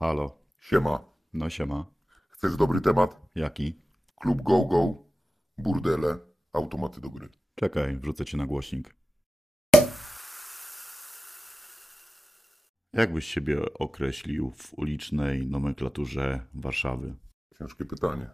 Halo. Siema. No siema. Chcesz dobry temat? Jaki? Klub go-go, burdele, automaty do gry. Czekaj, wrzucę cię na głośnik. Jak byś siebie określił w ulicznej nomenklaturze Warszawy? Ciężkie pytanie.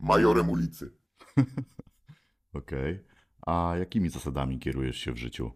Majorem ulicy. Okej. A jakimi zasadami kierujesz się w życiu?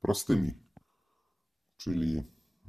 Prostymi. Czyli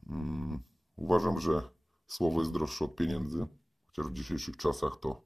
mm, uważam, że słowo jest droższe od pieniędzy, chociaż w dzisiejszych czasach to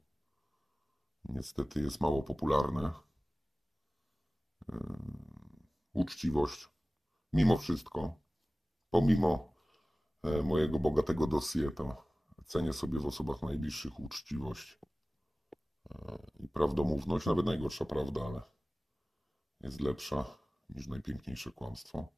niestety jest mało popularne. Yy, uczciwość, mimo wszystko, pomimo e, mojego bogatego dossier, to cenię sobie w osobach najbliższych uczciwość e, i prawdomówność, nawet najgorsza prawda, ale jest lepsza niż najpiękniejsze kłamstwo.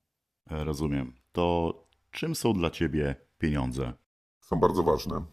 E, Rozumiem. To czym są dla ciebie pieniądze? są bardzo ważne.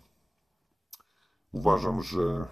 Uważam, że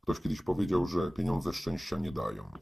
ktoś kiedyś powiedział, że pieniądze szczęścia nie dają.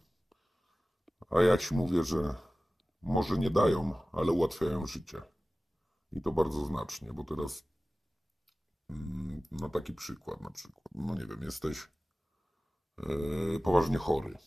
A ja ci mówię, że może nie dają, ale ułatwiają życie. I to bardzo znacznie, bo teraz mm, no taki przykład na przykład. No nie wiem, jesteś yy, poważnie chory.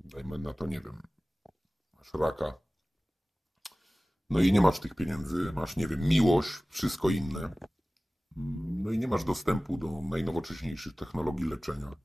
Dajmy na to, nie wiem, masz raka. No i nie masz tych pieniędzy, masz, nie wiem, miłość, wszystko inne. No i nie masz dostępu do najnowocześniejszych technologii leczenia.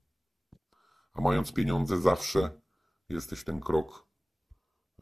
A mając pieniądze, zawsze jesteś ten krok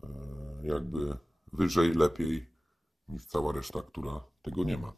e, jakby wyżej, lepiej niż cała reszta, która tego nie ma.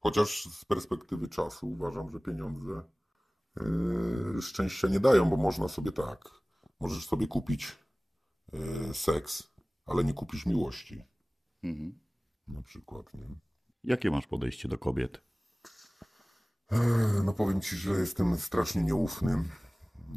Chociaż z perspektywy czasu uważam, że pieniądze e, szczęścia nie dają, bo można sobie tak. Możesz sobie kupić e, seks, ale nie kupisz miłości. Mhm. Na przykład, nie? Jakie masz podejście do kobiet? No powiem ci, że jestem strasznie nieufny.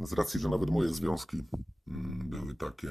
Z racji, że nawet moje związki mm, były takie,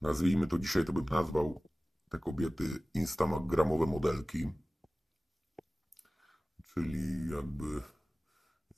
nazwijmy to dzisiaj, to bym nazwał te kobiety instagramowe modelki. Czyli jakby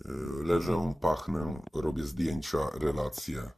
e, leżę, pachnę, robię zdjęcia, relacje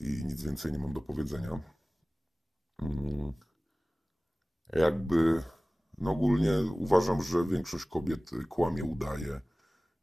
i nic więcej nie mam do powiedzenia. Mm. Jakby no ogólnie uważam, że większość kobiet kłamie, udaje.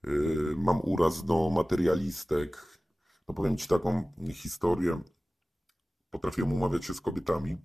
Yy, Mam uraz do materialistek. No powiem Ci taką historię. Potrafiłem umawiać się z kobietami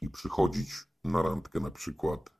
i przychodzić na randkę na przykład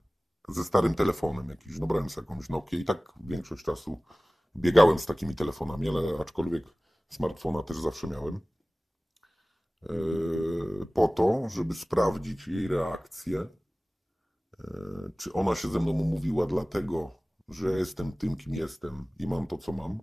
ze starym telefonem jakiś. No brałem sobie jakąś Nokię i tak większość czasu biegałem z takimi telefonami, ale aczkolwiek smartfona też zawsze miałem. Yy, Po to, żeby sprawdzić jej reakcję E, czy ona się ze mną umówiła dlatego, że jestem tym, kim jestem i mam to, co mam?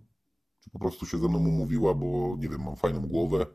Czy po prostu się ze mną umówiła, bo nie wiem, mam fajną głowę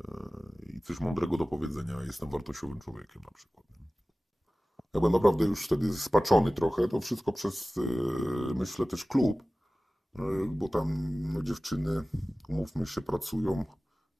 e, i coś mądrego do powiedzenia, jestem wartościowym człowiekiem na przykład. Ja byłem naprawdę już wtedy spaczony trochę, to wszystko przez, e, myślę, też klub, e, bo tam no, dziewczyny, umówmy się, pracują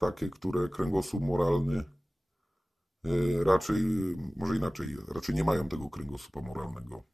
takie, które kręgosłup moralny E, raczej, może inaczej, raczej nie mają tego kręgosłupa moralnego.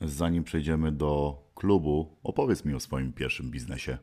Zanim przejdziemy do klubu, opowiedz mi o swoim pierwszym biznesie.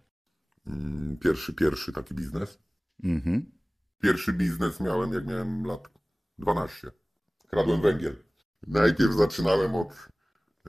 Mm, Pierwszy, pierwszy taki biznes. Mhm. Pierwszy biznes miałem, jak miałem lat 12. Kradłem węgiel. Najpierw zaczynałem od,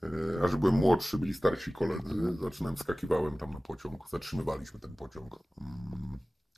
e, aż byłem młodszy, byli starsi koledzy, zaczynałem, skakiwałem tam na pociąg, zatrzymywaliśmy ten pociąg.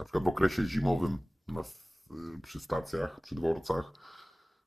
Na przykład w okresie zimowym na, przy stacjach, przy dworcach,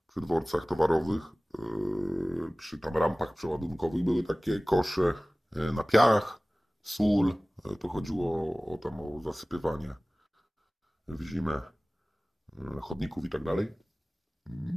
przy dworcach towarowych, yy, przy tam rampach przeładunkowych były takie kosze yy, na piach, sól. Yy, To chodziło o, tam o zasypywanie w zimę chodników i tak dalej.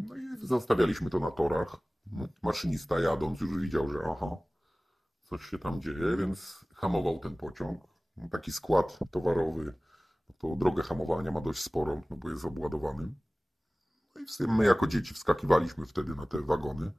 No i zostawialiśmy to na torach. No, Maszynista jadąc już widział, że aha, coś się tam dzieje, więc hamował ten pociąg. Taki skład towarowy, to drogę hamowania ma dość sporą, no bo jest obładowany. No i w sumie my jako dzieci wskakiwaliśmy wtedy na te wagony,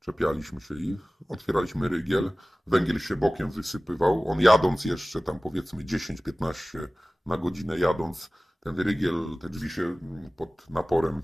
czepialiśmy się ich, otwieraliśmy rygiel, węgiel się bokiem wysypywał, on jadąc jeszcze tam powiedzmy 10-15 na godzinę jadąc, ten rygiel, te drzwi się mm, pod naporem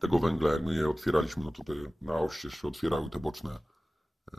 tego węgla, jak my je otwieraliśmy, no to te, na oścież się otwierały te boczne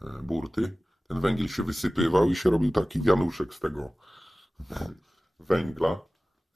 e, burty, ten węgiel się wysypywał i się robił taki wianuszek z tego węgla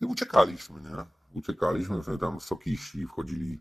i uciekaliśmy, nie? Uciekaliśmy, wtedy tam sokiści wchodzili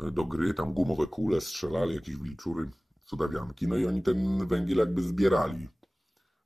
e, do gry, tam gumowe kule strzelali, jakieś wilczury cudawianki, no i oni ten węgiel jakby zbierali.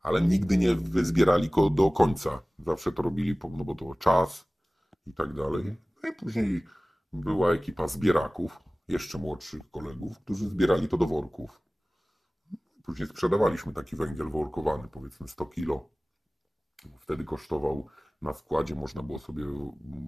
Ale nigdy nie wyzbierali go do końca. Zawsze to robili, no bo to czas i tak dalej. No i później była ekipa zbieraków, jeszcze młodszych kolegów, którzy zbierali to do worków. Później sprzedawaliśmy taki węgiel workowany, powiedzmy 100 kilo. Wtedy kosztował na składzie, można było sobie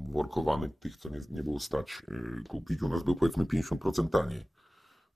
workowany tych, co nie, nie było stać yy, kupić. U nas był powiedzmy 50% taniej.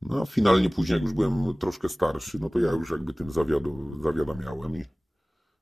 No a finalnie później, jak już byłem troszkę starszy, no to ja już jakby tym zawiadu, zawiadamiałem i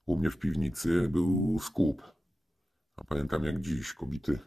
u mnie w piwnicy był skup. A pamiętam jak dziś kobiety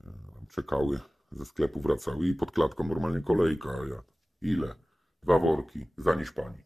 e, czekały, ze sklepu wracały i pod klatką normalnie kolejka. A ja, ile? Dwa worki, zanieś pani.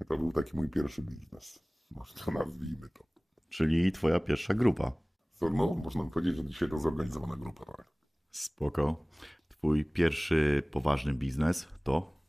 I to był taki mój pierwszy biznes. Można nazwijmy to. Czyli twoja pierwsza grupa. No, można powiedzieć, że dzisiaj to zorganizowana grupa, tak. Spoko. Twój pierwszy poważny biznes to?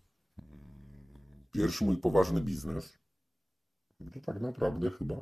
Pierwszy mój poważny biznes to tak naprawdę chyba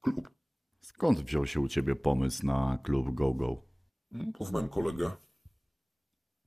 klub. Skąd wziął się u ciebie pomysł na klub Go Go? Mm, Poznałem kolegę.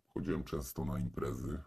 Chodziłem często na imprezy.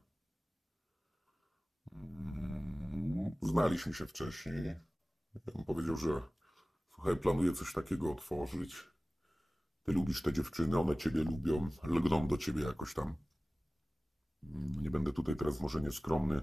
Mm, Znaliśmy się wcześniej. Ja powiedział, że słuchaj, planuję coś takiego otworzyć. Ty lubisz te dziewczyny, one ciebie lubią, lgną do ciebie jakoś tam. Mm, Nie będę tutaj teraz może nieskromny.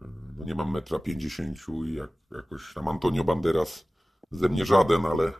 Yy, No nie mam metra pięćdziesięciu i jak, jakoś tam Antonio Banderas ze mnie żaden, ale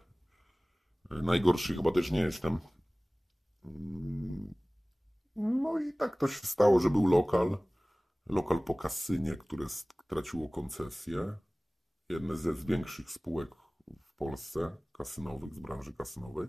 yy, najgorszy chyba też nie jestem. Mm, No i tak to się stało, że był lokal. Lokal po kasynie, które straciło koncesję. Jedne ze większych spółek w Polsce, kasynowych, z branży kasynowej.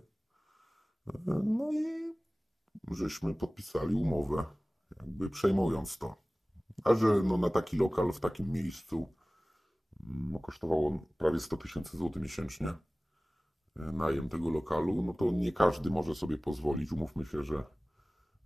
No i żeśmy podpisali umowę, jakby przejmując to. A że no, na taki lokal w takim miejscu no, kosztowało on prawie 100 tysięcy złotych miesięcznie e, najem tego lokalu, no to nie każdy może sobie pozwolić. Umówmy się, że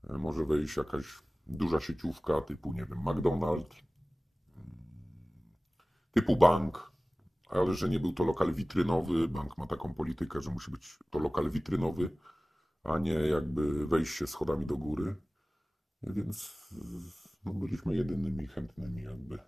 e, może wejść jakaś duża sieciówka typu, nie wiem, McDonald's, mm, typu bank, ale że nie był to lokal witrynowy. Bank ma taką politykę, że musi być to lokal witrynowy, a nie jakby wejście schodami do góry. Więc no, byliśmy jedynymi chętnymi jakby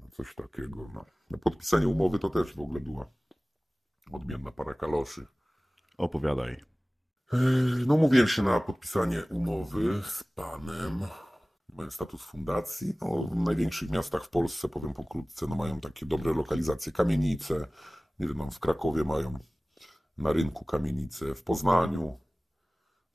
na coś takiego. No. Na podpisanie umowy to też w ogóle była odmienna para kaloszy. Opowiadaj. Yy, No mówiłem się na podpisanie umowy z panem. Mają status fundacji. No, w największych miastach w Polsce, powiem pokrótce, no mają takie dobre lokalizacje. Kamienice, nie wiem, w Krakowie mają na rynku kamienice, w Poznaniu,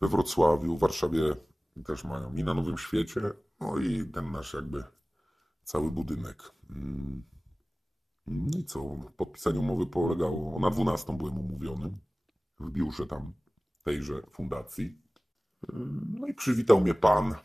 we Wrocławiu, w Warszawie też mają i na Nowym Świecie. No i ten nasz jakby cały budynek. Mm. No i co? Podpisanie umowy polegało, na 12 byłem umówiony w biurze tam tejże fundacji. No i przywitał mnie pan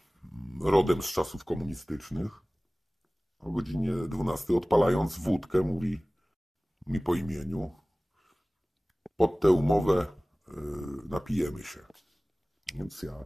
rodem z czasów komunistycznych. O godzinie 12 odpalając wódkę mówi mi po imieniu pod tę umowę y, napijemy się. Więc ja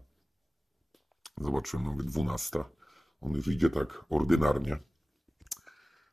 zobaczyłem, no mówię 12. On już idzie tak ordynarnie.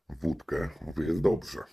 Wódkę, mówię, jest dobrze.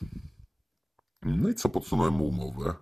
No i co, podsunąłem mu umowę.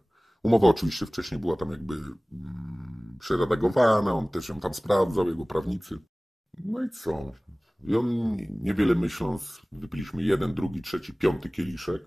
Umowa oczywiście wcześniej była tam jakby mm, przeredagowana, on też ją tam sprawdzał, jego prawnicy. No i co? I on niewiele myśląc, wypiliśmy jeden, drugi, trzeci, piąty kieliszek.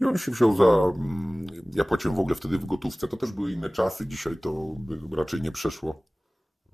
I on się wziął za. mm, Ja płaciłem w ogóle wtedy w gotówce. To też były inne czasy. Dzisiaj to by raczej nie przeszło.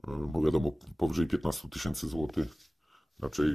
E, Bo wiadomo, powyżej 15 tysięcy złotych raczej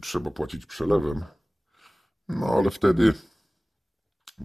trzeba płacić przelewem. No ale wtedy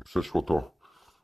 przeszło to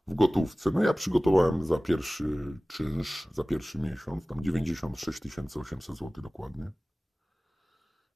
w gotówce. No ja przygotowałem za pierwszy czynsz, za pierwszy miesiąc, tam 96 800 zł dokładnie.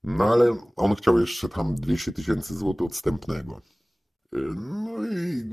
No ale on chciał jeszcze tam 200 tysięcy złotych odstępnego. Yy, No i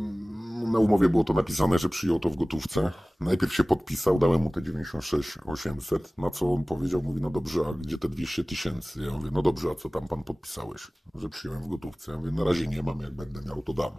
na umowie było to napisane, że przyjął to w gotówce. Najpierw się podpisał, dałem mu te 96 800, na co on powiedział, mówi, no dobrze, a gdzie te 200 tysięcy? Ja mówię, no dobrze, a co tam pan podpisałeś? Że przyjąłem w gotówce. Ja mówię, na razie nie mam, jak będę miał, to dam.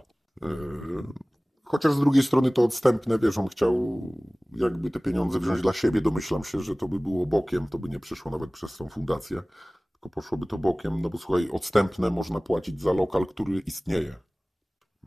Chociaż z drugiej strony to odstępne, wiesz, on chciał jakby te pieniądze wziąć dla siebie. Domyślam się, że to by było bokiem, to by nie przeszło nawet przez tą fundację, tylko poszłoby to bokiem, no bo słuchaj, odstępne można płacić za lokal, który istnieje.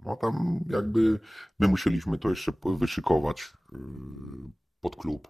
No tam jakby my musieliśmy to jeszcze wyszykować yy, pod klub.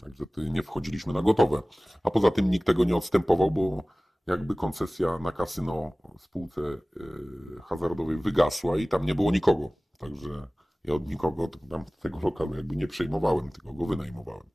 Także nie wchodziliśmy na gotowe. A poza tym nikt tego nie odstępował, bo jakby koncesja na kasyno spółce yy, hazardowej wygasła i tam nie było nikogo. Także ja od nikogo tam tego lokalu jakby nie przejmowałem, tylko go wynajmowałem.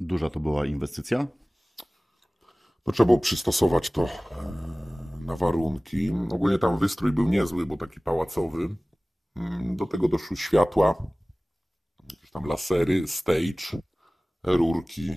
Duża to była inwestycja? No trzeba było przystosować to e, na warunki. Ogólnie tam wystrój był niezły, bo taki pałacowy. Mm, Do tego doszły światła, jakieś tam lasery, stage, rurki.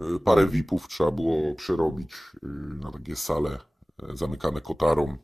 E, Parę VIP-ów trzeba było przerobić e, na takie sale e, zamykane kotarą,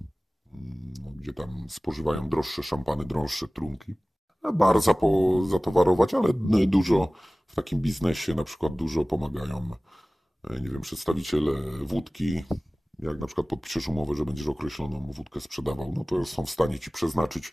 gdzie tam spożywają droższe szampany, droższe trunki. A bar zapo, zatowarować, ale no, dużo w takim biznesie, na przykład dużo pomagają e, nie wiem, przedstawiciele wódki, jak na przykład podpiszesz umowę, że będziesz określoną wódkę sprzedawał, no to są w stanie ci przeznaczyć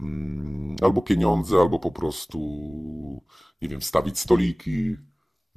mm, albo pieniądze, albo po prostu, nie wiem, wstawić stoliki,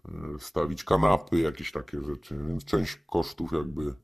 e, wstawić kanapy, jakieś takie rzeczy, więc część kosztów jakby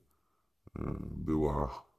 e, była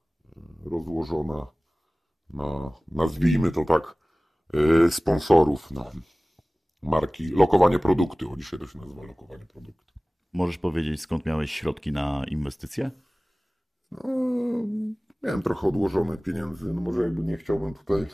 rozłożona na, nazwijmy to tak, e, sponsorów, no, marki, lokowanie produkty, o dzisiaj to się nazywa lokowanie produktu. Możesz powiedzieć, skąd miałeś środki na inwestycje? No, miałem trochę odłożone pieniędzy, no może jakby nie chciałbym tutaj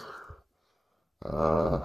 a,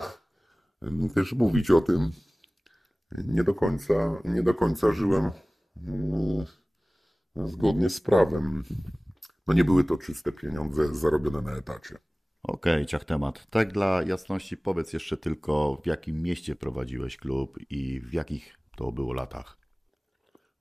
też mówić o tym. Nie do końca, nie do końca żyłem mm, zgodnie z prawem. No nie były to czyste pieniądze zarobione na etacie. Okej, ciach temat. Tak dla jasności powiedz jeszcze tylko, w jakim mieście prowadziłeś klub i w jakich to było latach.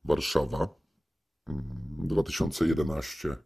Warszawa, mm, 2011,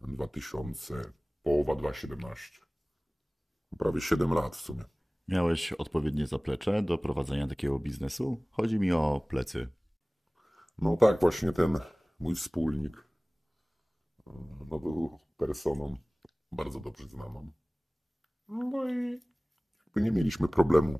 2000, połowa 2017. Prawie 7 lat w sumie. Miałeś odpowiednie zaplecze do prowadzenia takiego biznesu? Chodzi mi o plecy. No tak, właśnie ten mój wspólnik no, był personą bardzo dobrze znaną. No i jakby nie mieliśmy problemu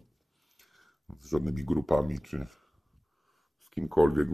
z żadnymi grupami czy z kimkolwiek.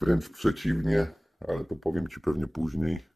Wręcz przeciwnie, ale to powiem Ci pewnie później.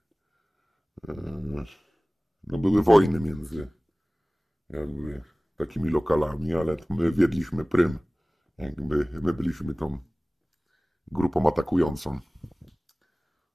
E, No były wojny między jakby takimi lokalami, ale my wiedliśmy prym. Jakby my byliśmy tą grupą atakującą.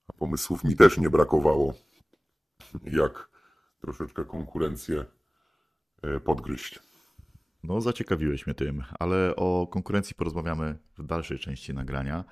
A pomysłów mi też nie brakowało, jak troszeczkę konkurencję e, podgryźć. No, zaciekawiłeś mnie tym, ale o konkurencji porozmawiamy w dalszej części nagrania.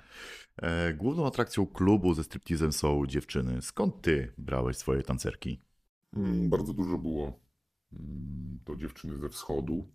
E, Główną atrakcją klubu ze striptizem są dziewczyny. Skąd ty brałeś swoje tancerki? Mm, Bardzo dużo było mm, to dziewczyny ze wschodu.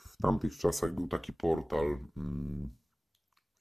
W tamtych czasach był taki portal mm,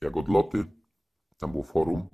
jak odloty. Tam było forum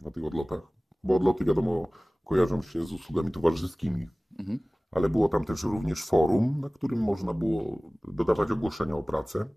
na tych odlotach, bo odloty wiadomo kojarzą się z usługami towarzyskimi. ale było tam też również forum, na którym można było dodawać ogłoszenia o pracę.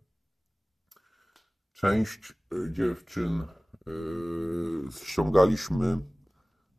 Część y, dziewczyn y, ściągaliśmy,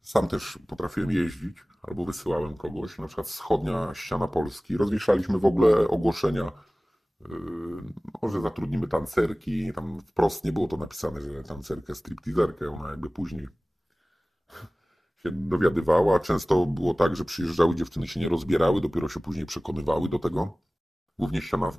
sam też potrafiłem jeździć, albo wysyłałem kogoś, na przykład wschodnia ściana Polski. Rozwieszaliśmy w ogóle ogłoszenia, y, no, że zatrudnimy tancerki, tam wprost nie było to napisane, że tancerkę, stripteaserkę, ona jakby później się dowiadywała. Często było tak, że przyjeżdżały dziewczyny, się nie rozbierały, dopiero się później przekonywały do tego. Głównie ściana e,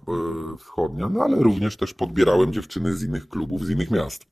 wschodnia, no ale również też podbierałem dziewczyny z innych klubów, z innych miast.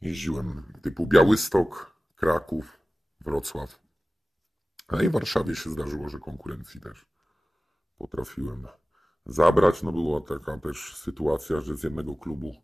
Jeździłem typu Białystok, Kraków, Wrocław. A i w Warszawie się zdarzyło, że konkurencji też potrafiłem zabrać. No była taka też sytuacja, że z jednego klubu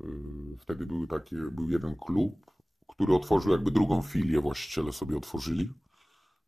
yy, wtedy były takie, był jeden klub, który otworzył jakby drugą filię, właściciele sobie otworzyli.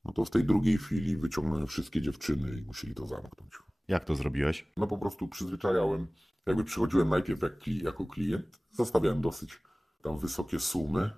No to w tej drugiej filii wyciągnąłem wszystkie dziewczyny i musieli to zamknąć. Jak to zrobiłeś? No po prostu przyzwyczajałem, jakby przychodziłem najpierw jak, jako klient, zostawiałem dosyć tam wysokie sumy.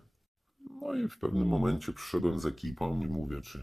No i w pewnym momencie przyszedłem z ekipą i mówię, czy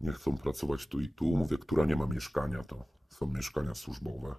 nie chcą pracować tu i tu. Mówię, która nie ma mieszkania, to są mieszkania służbowe.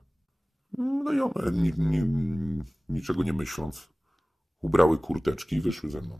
No i one, ni, ni, niczego nie myśląc, ubrały kurteczki i wyszły ze mną.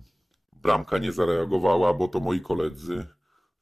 Bramka nie zareagowała, bo to moi koledzy,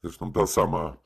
zresztą ta sama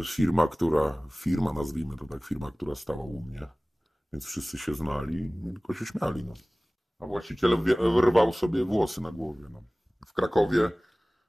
y, firma, która, firma nazwijmy to tak, firma, która stała u mnie, więc wszyscy się znali tylko się śmiali. No. A właściciel rwał sobie włosy na głowie. No. W Krakowie,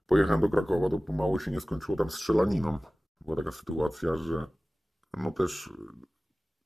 pojechałem do Krakowa, to pomału się nie skończyło tam strzelaniną. Była taka sytuacja, że no też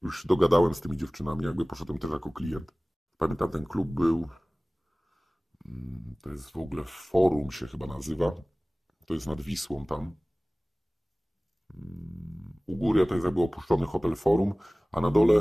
już dogadałem z tymi dziewczynami, jakby poszedłem też jako klient. Pamiętam, ten klub był, mm, to jest w ogóle forum się chyba nazywa, to jest nad Wisłą tam. Mm, U góry to jest jakby opuszczony hotel forum, a na dole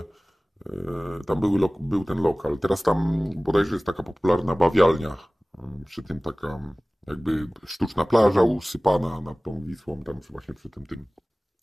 e, tam lok- był ten lokal. Teraz tam bodajże jest taka popularna bawialnia, e, przy tym taka jakby sztuczna plaża usypana nad tą Wisłą, tam właśnie przy tym tym.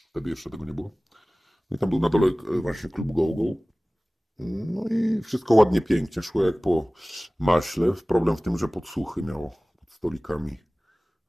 Wtedy jeszcze tego nie było. No i tam był na dole e, właśnie klub Go Go. No i wszystko ładnie, pięknie szło jak po maśle. Problem w tym, że podsłuchy miał pod stolikami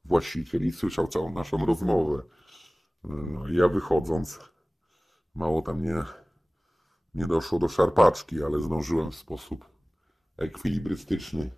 właściciel i słyszał całą naszą rozmowę. No ja wychodząc, mało tam nie, nie doszło do szarpaczki, ale zdążyłem w sposób ekwilibrystyczny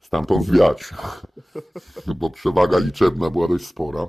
stamtąd zwiać. Bo przewaga liczebna była dość spora.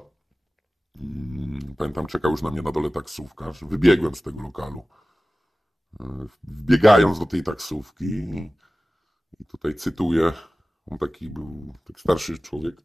Mm, Pamiętam, czekał już na mnie na dole taksówkarz. Wybiegłem z tego lokalu. E, Wbiegając do tej taksówki i, tutaj cytuję, on taki był taki starszy człowiek,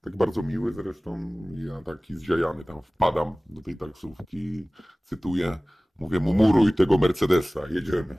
tak bardzo miły zresztą, ja taki zziajany tam wpadam do tej taksówki, cytuję, mówię mu muruj tego Mercedesa, jedziemy.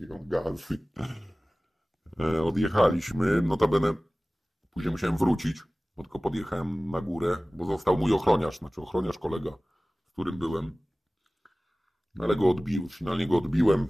I on gaz. E, Odjechaliśmy, notabene później musiałem wrócić, bo tylko podjechałem na górę, bo został mój ochroniarz, znaczy ochroniarz kolega, z którym byłem. No Ale go odbił, finalnie go odbiłem.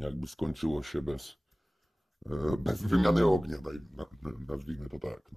Jakby skończyło się bez, e, bez wymiany ognia, daj- na- na- nazwijmy to tak.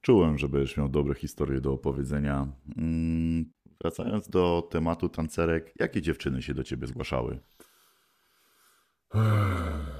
Czułem, że będziesz miał dobre historie do opowiedzenia. Mm, Wracając do tematu tancerek, jakie dziewczyny się do ciebie zgłaszały?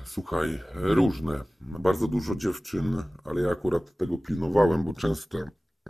Słuchaj, różne. Bardzo dużo dziewczyn, ale ja akurat tego pilnowałem, bo często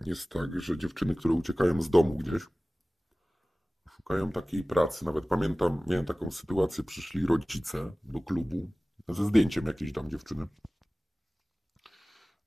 jest tak, że dziewczyny, które uciekają z domu gdzieś, szukają takiej pracy. Nawet pamiętam, miałem taką sytuację, przyszli rodzice do klubu ze zdjęciem jakiejś tam dziewczyny.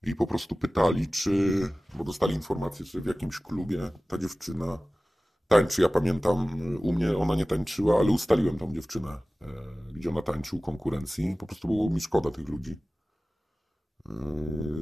I po prostu pytali, czy, bo dostali informację, że w jakimś klubie ta dziewczyna tańczy. Ja pamiętam, u mnie ona nie tańczyła, ale ustaliłem tą dziewczynę, e, gdzie ona tańczy u konkurencji. Po prostu było mi szkoda tych ludzi. E,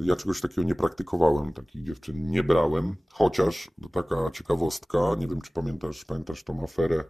Ja czegoś takiego nie praktykowałem, takich dziewczyn nie brałem, chociaż to taka ciekawostka, nie wiem czy pamiętasz, pamiętasz tą aferę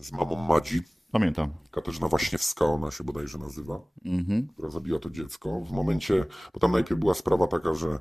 z mamą Madzi, Pamiętam. Katarzyna Waśniewska ona się bodajże nazywa Mhm. która zabiła to dziecko. W momencie, bo tam najpierw była sprawa taka, że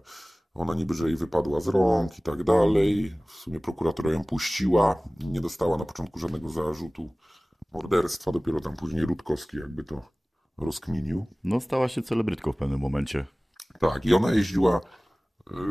ona niby, że jej wypadła z rąk i tak dalej. W sumie prokuratura ją puściła. Nie dostała na początku żadnego zarzutu morderstwa. Dopiero tam później Rutkowski jakby to rozkminił. No, stała się celebrytką w pewnym momencie. Tak, i ona jeździła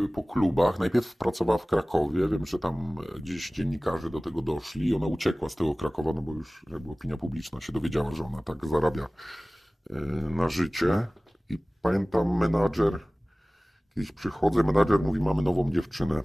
y, po klubach. Najpierw pracowała w Krakowie. Wiem, że tam y, gdzieś dziennikarze do tego doszli. I ona uciekła z tego Krakowa, no bo już jakby opinia publiczna się dowiedziała, że ona tak zarabia y, na życie. I pamiętam menadżer, kiedyś przychodzę, menadżer mówi, mamy nową dziewczynę.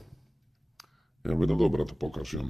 Ja mówię, no dobra, to pokaż ją.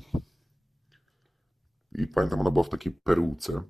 I pamiętam, ona była w takiej peruce y,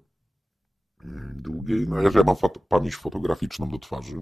długiej. No ja, że ja mam pamięć fotograficzną do twarzy.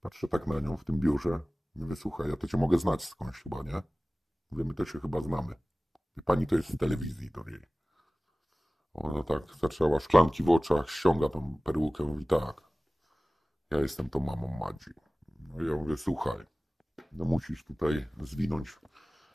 Patrzę tak na nią w tym biurze. Mówię, słuchaj, ja to cię mogę znać skądś chyba, nie? Mówię, my to się chyba znamy. I pani to jest z telewizji do niej. Ona tak zaczęła szklanki w oczach, ściąga tą perukę, mówi tak. Ja jestem tą mamą Madzi. No ja mówię, słuchaj, no musisz tutaj zwinąć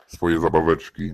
swoje zabaweczki,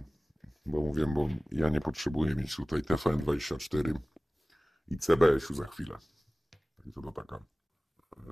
bo mówię, bo ja nie potrzebuję mieć tutaj TVN24 i CBS-u za chwilę. Także to taka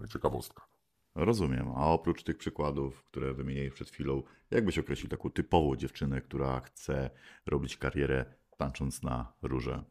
e, ciekawostka. Rozumiem. A oprócz tych przykładów, które wymieniłeś przed chwilą, jak byś określił taką typową dziewczynę, która chce robić karierę tańcząc na róże?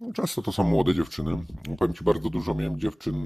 No, Często to są młode dziewczyny. No, Powiem Ci, bardzo dużo miałem dziewczyn,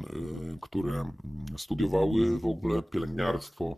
y, które mm, studiowały w ogóle pielęgniarstwo,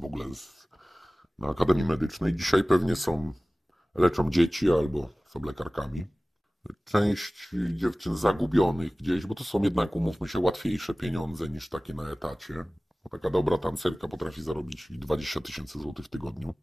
w ogóle z, na Akademii Medycznej. Dzisiaj pewnie są, leczą dzieci albo są lekarkami. Część dziewczyn zagubionych gdzieś, bo to są jednak, umówmy się, łatwiejsze pieniądze niż takie na etacie. Bo taka dobra tancerka potrafi zarobić i 20 tysięcy złotych w tygodniu.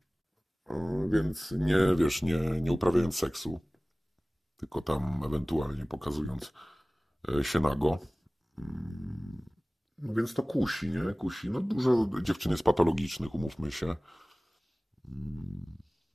Y, Więc nie, wiesz, nie, nie uprawiając seksu, tylko tam ewentualnie pokazując e, się nago. Mm, No więc to kusi, nie? Kusi. No dużo dziewczyn jest patologicznych, umówmy się. Mm,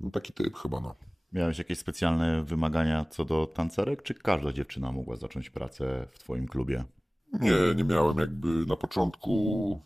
No taki typ chyba, no. Miałeś jakieś specjalne wymagania co do tancerek, czy każda dziewczyna mogła zacząć pracę w twoim klubie? Nie, nie miałem jakby na początku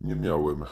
nie miałem.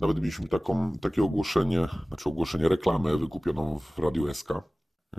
Nawet mieliśmy taką, takie ogłoszenie, znaczy ogłoszenie reklamę wykupioną w Radiu SK.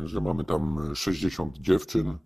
Że mamy tam 60 dziewczyn,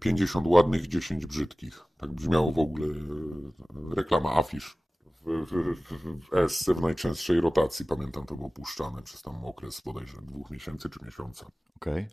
50 ładnych, 10 brzydkich. Tak brzmiało w ogóle e, reklama afisz w, w, w, w ESC w najczęstszej rotacji. Pamiętam, to było puszczane przez tam okres bodajże dwóch miesięcy czy miesiąca. Okej.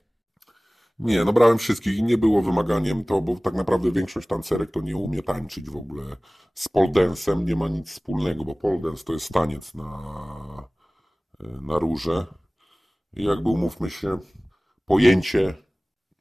Nie, no brałem wszystkich i nie było wymaganiem to, bo tak naprawdę większość tancerek to nie umie tańczyć w ogóle. Z pole dance'em nie ma nic wspólnego, bo pole dance to jest taniec na, na róże. I jakby umówmy się, pojęcie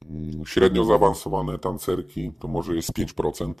mm, średnio zaawansowane tancerki to może jest 5%.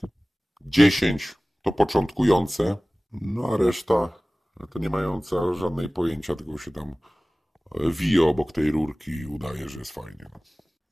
10% to początkujące, no a reszta to nie mająca żadnej pojęcia, tylko się tam wije obok tej rurki i udaje, że jest fajnie. No.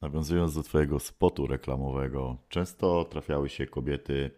Nawiązując do Twojego spotu reklamowego, często trafiały się kobiety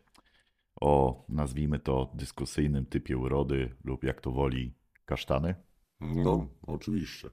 o, nazwijmy to, dyskusyjnym typie urody lub jak to woli, kasztany. No, oczywiście.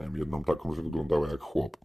Miałem jedną taką, że wyglądała jak chłop.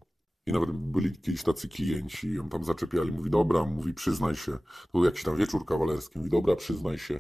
I nawet byli kiedyś tacy klienci, ją tam zaczepiali. Mówi, dobra, mówi, przyznaj się. To był jakiś tam wieczór kawalerski. Mówi, dobra, przyznaj się.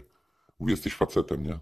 Mówi, jesteś facetem, nie?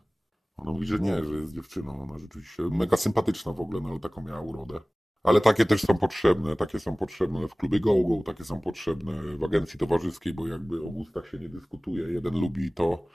Ona mówi, że nie, że jest dziewczyną. Ona rzeczywiście mega sympatyczna w ogóle, no ale taką miała urodę. Ale takie też są potrzebne. Takie są potrzebne w klubie GoGo, takie są potrzebne w agencji towarzyskiej, bo jakby o gustach się nie dyskutuje. Jeden lubi to,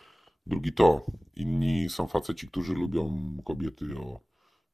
drugi to. Inni są faceci, którzy lubią kobiety o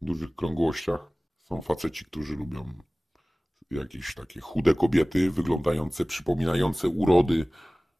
dużych krągłościach. Są faceci, którzy lubią jakieś takie chude kobiety, wyglądające, przypominające urody,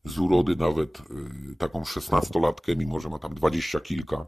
z urody nawet y, taką szesnastolatkę, mimo że ma tam dwadzieścia kilka.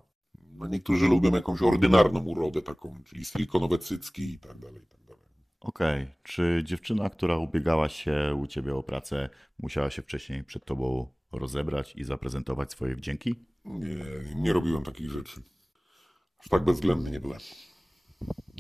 No niektórzy lubią jakąś ordynarną urodę taką, czyli silikonowe cycki i tak dalej, i tak dalej. Okej, czy dziewczyna, która ubiegała się u Ciebie o pracę, musiała się wcześniej przed Tobą rozebrać i zaprezentować swoje wdzięki? Nie, nie robiłem takich rzeczy. Aż tak bezwzględny nie byłem.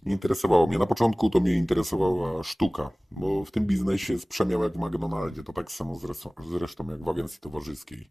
Nie interesowało mnie. Na początku to mnie interesowała sztuka, bo w tym biznesie jest przemiał jak w McDonaldzie. To tak samo zresztą, jak w agencji towarzyskiej.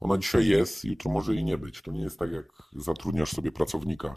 Ona dzisiaj jest, jutro może i nie być. To nie jest tak, jak zatrudniasz sobie pracownika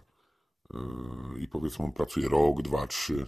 yy, i powiedzmy on pracuje rok, dwa, trzy.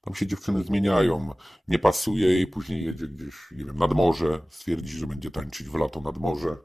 Tam się dziewczyny zmieniają. Nie pasuje jej, później jedzie gdzieś, nie wiem, nad morze, stwierdzi, że będzie tańczyć w lato nad morze,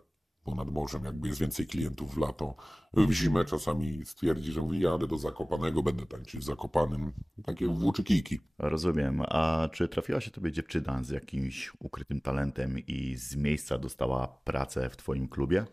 bo nad morzem jakby jest więcej klientów w lato. W zimę czasami stwierdzi, że mówi, jadę do Zakopanego, będę tańczyć w Zakopanym. Takie włóczykijki. Rozumiem. A czy trafiła się Tobie dziewczyna z jakimś ukrytym talentem i z miejsca dostała pracę w Twoim klubie?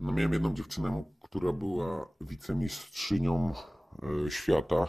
No miałem jedną dziewczynę, która była wicemistrzynią e, świata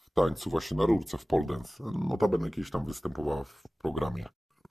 w tańcu właśnie na rurce w pole dance. Notabene kiedyś tam występowała w programie.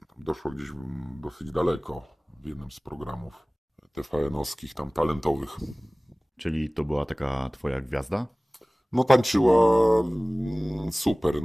Tam doszło gdzieś mm, dosyć daleko w jednym z programów TVN-owskich, tam talentowych. Czyli to była taka Twoja gwiazda? No tańczyła mm, super,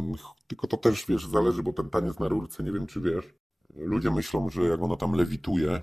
tylko to też, wiesz, zależy, bo ten taniec na rurce, nie wiem czy wiesz, ludzie myślą, że jak ona tam lewituje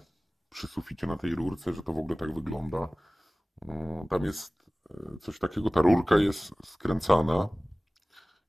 przy suficie na tej rurce, że to w ogóle tak wygląda. No, Tam jest e, coś takiego, ta rurka jest skręcana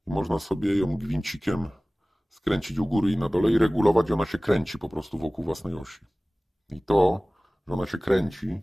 i można sobie ją gwincikiem skręcić u góry i na dole i regulować ona się kręci po prostu wokół własnej osi. I to, że ona się kręci,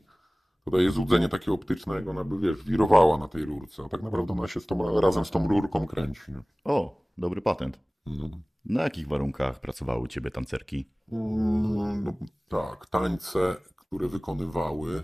to daje złudzenie takie optyczne, jak ona by, wiesz, wirowała na tej rurce, a tak naprawdę ona się z tą, razem z tą rurką kręci. Nie? O, dobry patent. No. Na jakich warunkach pracowały u Ciebie tancerki? Mm, No, tak, tańce, które wykonywały.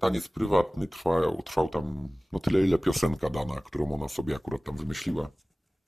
Taniec prywatny trwał, trwał tam no tyle, ile piosenka dana, którą ona sobie akurat tam wymyśliła.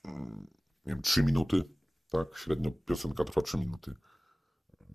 Mm, Nie wiem, trzy minuty. Tak, średnio piosenka trwa trzy minuty.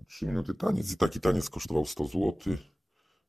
Trzy minuty taniec i taki taniec kosztował 100 zł.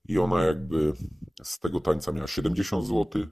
I ona jakby z tego tańca miała 70 zł,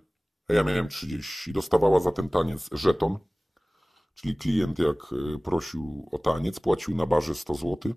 a ja miałem 30. Dostawała za ten taniec żeton, czyli klient jak y, prosił o taniec, płacił na barze 100 zł.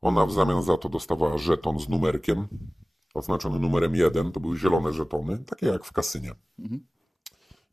Ona w zamian za to dostawała żeton z numerkiem, oznaczony numerem 1, to były zielone żetony, takie jak w kasynie.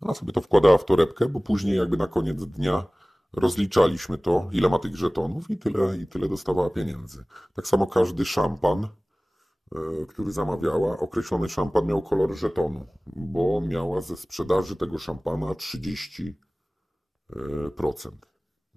Ona sobie to wkładała w torebkę, bo później jakby na koniec dnia rozliczaliśmy to, ile ma tych żetonów i tyle, i tyle dostawała pieniędzy. Tak samo każdy szampan, e, który zamawiała, określony szampan miał kolor żetonu, bo miała ze sprzedaży tego szampana 30%. e.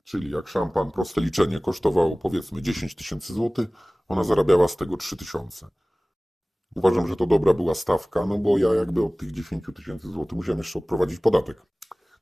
Czyli jak szampan, proste liczenie, kosztował powiedzmy 10 tysięcy złotych, ona zarabiała z tego 3 tysiące. Uważam, że to dobra była stawka, no bo ja jakby od tych 10 tysięcy złotych musiałem jeszcze odprowadzić podatek.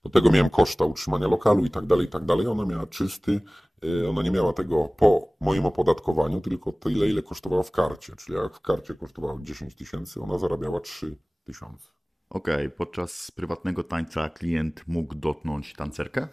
Do tego miałem koszta utrzymania lokalu i tak dalej, i tak dalej. Ona miała czysty, y, ona nie miała tego po moim opodatkowaniu, tylko tyle, ile kosztowała w karcie. Czyli jak w karcie kosztowało 10 tysięcy, ona zarabiała 3 tysiące. Okej, podczas prywatnego tańca klient mógł dotknąć tancerkę?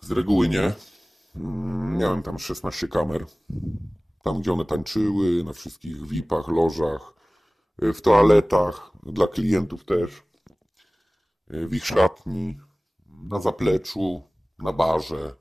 Z reguły nie. Mm, Miałem tam 16 kamer. Tam, gdzie one tańczyły, na wszystkich VIP-ach, lożach, y, w toaletach, dla klientów też, y, w ich szatni, na zapleczu, na barze.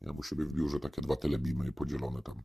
Ja u siebie w biurze takie dwa telebimy podzielone tam,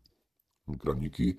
ekraniki.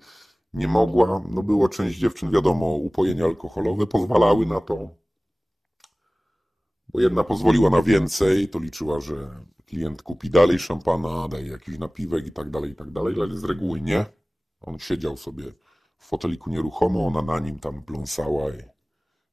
Nie mogła, no było część dziewczyn, wiadomo, upojenia alkoholowe pozwalały na to, bo jedna pozwoliła na więcej, to liczyła, że klient kupi dalej szampana, daje jakiś napiwek i tak dalej, i tak dalej, ale z reguły nie. On siedział sobie w foteliku nieruchomo, ona na nim tam pląsała i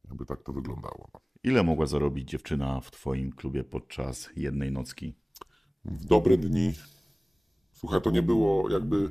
jakby tak to wyglądało. Ile mogła zarobić dziewczyna w twoim klubie podczas jednej nocki? W dobre dni, słuchaj, to nie było jakby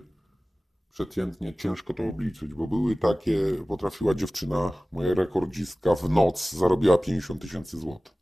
przeciętnie ciężko to obliczyć, bo były takie, potrafiła dziewczyna, moja rekordzistka w noc zarobiła 50 tysięcy złotych,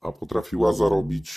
a potrafiła zarobić,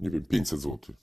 nie wiem, 500 złotych.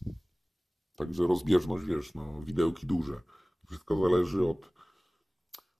Także rozbieżność, wiesz, no, widełki duże. Wszystko zależy od...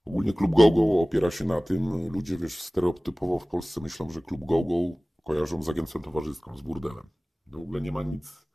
Ogólnie klub GoGo opiera się na tym, ludzie, wiesz, stereotypowo w Polsce myślą, że klub GoGo kojarzą z agencją towarzyską, z burdelem. To w ogóle nie ma nic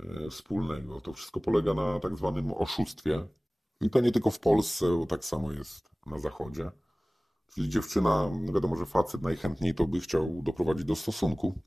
e, wspólnego. To wszystko polega na tak zwanym oszustwie. I to nie tylko w Polsce, bo tak samo jest na Zachodzie. Czyli dziewczyna, wiadomo, że facet najchętniej to by chciał doprowadzić do stosunku.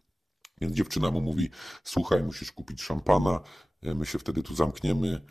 Więc dziewczyna mu mówi: Słuchaj, musisz kupić szampana, e, my się wtedy tu zamkniemy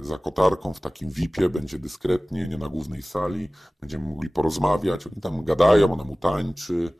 za kotarką w takim VIP-ie, będzie dyskretnie, nie na głównej sali, będziemy mogli porozmawiać. Oni tam gadają, ona mu tańczy,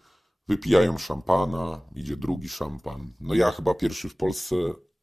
wypijają szampana, idzie drugi szampan. No ja chyba pierwszy w Polsce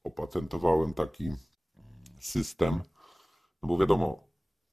opatentowałem taki system, no bo wiadomo,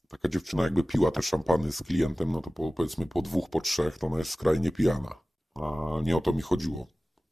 taka dziewczyna jakby piła te szampany z klientem, no to po, powiedzmy po dwóch, po trzech, to ona jest skrajnie pijana. A nie o to mi chodziło,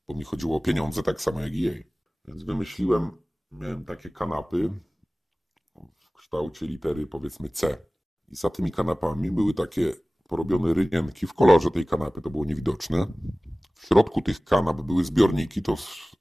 bo mi chodziło o pieniądze tak samo jak i jej. Więc wymyśliłem, miałem takie kanapy kształcie litery powiedzmy C. I za tymi kanapami były takie porobione rynienki w kolorze tej kanapy, to było niewidoczne. W środku tych kanap były zbiorniki, to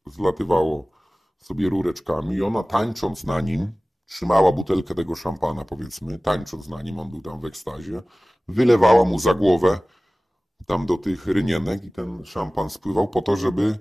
zlatywało sobie rureczkami i ona tańcząc na nim, trzymała butelkę tego szampana powiedzmy, tańcząc na nim, on był tam w ekstazie, wylewała mu za głowę tam do tych rynienek i ten szampan spływał po to, żeby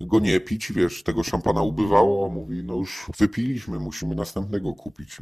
go nie pić, wiesz, tego szampana ubywało, mówi, no już wypiliśmy, musimy następnego kupić.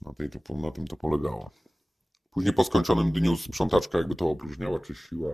Na, tej to, na tym to polegało. Później po skończonym dniu sprzątaczka jakby to opróżniała, czyściła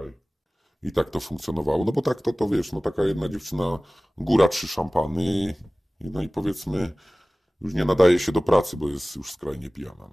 i, i tak to funkcjonowało. No bo tak to, to wiesz, no taka jedna dziewczyna, góra trzy szampany, no i powiedzmy już nie nadaje się do pracy, bo jest już skrajnie pijana.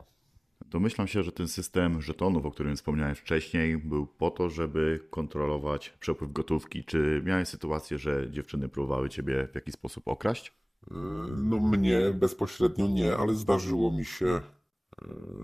Domyślam się, że ten system żetonów, o którym wspomniałem wcześniej, był po to, żeby kontrolować przepływ gotówki. Czy miałeś sytuację, że dziewczyny próbowały ciebie w jakiś sposób okraść? Yy, No mnie bezpośrednio nie, ale zdarzyło mi się, yy,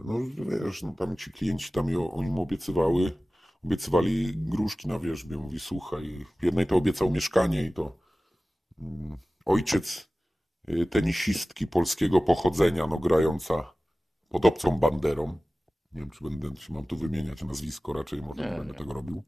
no wiesz, no tam ci klienci tam oni mu obiecywały, obiecywali gruszki na wierzbie, mówi słuchaj, jednej to obiecał mieszkanie i to mm, ojciec yy, tenisistki polskiego pochodzenia, no grająca pod obcą banderą, nie wiem czy będę, czy mam tu wymieniać nazwisko, raczej może Nie, nie będę nie. tego robił,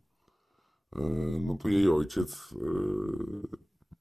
Yy, no to jej ojciec yy,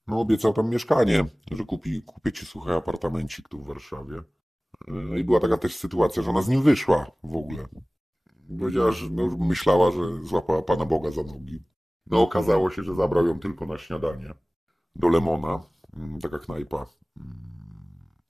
no obiecał tam mieszkanie, że kupi, kupię ci słuchaj apartamencik tu w Warszawie. No i była taka też sytuacja, że ona z nim wyszła w ogóle. Powiedziała, że no, myślała, że złapała Pana Boga za nogi. No okazało się, że zabrał ją tylko na śniadanie. Do Lemona, mm, taka knajpa mm,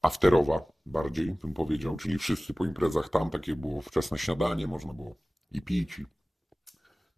afterowa bardziej, bym powiedział, czyli wszyscy po imprezach tam, takie było wczesne śniadanie, można było i pić. I...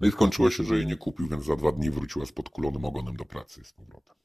No i skończyło się, że jej nie kupił, więc za dwa dni wróciła z podkulonym ogonem do pracy z powrotem.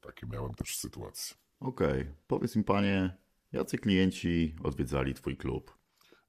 Takie miałem też sytuacje. Okej, powiedz mi panie, jacy klienci odwiedzali twój klub?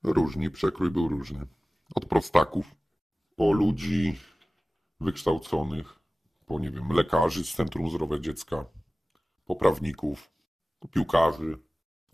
Różni, przekrój był różny. Od prostaków, po ludzi wykształconych, po nie wiem, lekarzy z Centrum Zdrowia Dziecka, po prawników, po piłkarzy.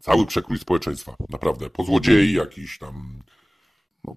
Cały przekrój społeczeństwa, naprawdę. Po złodziei jakiś tam. No,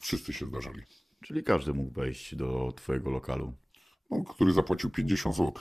wszyscy się zdarzali. Czyli każdy mógł wejść do twojego lokalu. No, który zapłacił 50 zł,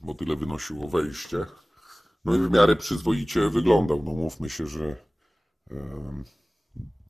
bo tyle wynosiło wejście. No i w miarę przyzwoicie wyglądał. No mówmy się, że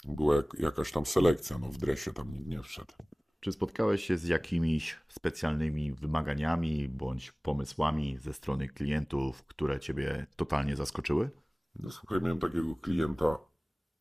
była jak, jakaś tam selekcja. No w dresie tam nikt nie wszedł. Czy spotkałeś się z jakimiś specjalnymi wymaganiami bądź pomysłami ze strony klientów, które ciebie totalnie zaskoczyły? No słuchaj, miałem takiego klienta.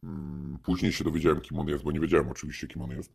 mm, Później się dowiedziałem, kim on jest, bo nie wiedziałem oczywiście, kim on jest.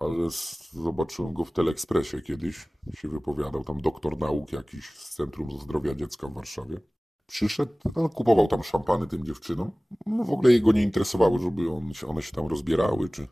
ale zobaczyłem go w Teleekspresie kiedyś. Się wypowiadał tam doktor nauk jakiś z Centrum Zdrowia Dziecka w Warszawie. Przyszedł, no, kupował tam szampany tym dziewczynom. No w ogóle jego nie interesowało, żeby on, one się tam rozbierały, czy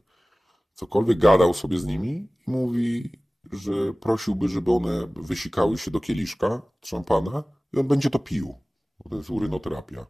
cokolwiek. Gadał sobie z nimi i mówi, że prosiłby, żeby one wysikały się do kieliszka szampana i on będzie to pił. Bo to jest urynoterapia.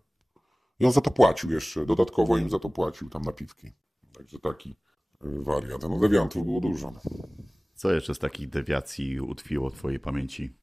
I on za to płacił jeszcze, dodatkowo im za to płacił tam napiwki. Także taki y, wariant. No dewiantów było dużo. Co jeszcze z takich dewiacji utkwiło w twojej pamięci?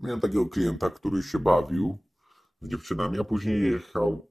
Miałem takiego klienta, który się bawił z dziewczynami, a później jechał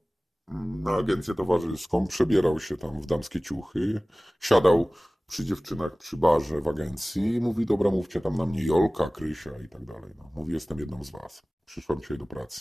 mm, na agencję towarzyską, przebierał się tam w damskie ciuchy, siadał przy dziewczynach przy barze w agencji i mówi, dobra, mówcie tam na mnie Jolka, Krysia i tak dalej. No, mówi, jestem jedną z was. Przyszłam dzisiaj do pracy.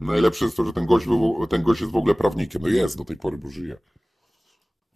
Najlepsze jest to, że ten gość, był- ten gość jest w ogóle prawnikiem. No jest do tej pory, bo żyje.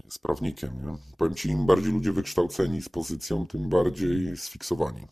Jest prawnikiem, nie? Powiem ci, im bardziej ludzie wykształceni z pozycją, tym bardziej sfiksowani.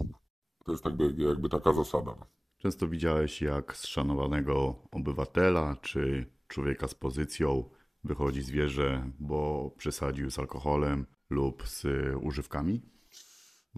To jest jakby, jakby taka zasada. Często widziałeś, jak z szanowanego obywatela czy człowieka z pozycją wychodzi zwierzę, bo przesadził z alkoholem lub z używkami?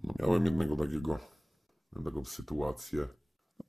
No, miałem jednego takiego, taką sytuację.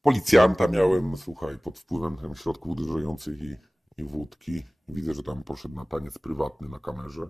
Policjanta miałem, słuchaj, pod wpływem środków uderzających i, i wódki. Widzę, że tam poszedł na taniec prywatny na kamerze.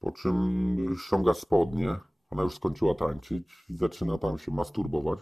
Po czym ściąga spodnie, ona już skończyła tańczyć i zaczyna tam się masturbować.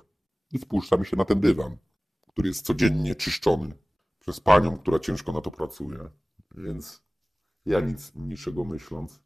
I spuszcza mi się na ten dywan, który jest codziennie czyszczony przez panią, która ciężko na to pracuje. Więc ja nic niczego myśląc,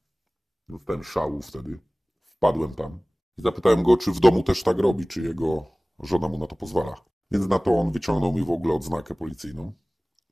dostałem szału wtedy. Wpadłem tam i zapytałem go, czy w domu też tak robi, czy jego żona mu na to pozwala. Więc na to on wyciągnął mi w ogóle odznakę policyjną.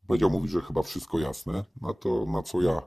Powiedział, mówi, że chyba wszystko jasne. Na to, na co ja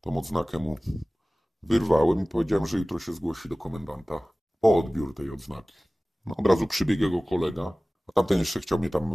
tą odznakę mu wyrwałem i powiedziałem, że jutro się zgłosi do komendanta po odbiór tej odznaki. No, od razu przybiegł jego kolega, a tamten jeszcze chciał mnie tam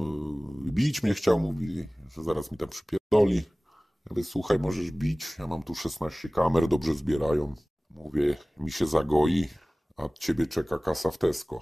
yy, bić, mnie chciał, mówi, że zaraz mi tam przypierdoli. Ja mówię, słuchaj, możesz bić, ja mam tu 16 kamer, dobrze zbierają. Mówię, mi się zagoi, a ciebie czeka kasa w Tesco.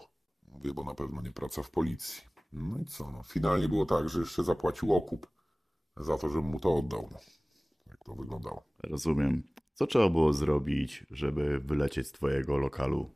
Mówię, bo na pewno nie praca w policji. No i co, no, finalnie było tak, że jeszcze zapłacił okup za to, żebym mu to oddał. No. Jak to wyglądało. Rozumiem. Co trzeba było zrobić, żeby wylecieć z twojego lokalu?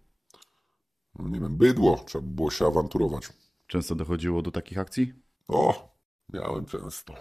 No, nie wiem, bydło, trzeba było się awanturować. Często dochodziło do takich akcji? O, miałem często.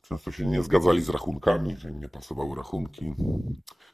Często się nie zgadzali z rachunkami, że im nie pasowały rachunki.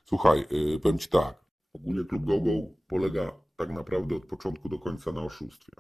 Słuchaj, yy, powiem ci tak. Ogólnie klub GoGo polega tak naprawdę od początku do końca na oszustwie.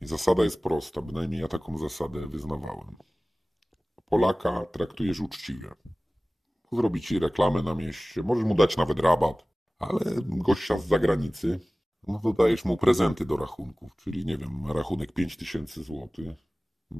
I zasada jest prosta, bynajmniej ja taką zasadę wyznawałem. Polaka traktujesz uczciwie. Zrobi ci reklamę na mieście, możesz mu dać nawet rabat, ale gościa z zagranicy, no to dajesz mu prezenty do rachunków, czyli nie wiem, rachunek 5000 zł,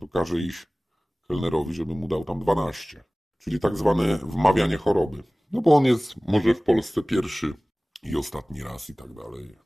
to każe iść kelnerowi, żeby mu dał tam 12. Czyli tak zwane wmawianie choroby. No bo on jest może w Polsce pierwszy i ostatni raz i tak dalej.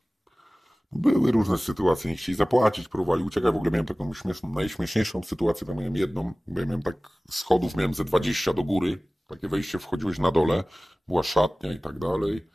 Były różne sytuacje, nie chcieli zapłacić, próbowali uciekać. W ogóle miałem taką śmieszną, najśmieszniejszą sytuację, tam miałem jedną, bo ja miałem tak schodów, miałem ze 20 do góry, takie wejście, wchodziłeś na dole, była szatnia i tak dalej,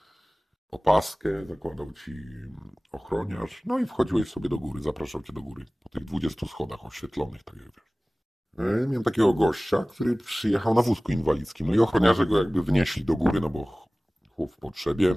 opaskę zakładał ci ochroniarz, no i wchodziłeś sobie do góry, zapraszał cię do góry, po tych 20 schodach oświetlonych, tak jak wiesz. E, Miałem takiego gościa, który przyjechał na wózku inwalidzkim, no i ochroniarze go jakby wnieśli do góry, no bo chłop w potrzebie,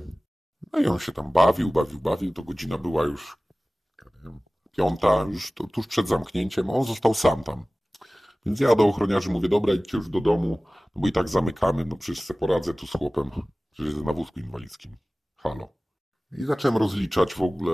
no i on się tam bawił, bawił, bawił, to godzina była już nie wiem, piąta, już to, tuż przed zamknięciem, on został sam tam. Więc ja do ochroniarzy mówię, dobra, idźcie już do domu, no bo i tak zamykamy, no przecież se poradzę tu z chłopem, przecież jest na wózku inwalidzkim. Halo. I zacząłem rozliczać w ogóle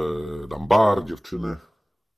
tam bar, dziewczyny,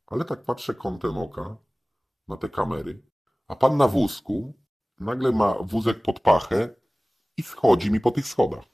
ale tak patrzę kątem oka na te kamery, a pan na wózku nagle ma wózek pod pachę i schodzi mi po tych schodach.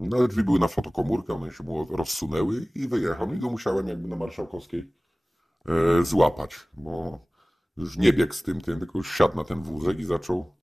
No drzwi były na fotokomórkę, one się mu rozsunęły i wyjechał. No I go musiałem jakby na Marszałkowskiej e, złapać, bo już nie biegł z tym, tym, tylko już siadł na ten wózek i zaczął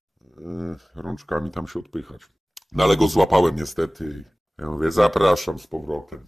e, rączkami tam się odpychać. No ale go złapałem niestety. Ja mówię, zapraszam z powrotem.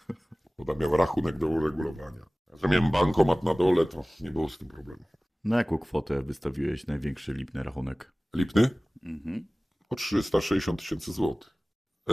Bo tam miał rachunek do uregulowania. Że miałem bankomat na dole, to nie było z tym problemu. Na jaką kwotę wystawiłeś największy lipny rachunek? Lipny? Mhm. O 360 tysięcy złotych.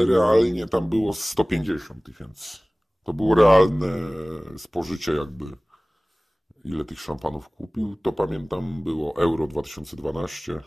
Realnie tam było 150 tysięcy. To było realne spożycie jakby. Ile tych szampanów kupił? To pamiętam było Euro 2012.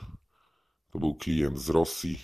To był klient z Rosji,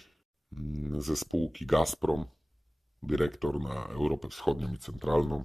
mm, ze spółki Gazprom. dyrektor na Europę Wschodnią i Centralną.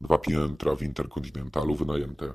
Dwa piętra w Interkontynentalu wynajęte.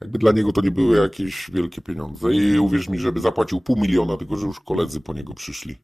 Jakby dla niego to nie były jakieś wielkie pieniądze i uwierz mi, żeby zapłacił pół miliona, tylko że już koledzy po niego przyszli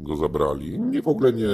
go zabrali. Nie w ogóle nie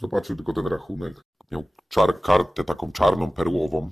zobaczył tylko ten rachunek. Miał czar, kartę taką czarną, perłową.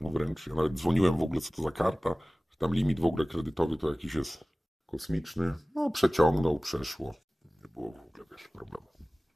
No wręcz, ja nawet dzwoniłem w ogóle, co to za karta. Tam limit w ogóle kredytowy to jakiś jest kosmiczny. No przeciągnął, przeszło. Nie było w ogóle wiesz, problemu.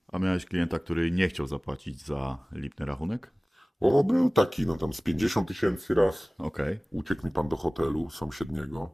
A miałeś klienta, który nie chciał zapłacić za lipny rachunek? O, był taki, no tam z 50 tysięcy raz. Okej. Uciekł mi pan do hotelu sąsiedniego,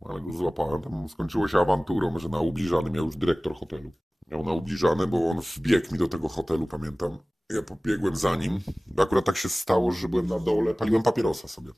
ale go złapałem. Tam skończyło się awanturą, że na ubliżany miał już dyrektor hotelu. Miał na ubliżane, bo on wbiegł mi do tego hotelu, pamiętam. Ja pobiegłem za nim. Akurat tak się stało, że byłem na dole. Paliłem papierosa sobie.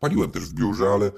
Paliłem też w biurze, ale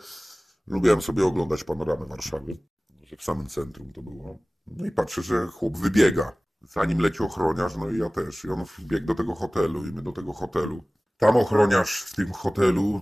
lubiłem sobie oglądać panoramę Warszawy. Że w samym centrum to było. No i patrzę, że chłop wybiega. Za nim leci ochroniarz, no i ja też. I on wbiegł do tego hotelu i my do tego hotelu. Tam ochroniarz w tym hotelu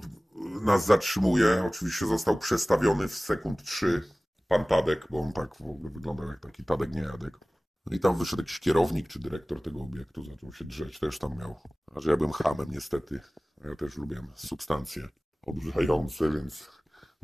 nas zatrzymuje. Oczywiście został przestawiony w sekund trzy pan Tadek, bo on tak w ogóle wyglądał jak taki Tadek Niejadek. No i tam wyszedł jakiś kierownik czy dyrektor tego obiektu, zaczął się drzeć, też tam miał. A że ja byłem hamem niestety, a ja też lubiłem substancje odurzające, więc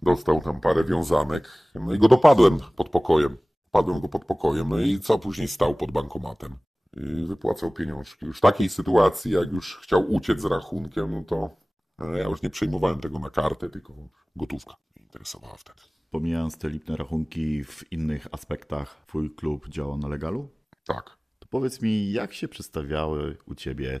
dostał tam parę wiązanek. No i go dopadłem pod pokojem. Padłem go pod pokojem, no i co później stał pod bankomatem. I wypłacał pieniążki. Już w takiej sytuacji, jak już chciał uciec z rachunkiem, no to e, ja już nie przejmowałem tego na kartę, tylko gotówka mnie interesowała wtedy. Pomijając te lipne rachunki w innych aspektach, twój klub działa na legalu? Tak. To powiedz mi, jak się przedstawiały u ciebie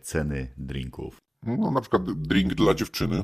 ceny drinków? No na przykład drink dla dziewczyny.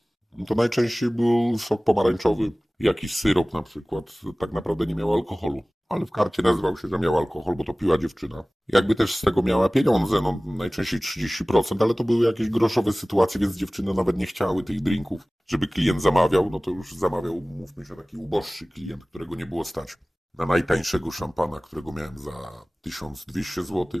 No to najczęściej był sok pomarańczowy. Jakiś syrop na przykład. Tak naprawdę nie miał alkoholu. Ale w karcie nazywał się, że miał alkohol, bo to piła dziewczyna. Jakby też z tego miała pieniądze, no najczęściej 30%, ale to były jakieś groszowe sytuacje, więc dziewczyny nawet nie chciały tych drinków, żeby klient zamawiał. No to już zamawiał, mówmy się, taki uboższy klient, którego nie było stać. Na najtańszego szampana, którego miałem za 1200 zł,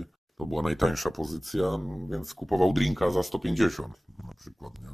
to była najtańsza pozycja, więc kupował drinka za 150 na przykład. Nie?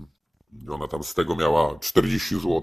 I ona tam z tego miała 40 zł.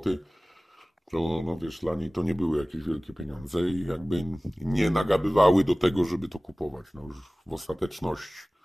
To, no wiesz, dla niej to nie były jakieś wielkie pieniądze i jakby nie nagabywały do tego, żeby to kupować. No już w ostateczności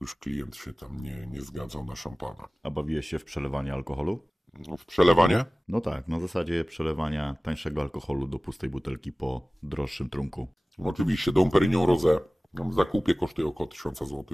już klient się tam nie, nie zgadzał na szampana. A bawiłeś się w przelewanie alkoholu? No, w przelewanie? No tak, na zasadzie przelewania tańszego alkoholu do pustej butelki po droższym trunku. Oczywiście, Dom Perignon Rosé w zakupie kosztuje około 1000 zł.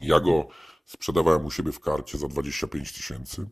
Ja go sprzedawałem u siebie w karcie za 25 tysięcy.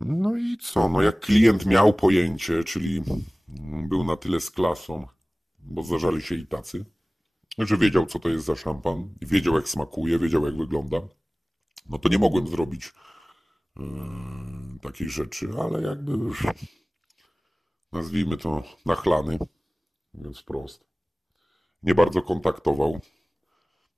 No i co? No jak klient miał pojęcie, czyli był na tyle z klasą, bo zdarzali się i tacy, że wiedział, co to jest za szampan, wiedział, jak smakuje, wiedział, jak wygląda, no to nie mogłem zrobić yy, takiej rzeczy, ale jakby już nazwijmy to nachlany, więc wprost. Nie bardzo kontaktował.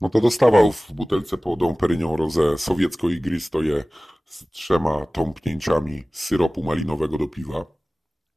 No to dostawał w butelce po Dom Perignon Rosé sowiecko-igristoje z trzema tąpnięciami syropu malinowego do piwa,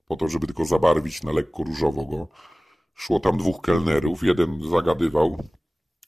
po to, żeby tylko zabarwić na lekko różowo go. Szło tam dwóch kelnerów, jeden zagadywał.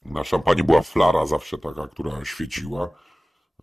Na szampanie była flara zawsze taka, która świeciła,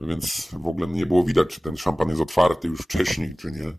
więc w ogóle nie było widać, czy ten szampan jest otwarty już wcześniej, czy nie.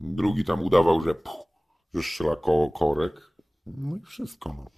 Drugi tam udawał, że, puh, że strzela koło korek. No i wszystko. No.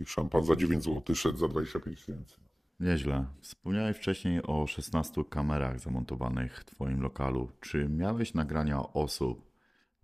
I szampan za 9 zł szedł za 25 tysięcy. Nieźle. Wspomniałeś wcześniej o 16 kamerach zamontowanych w Twoim lokalu. Czy miałeś nagrania osób,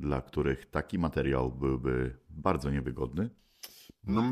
dla których taki materiał byłby bardzo niewygodny? No,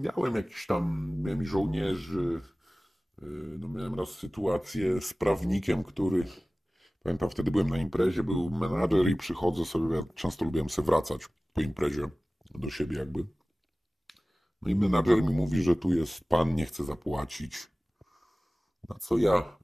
miałem jakiś tam, miałem żołnierzy. yy, No, miałem raz sytuację z prawnikiem, który, pamiętam, wtedy byłem na imprezie, był menadżer i przychodzę sobie, ja często lubiłem sobie wracać po imprezie do siebie jakby. No i menadżer mi mówi, że tu jest pan, nie chce zapłacić. Na co ja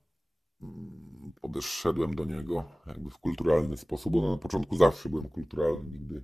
mm, podeszedłem do niego jakby w kulturalny sposób, bo na początku zawsze byłem kulturalny, nigdy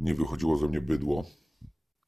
nie wychodziło ze mnie bydło.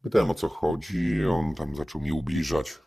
Pytałem o co chodzi, on tam zaczął mi ubliżać.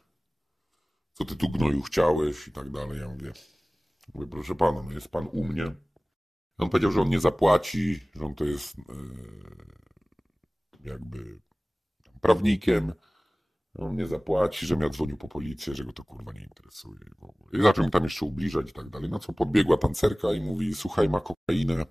Co ty tu gnoju chciałeś i tak dalej. Ja mówię, mówię proszę pana, no jest pan u mnie. On powiedział, że on nie zapłaci, że on to jest e, jakby prawnikiem. On nie zapłaci, że ja dzwonił po policję, że go to kurwa nie interesuje. I zaczął mi tam jeszcze ubliżać i tak dalej. Na co podbiegła tancerka i mówi, słuchaj, ma kokainę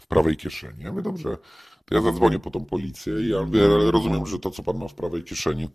w prawej kieszeni. Ja mówię, dobrze, to ja zadzwonię po tą policję i ja mówię, rozumiem, że to, co pan ma w prawej kieszeni,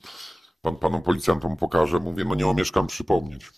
pan panom policjantom pokaże. Mówię, no nie omieszkam przypomnieć.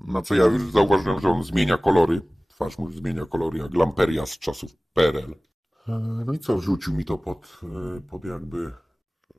Na co ja już zauważyłem, że on zmienia kolory. Twarz mu zmienia kolory, jak lamperia z czasów PRL. E, No i co, wrzucił mi to pod, e, pod jakby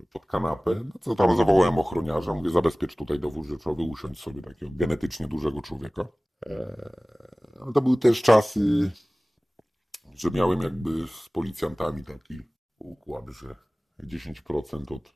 pod kanapę. No co tam zawołałem ochroniarza, mówię, zabezpiecz tutaj dowód rzeczowy, usiądź sobie takiego genetycznie dużego człowieka. Eee, ale to były też czasy, że miałem jakby z policjantami taki układ, że 10% od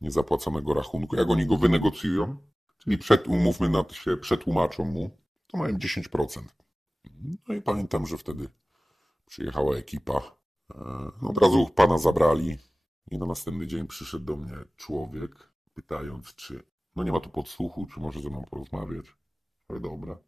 niezapłaconego rachunku, jak oni go wynegocjują, czyli przed, umówmy na się, przetłumaczą mu, to mają 10%. No i pamiętam, że wtedy przyjechała ekipa, no od razu pana zabrali i na następny dzień przyszedł do mnie człowiek, pytając, czy no nie ma tu podsłuchu, czy może ze mną porozmawiać. Ale dobra.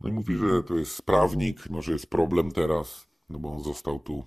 No i mówi, że to jest sprawnik, no że jest problem teraz, no bo on został tu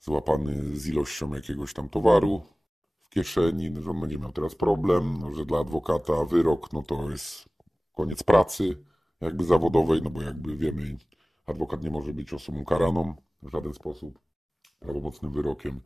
złapany z ilością jakiegoś tam towaru w kieszeni, no, że on będzie miał teraz problem, no, że dla adwokata wyrok, no to jest koniec pracy jakby zawodowej, no bo jakby wiemy, adwokat nie może być osobą karaną w żaden sposób prawomocnym wyrokiem.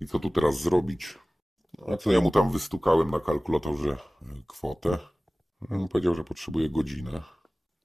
I co tu teraz zrobić? A co ja mu tam wystukałem na kalkulatorze e, kwotę? On powiedział, że potrzebuje godzinę.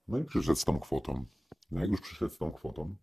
No i przyszedł z tą kwotą. No jak już przyszedł z tą kwotą,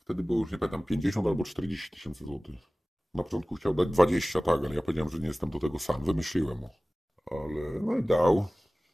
wtedy było już nie pamiętam 50 albo 40 tysięcy złotych. Na początku chciał dać 20, tak, ale ja powiedziałem, że nie jestem do tego sam. Wymyśliłem mu. Ale no i dał.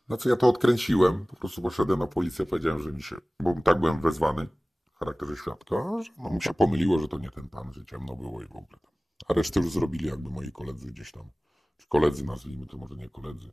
Na co ja to odkręciłem. Po prostu poszedłem na policję, powiedziałem, że mi się, bo tak byłem wezwany w charakterze świadka, że no mu się pomyliło, że to nie ten pan, że ciemno było i w ogóle. A resztę już zrobili jakby moi koledzy gdzieś tam. Czy koledzy nazwijmy to, może nie koledzy.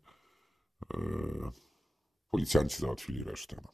Eee, policjanci załatwili resztę. No.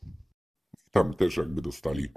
I tam też jakby dostali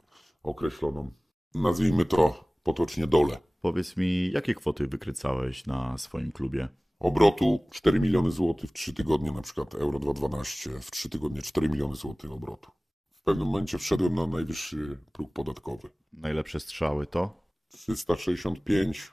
określoną, nazwijmy to potocznie dolę. Powiedz mi, jakie kwoty wykrycałeś na swoim klubie? Obrotu 4 miliony złotych w 3 tygodnie, na przykład Euro 212, w 3 tygodnie 4 miliony złotych obrotu. W pewnym momencie wszedłem na najwyższy próg podatkowy. Najlepsze strzały to? 365,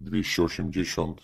280,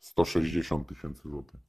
160 tysięcy złotych.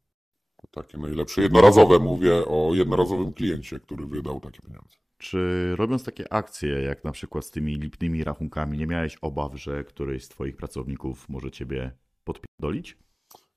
Takie najlepsze. Jednorazowe mówię o jednorazowym kliencie, który wydał takie pieniądze. Czy robiąc takie akcje, jak na przykład z tymi lipnymi rachunkami, nie miałeś obaw, że któryś z twoich pracowników może ciebie podpierdolić?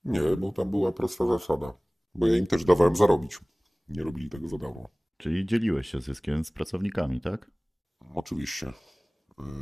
Nie, bo tam była prosta zasada. Bo ja im też dawałem zarobić. Nie robili tego za darmo. Czyli dzieliłeś się zyskiem z pracownikami, tak? Oczywiście.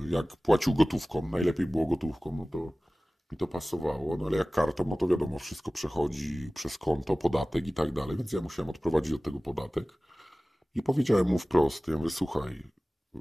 Jak płacił gotówką, najlepiej było gotówką, no to mi to pasowało. No ale jak kartą, no to wiadomo, wszystko przechodzi przez konto, podatek i tak dalej. Więc ja musiałem odprowadzić od tego podatek. I powiedziałem mu wprost, ja mówię, słuchaj, y,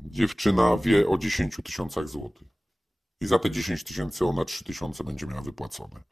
dziewczyna wie o 10 tysiącach złotych. I za te 10 tysięcy ona 3 tysiące będzie miała wypłacone.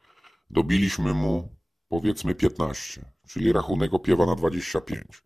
Dobiliśmy mu powiedzmy 15, czyli rachunek opiewa na 25,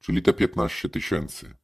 czyli te 15 tysięcy.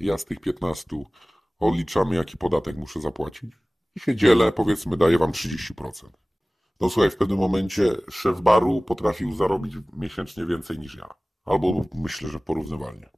Ja z tych 15 odliczamy, jaki podatek muszę zapłacić się dzielę, powiedzmy, daję wam 30%. No słuchaj, w pewnym momencie szef baru potrafił zarobić miesięcznie więcej niż ja. Albo myślę, że porównywalnie.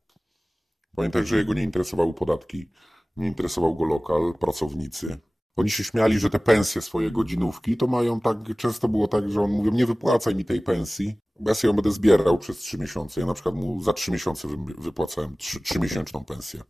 Pamiętaj, że jego nie interesowały podatki, nie interesował go lokal, pracownicy. Oni się śmiali, że te pensje swoje godzinówki to mają tak, często było tak, że on mówił, nie wypłacaj mi tej pensji, bo ja sobie ją będę zbierał przez trzy miesiące. Ja na przykład mu za trzy miesiące wy- wypłacałem trzy- trzymiesięczną pensję.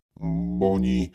Bo oni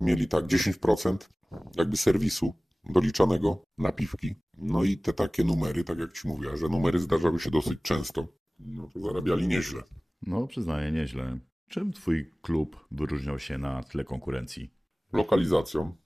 mieli tak 10% jakby serwisu doliczanego na piwki. No i te takie numery, tak jak ci mówię, że numery zdarzały się dosyć często. No to zarabiali nieźle. No, przyznaję, nieźle. Czym twój klub wyróżniał się na tle konkurencji? lokalizacją.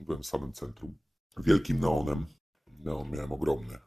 Byłem w samym centrum. Wielkim neonem. Neon miałem ogromny,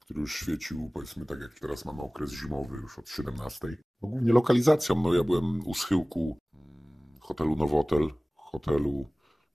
który już świecił, powiedzmy tak jak teraz mamy okres zimowy, już od 17. No, głównie lokalizacją. No ja byłem u schyłku mm, hotelu Nowotel, hotelu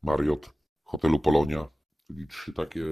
Marriott, hotelu Polonia, czyli trzy takie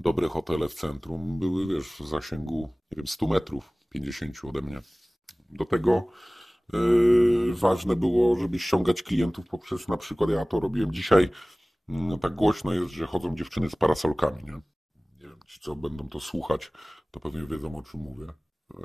dobre hotele w centrum. Były, wiesz, w zasięgu, nie wiem, 100 metrów, 50 ode mnie. Do tego Yy, ważne było, żeby ściągać klientów poprzez na przykład, ja to robiłem dzisiaj, no, tak głośno jest, że chodzą dziewczyny z parasolkami, nie? Nie wiem, ci co będą to słuchać, to pewnie wiedzą o czym mówię.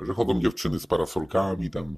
Że chodzą dziewczyny z parasolkami, tam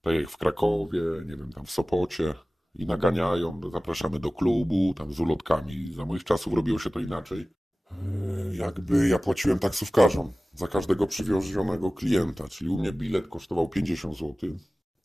tak jak w Krakowie, nie wiem, tam w Sopocie i naganiają, zapraszamy do klubu, tam z ulotkami. Za moich czasów robiło się to inaczej. Yy, Jakby ja płaciłem taksówkarzom za każdego przywiozionego klienta, czyli u mnie bilet kosztował 50 zł.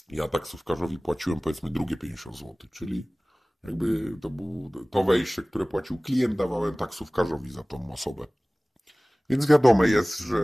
Ja taksówkarzowi płaciłem powiedzmy drugie 50 zł, czyli jakby to było to wejście, które płacił klient, dawałem taksówkarzowi za tą osobę. Więc wiadome jest, że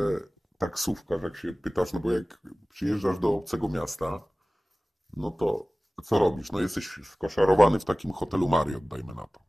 taksówkarz, jak się pytasz, no bo jak przyjeżdżasz do obcego miasta, no to co robisz? No jesteś skoszarowany w takim hotelu Marriott, dajmy na to.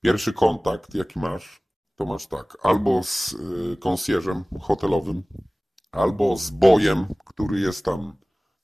Pierwszy kontakt, jaki masz, to masz tak, albo z y, konsjerzem hotelowym, albo z bojem, który jest tam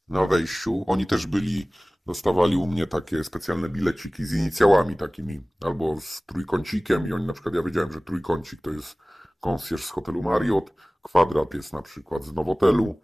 na wejściu. Oni też byli, dostawali u mnie takie specjalne bileciki z inicjałami takimi, albo z trójkącikiem i oni na przykład, ja wiedziałem, że trójkącik to jest konsjerz z hotelu Marriott, kwadrat jest na przykład z Nowotelu,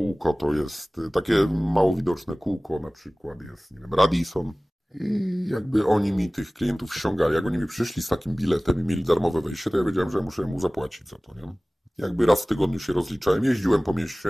kółko to jest y, takie mało widoczne kółko, na przykład jest, nie wiem, Radisson. I jakby oni mi tych klientów ściągali. Jak oni mi przyszli z takim biletem i mieli darmowe wejście, to ja wiedziałem, że muszę mu zapłacić za to, nie? Jakby raz w tygodniu się rozliczałem, jeździłem po mieście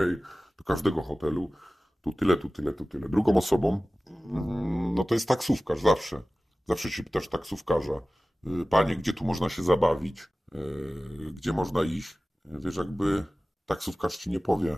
do każdego hotelu, tu tyle, tu tyle, tu tyle. Drugą osobą, mm, no to jest taksówkarz zawsze. Zawsze się pytasz taksówkarza, y, panie, gdzie tu można się zabawić, y, gdzie można iść. Wiesz, jakby taksówkarz ci nie powie,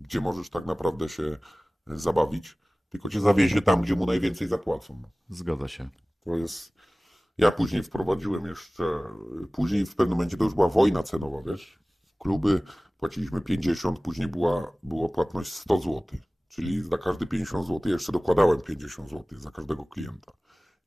gdzie możesz tak naprawdę się zabawić, tylko cię zawiezie tam, gdzie mu najwięcej zapłacą. Zgadza się. To jest. Ja później wprowadziłem jeszcze. Później w pewnym momencie to już była wojna cenowa, wiesz? Kluby płaciliśmy 50, później była, była płatność 100 zł. Czyli za każdy 50 zł jeszcze dokładałem 50 zł za każdego klienta.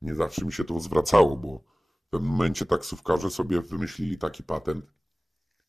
Nie zawsze mi się to zwracało, bo w pewnym momencie taksówkarze sobie wymyślili taki patent,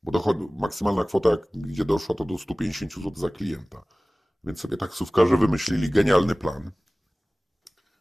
bo dochod, maksymalna kwota, gdzie doszła, to do 150 zł za klienta. Więc sobie taksówkarze wymyślili genialny plan,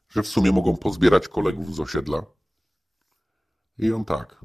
że w sumie mogą pozbierać kolegów z osiedla. I on tak,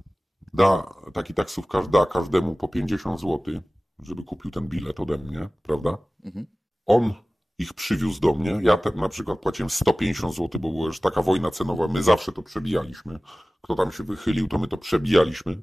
da, taki taksówkarz da każdemu po 50 zł, żeby kupił ten bilet ode mnie, prawda? Mhm. On ich przywiózł do mnie. Ja te, na przykład płaciłem 150 zł, bo była już taka wojna cenowa. My zawsze to przebijaliśmy. Kto tam się wychylił, to my to przebijaliśmy.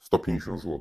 150 zł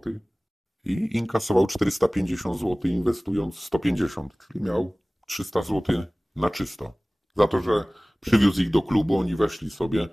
i inkasował 450 zł, inwestując 150, czyli miał 300 zł na czysto. Za to, że przywiózł ich do klubu, oni weszli sobie,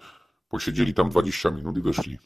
posiedzieli tam 20 minut i wyszli.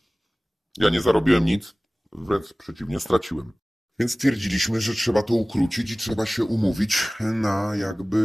Ja nie zarobiłem nic, wręcz przeciwnie, straciłem. Więc stwierdziliśmy, że trzeba to ukrócić i trzeba się umówić na jakby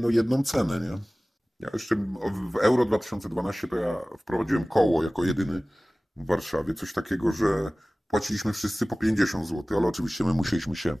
no jedną cenę, nie? Ja jeszcze w Euro 2012 to ja wprowadziłem koło jako jedyny w Warszawie. Coś takiego, że płaciliśmy wszyscy po 50 zł, ale oczywiście my musieliśmy się e,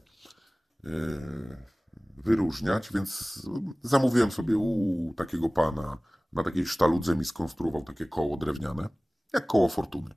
wyróżniać, więc zamówiłem sobie u takiego pana na takiej sztaludze mi skonstruował takie koło drewniane, jak koło fortuny.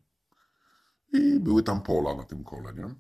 I były tam pola na tym kole, nie?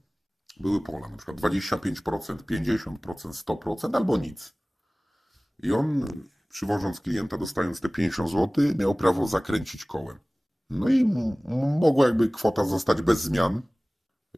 Były pola, na przykład 25%, 50%, 100% albo nic. I on, przywożąc klienta, dostając te 50 zł, miał prawo zakręcić kołem. No i mogła jakby kwota zostać bez zmian,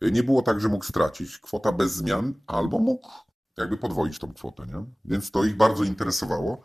nie było tak, że mógł stracić kwota bez zmian, albo mógł jakby podwoić tą kwotę, nie? Więc to ich bardzo interesowało.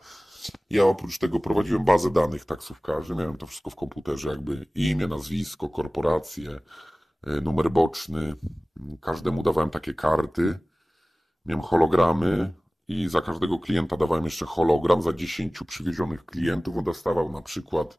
Ja oprócz tego prowadziłem bazę danych taksówkarzy, miałem to wszystko w komputerze, jakby imię, nazwisko, korporacje, e, numer boczny. Każdemu dawałem takie karty, miałem hologramy i za każdego klienta dawałem jeszcze hologram za 10 przywiezionych klientów. On dostawał na przykład,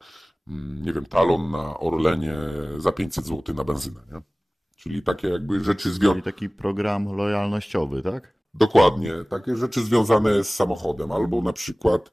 mm, nie wiem, talon na Orlenie za 500 zł na benzynę, nie? Czyli takie jakby rzeczy związane. Czyli taki program lojalnościowy, tak? Dokładnie, takie rzeczy związane z samochodem, albo na przykład,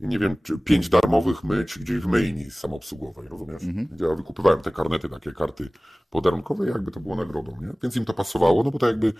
nie wiem, czy pięć darmowych myć gdzieś w myjni samoobsługowej, rozumiesz? Mhm. Ja wykupywałem te karnety, takie karty podarunkowe, jakby to było nagrodą, nie? Więc im to pasowało, no bo to jakby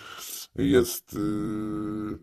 jest yy,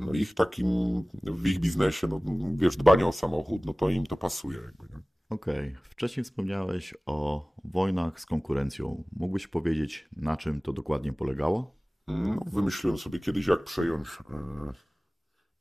no ich takim, w ich biznesie, no wiesz, dbanie o samochód, no to im to pasuje jakby? Okej. Wcześniej wspomniałeś o wojnach z konkurencją. Mógłbyś powiedzieć, na czym to dokładnie polegało? No, wymyśliłem sobie kiedyś, jak przejąć e,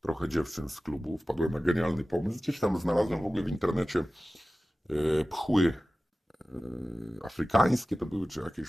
trochę dziewczyn z klubu. Wpadłem na genialny pomysł. Gdzieś tam znalazłem w ogóle w internecie e, pchły e, afrykańskie to były, czy jakieś...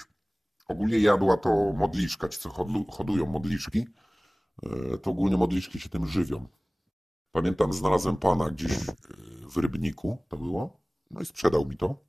Ogólnie ja była to modliszka, ci co hodują modliszki, e, to ogólnie modliszki się tym żywią. Pamiętam, znalazłem pana gdzieś w Rybniku, to było, no i sprzedał mi to,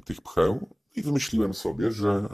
tych pcheł i wymyśliłem sobie, że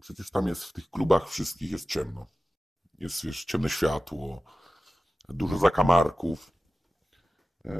przecież tam jest w tych klubach wszystkich jest ciemno. Jest wiesz, ciemne światło, dużo zakamarków. E,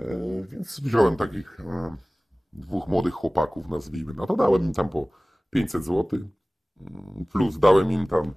więc wziąłem takich e, dwóch młodych chłopaków, nazwijmy. No to dałem im tam po 500 zł, mm, plus dałem im tam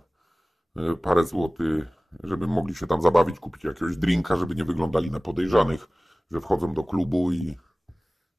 e, parę złotych, żeby mogli się tam zabawić, kupić jakiegoś drinka, żeby nie wyglądali na podejrzanych, że wchodzą do klubu i,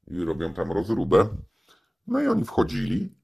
i robią tam rozróbę. No i oni wchodzili,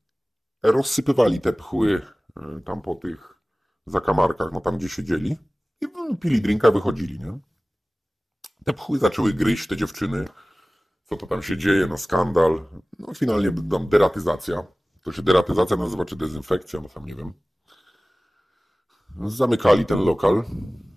rozsypywali te pchły e, tam po tych zakamarkach, no tam gdzie siedzieli i pili drinka, wychodzili, nie? Te pchły zaczęły gryźć te dziewczyny. Co to tam się dzieje? No skandal. No finalnie tam deratyzacja. To się deratyzacja nazywa, czy dezynfekcja, no sam nie wiem. Zamykali ten lokal,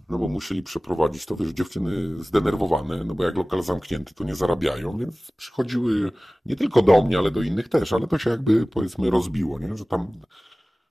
no bo musieli przeprowadzić to, wiesz, dziewczyny zdenerwowane, no bo jak lokal zamknięty, to nie zarabiają, więc przychodziły nie tylko do mnie, ale do innych też, ale to się jakby, powiedzmy, rozbiło, nie? Że tam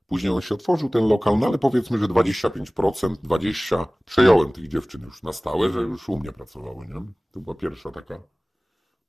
później on się otworzył, ten lokal, no ale powiedzmy, że 25%, 20% przejąłem tych dziewczyn już na stałe, że już u mnie pracowały, nie? To była pierwsza taka,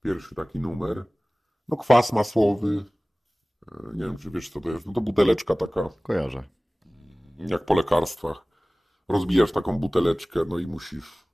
pierwszy taki numer. No kwas masłowy, e, nie wiem, czy wiesz, co to jest, no to buteleczka taka, Kojarzę. jak po lekarstwach. Rozbijasz taką buteleczkę, no i musisz,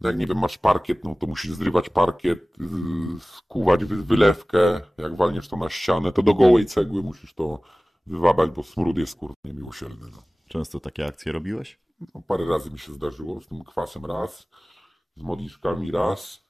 no jak nie wiem, masz parkiet, no to musisz zrywać parkiet, yy, skuwać wy- wylewkę, jak walniesz to na ścianę, to do gołej cegły musisz to wywabać, bo smród jest kurde niemiłosierny. No. Często takie akcje robiłeś? No, parę razy mi się zdarzyło, z tym kwasem raz, z modliszkami raz,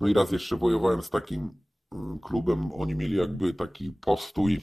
no i raz jeszcze wojowałem z takim mm, klubem, oni mieli jakby taki postój,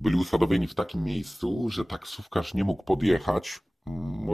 byli usadowieni w takim miejscu, że taksówkarz nie mógł podjechać,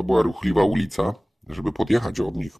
była ruchliwa ulica, żeby podjechać od nich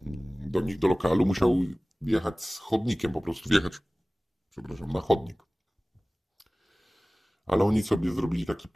mm, do nich do lokalu, musiał jechać z chodnikiem, po prostu wjechać, przepraszam, na chodnik. Ale oni sobie zrobili taki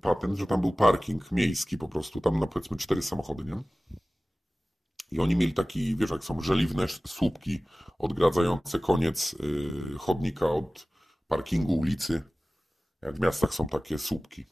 patent, że tam był parking miejski po prostu, tam na powiedzmy cztery samochody, nie? I oni mieli taki, wiesz, jak są żeliwne słupki odgradzające koniec y, chodnika od parkingu ulicy. Jak w miastach są takie słupki.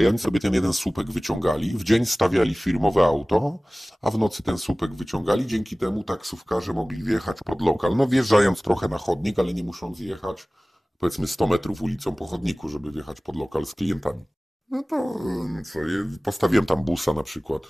I oni sobie ten jeden słupek wyciągali, w dzień stawiali firmowe auto, a w nocy ten słupek wyciągali. Dzięki temu taksówkarze mogli wjechać pod lokal. No wjeżdżając trochę na chodnik, ale nie musząc jechać powiedzmy 100 metrów ulicą po chodniku, żeby wjechać pod lokal z klientami. No to y, co, postawiłem tam busa na przykład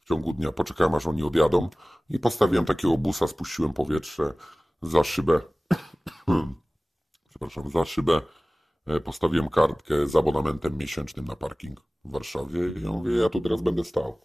w ciągu dnia, poczekałem aż oni odjadą i postawiłem takiego busa, spuściłem powietrze za szybę, przepraszam, za szybę, postawiłem kartkę z abonamentem miesięcznym na parking w Warszawie i ja mówię, ja tu teraz będę stał.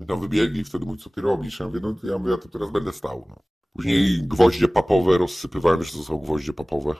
I tam wybiegli, wtedy mówię, co ty robisz? Ja mówię, no ja mówię, ja tu teraz będę stał. No. Później gwoździe papowe rozsypywałem, wiesz co są gwoździe papowe?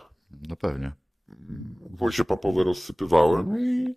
No pewnie. gwoździe papowe rozsypywałem i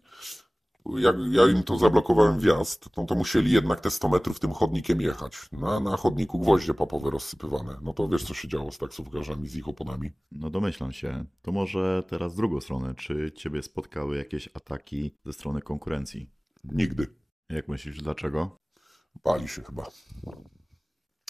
jak ja im to zablokowałem wjazd, no to musieli jednak te 100 metrów tym chodnikiem jechać. Na, na chodniku gwoździe papowe rozsypywane. No to wiesz, co się działo z taksówkarzami, z ich oponami? No domyślam się. To może teraz drugą stronę. Czy ciebie spotkały jakieś ataki ze strony konkurencji? Nigdy. Jak myślisz, dlaczego? Bali się chyba.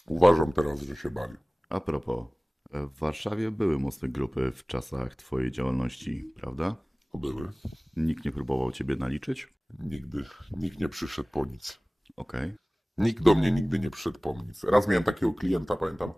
Uważam teraz, że się bali. A propos, w Warszawie były mocne grupy w czasach twojej działalności, prawda? Były. Nikt nie próbował ciebie naliczyć? Nigdy. Nikt nie przyszedł po nic. Okej. Nikt do mnie nigdy nie przyszedł po nic. Raz miałem takiego klienta, pamiętam.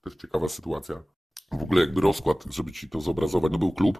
To jest ciekawa sytuacja. W ogóle jakby rozkład, żeby ci to zobrazować. No był klub.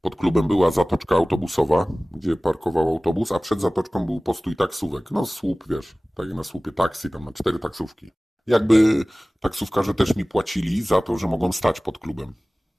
Pod klubem była zatoczka autobusowa, gdzie parkował autobus, a przed zatoczką był postój taksówek. No słup, wiesz, tak na słupie taksy, tam na cztery taksówki. Jakby taksówkarze też mi płacili za to, że mogą stać pod klubem.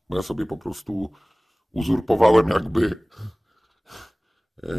Bo ja sobie po prostu uzurpowałem jakby, e,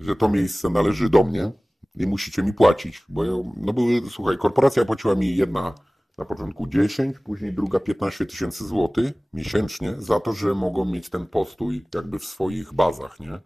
że to miejsce należy do mnie i musicie mi płacić. Bo ja, no były, słuchaj, korporacja płaciła mi jedna na początku 10, później druga 15 tysięcy złotych miesięcznie za to, że mogą mieć ten postój jakby w swoich bazach, nie?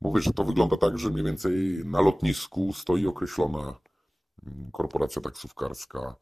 Mówię, że to wygląda tak, że mniej więcej na lotnisku stoi określona korporacja taksówkarska,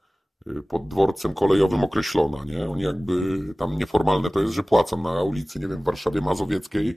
pod dworcem kolejowym określona, nie? Oni jakby tam nieformalne to jest, że płacą na ulicy, nie wiem, w Warszawie Mazowieckiej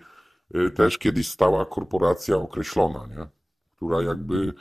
y, też kiedyś stała korporacja określona, nie? Która jakby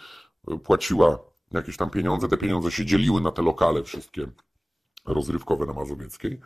y, płaciła jakieś tam pieniądze, te pieniądze się dzieliły na te lokale wszystkie rozrywkowe na Mazowieckiej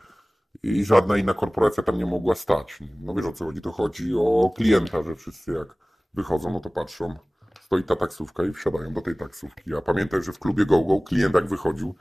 i żadna inna korporacja tam nie mogła stać. No wiesz o co chodzi, to chodzi o klienta, że wszyscy jak wychodzą, no to patrzą, stoi ta taksówka i wsiadają do tej taksówki. A pamiętaj, że w klubie GoGo klient jak wychodził,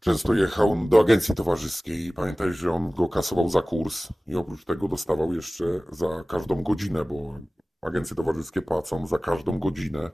często jechał do agencji towarzyskiej i pamiętaj, że on go kasował za kurs i oprócz tego dostawał jeszcze za każdą godzinę, bo agencje towarzyskie płacą za każdą godzinę.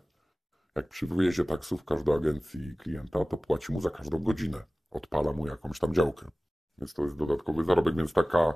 Jak przy wyjeździe taksówkarz do agencji klienta, to płaci mu za każdą godzinę. Odpala mu jakąś tam działkę. Więc to jest dodatkowy zarobek, więc taka,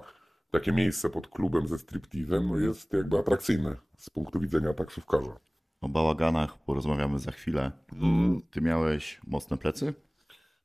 takie miejsce pod klubem ze striptizem no jest jakby atrakcyjne z punktu widzenia taksówkarza. O bałaganach porozmawiamy za chwilę. Mm, Ty miałeś mocne plecy?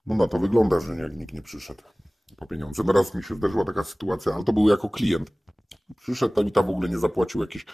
No na to wygląda, że jak nikt nie przyszedł po pieniądze. No raz mi się zdarzyła taka sytuacja, ale to był jako klient. Przyszedł tam i tam w ogóle nie zapłacił jakieś...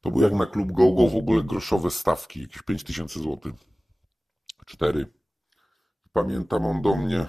To był jak na klub GoGo w ogóle groszowe stawki, jakieś 5000 zł. cztery. Pamiętam on do mnie,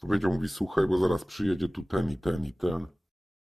powiedział, mówi, słuchaj, bo zaraz przyjedzie tu ten i ten i ten.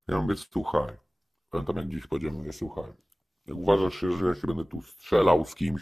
Ja mówię, słuchaj. Pamiętam jak dziś powiedziałem, mówię, słuchaj. Jak uważasz że ja się będę tu strzelał z kimś,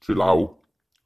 czy lał,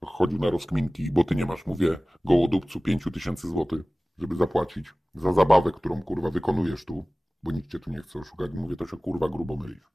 chodził na rozkminki, bo ty nie masz, mówię, gołodupcu pięciu tysięcy złotych, żeby zapłacić za zabawę, którą kurwa wykonujesz tu, bo nikt cię tu nie chce oszukać. Mówię, to się kurwa grubo mylisz.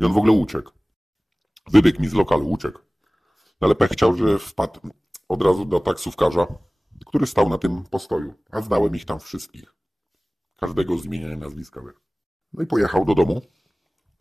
I on w ogóle uciekł. Wybiegł mi z lokalu, uciekł. No ale pech chciał, że wpadł od razu do taksówkarza, który stał na tym postoju, a znałem ich tam wszystkich. Każdego z imienia i nazwiska. No i pojechał do domu.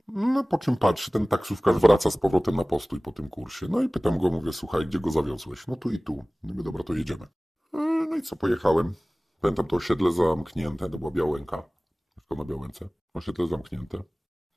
No po czym patrzy, ten taksówkarz wraca z powrotem na postój po tym kursie. No i pytam go, mówię, słuchaj, gdzie go zawiozłeś? No tu i tu. No mówię, dobra, to jedziemy. E, No i co, pojechałem. Pamiętam to osiedle zamknięte, to była Białęka. Wszystko na Białęce. Osiedle zamknięte.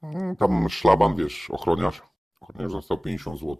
Mm, Tam szlaban, wiesz, ochroniarz. Ochroniarz dostał 50 zł.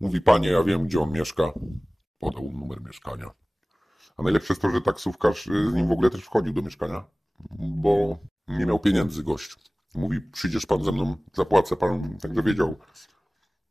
Mówi, panie, ja wiem, gdzie on mieszka. Podał numer mieszkania. A najlepsze jest to, że taksówkarz y, z nim w ogóle też wchodził do mieszkania, bo nie miał pieniędzy gość. Mówi, przyjdziesz pan ze mną, zapłacę pan, także wiedział.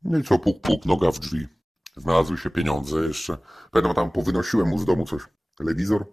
No i co, puk, puk, noga w drzwi. Znalazły się pieniądze jeszcze. Pamiętam, tam powynosiłem mu z domu coś. Telewizor.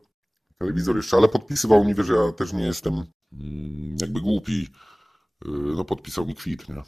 Telewizor jeszcze, ale podpisywał mi, że ja też nie jestem mm, jakby głupi. Y, No podpisał mi kwit, nie?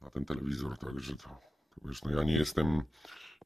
Na ten telewizor, także to, to wiesz, no ja nie jestem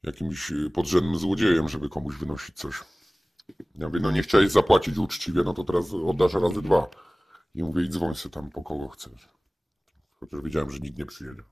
jakimś y, podrzędnym złodziejem, żeby komuś wynosić coś. Ja mówię, no nie chciałeś zapłacić uczciwie, no to teraz oddasz razy dwa. I mówię, i dzwoń sobie tam po kogo chcesz. Chociaż wiedziałem, że nikt nie przyjedzie.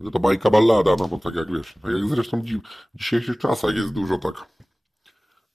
Że to bajka ballada, no bo tak jak wiesz, tak jak zresztą w dzisiejszych czasach jest dużo tak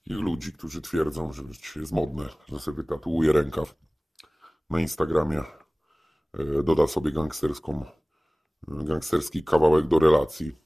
takich ludzi, którzy twierdzą, że jest modne, że sobie wytatuuje rękaw na Instagramie, e, doda sobie gangsterską, gangsterski kawałek do relacji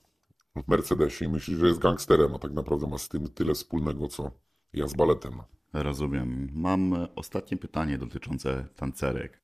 w Mercedesie i myśli, że jest gangsterem, a tak naprawdę ma z tym tyle wspólnego, co ja z baletem. Rozumiem. Mam ostatnie pytanie dotyczące tancerek.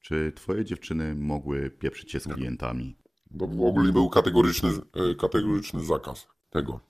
Czy twoje dziewczyny mogły pieprzyć się z klientami? To w ogóle był kategoryczny, e, kategoryczny zakaz tego.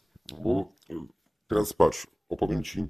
Bo e, teraz patrz, opowiem ci,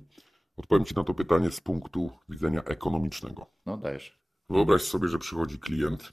odpowiem ci na to pytanie z punktu widzenia ekonomicznego. No dajesz. Wyobraź sobie, że przychodzi klient,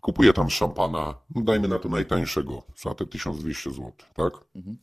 kupuje tam szampana, no dajmy na to najtańszego, za te 1200 zł, tak?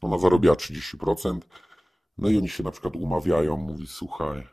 Ona zarobiła 30%, no i oni się na przykład umawiają, mówi, słuchaj,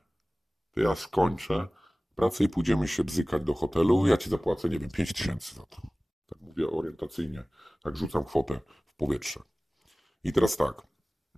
to ja skończę pracę i pójdziemy się bzykać do hotelu, ja ci zapłacę, nie wiem, 5000 za to. Tak mówię orientacyjnie, tak rzucam kwotę w powietrze. I teraz tak,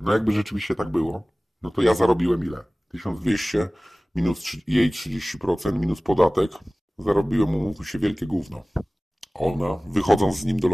no jakby rzeczywiście tak było, no to ja zarobiłem ile? 1200 minus jej 30% minus podatek, zarobiłem mu się wielkie gówno. Ona, wychodząc z nim do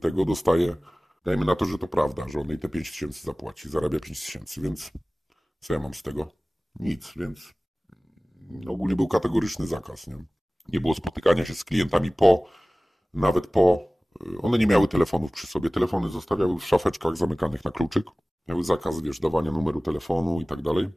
tego, dostaje, dajmy na to, że to prawda, że on jej te 5000 zapłaci, zarabia 5000, więc co ja mam z tego? Nic, więc ogólnie był kategoryczny zakaz, nie? Nie było spotykania się z klientami po, nawet po, one nie miały telefonów przy sobie, telefony zostawiały w szafeczkach zamykanych na kluczyk, miały zakaz, wiesz, dawania numeru telefonu i tak dalej.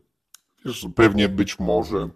Wiesz, pewnie być może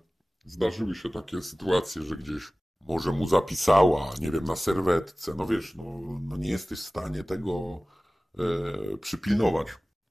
zdarzyły się takie sytuacje, że gdzieś może mu zapisała, nie wiem, na serwetce, no wiesz, no, no nie jesteś w stanie tego przypilnować.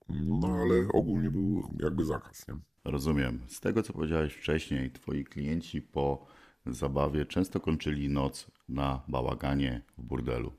No ale ogólnie był jakby zakaz, nie? Rozumiem. Z tego, co powiedziałeś wcześniej, twoi klienci po zabawie często kończyli noc na bałaganie w burdelu.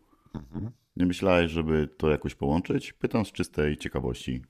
Nie myślałeś, żeby to jakoś połączyć? Pytam z czystej ciekawości.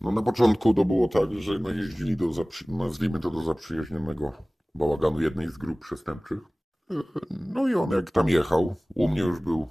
No na początku to było tak, że no jeździli do, nazwijmy to do zaprzyjaźnionego bałaganu jednej z grup przestępczych. E, No i on jak tam jechał, u mnie już był,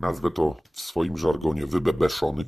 nazwę to w swoim żargonie, wybebeszony.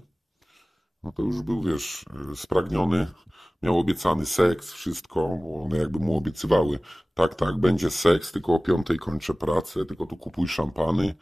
No to już był, wiesz, e, spragniony, miał obiecany seks, wszystko, bo one jakby mu obiecywały. Tak, tak, będzie seks, tylko o piątej kończę pracę, tylko tu kupuj szampany.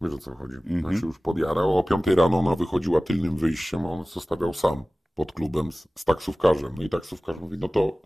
Wiesz o co chodzi. No się już podjarał, o piątej rano ona wychodziła tylnym wyjściem, a on zostawiał sam pod klubem z, z taksówkarzem. No i taksówkarz mówi, no to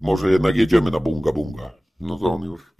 może jednak jedziemy na bunga bunga. No to on już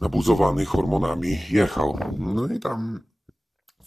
nabuzowany hormonami jechał. No i tam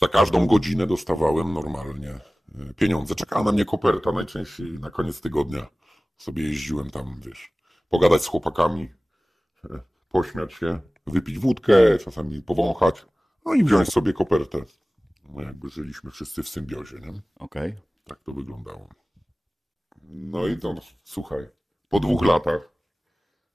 za każdą godzinę dostawałem normalnie e, pieniądze. Czekała na mnie koperta najczęściej na koniec tygodnia. Sobie jeździłem tam, wiesz, pogadać z chłopakami, e, pośmiać się, wypić wódkę, czasami powąchać, no i wziąć sobie kopertę. No jakby żyliśmy wszyscy w symbiozie, nie? Okej. Tak to wyglądało. No i to, słuchaj, po dwóch latach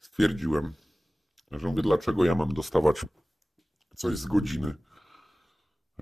stwierdziłem, że mówię, dlaczego ja mam dostawać coś z godziny,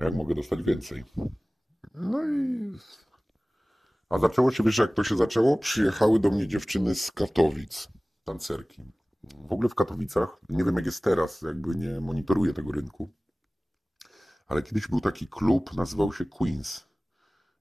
jak mogę dostać więcej. No i A zaczęło się, wiesz jak to się zaczęło? Przyjechały do mnie dziewczyny z Katowic, tancerki. W ogóle w Katowicach, nie wiem jak jest teraz, jakby nie monitoruję tego rynku, ale kiedyś był taki klub, nazywał się Queens.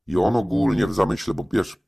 I on ogólnie w zamyśle, bo wiesz,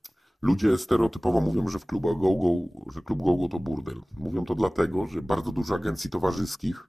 ludzie stereotypowo mówią, że w klubach go-go, że klub go-go to burdel. Mówią to dlatego, że bardzo dużo agencji towarzyskich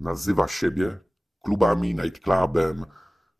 nazywa siebie klubami, nightclubem,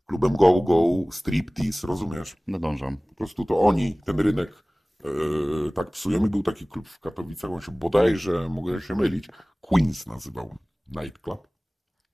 klubem go-go, striptease, rozumiesz? Nadążam. Po prostu to oni ten rynek e, tak psują. I był taki klub w Katowicach, on się bodajże, mogę się mylić, Queens nazywał nightclub.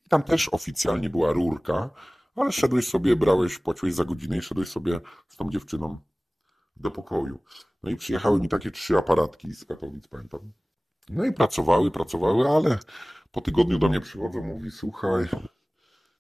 I tam też oficjalnie była rurka, ale szedłeś sobie, brałeś, płaciłeś za godzinę i szedłeś sobie z tą dziewczyną do pokoju. No i przyjechały mi takie trzy aparatki z Katowic, pamiętam. No i pracowały, pracowały, ale po tygodniu do mnie przychodzą, mówi, słuchaj,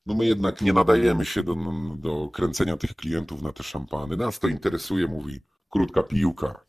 no my jednak nie nadajemy się do, do kręcenia tych klientów na te szampany. Nas to interesuje, mówi, krótka piłka.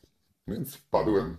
Więc wpadłem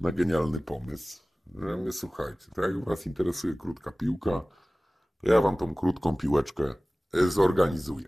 na genialny pomysł, że mówię, słuchajcie, to jak was interesuje krótka piłka, to ja wam tą krótką piłeczkę zorganizuję.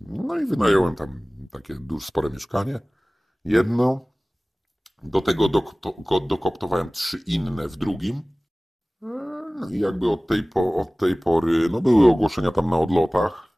No i wynająłem tam takie duże, spore mieszkanie. Jedno, do tego dok- dokoptowałem trzy inne w drugim. I jakby od tej, po, od tej pory, no były ogłoszenia tam na odlotach.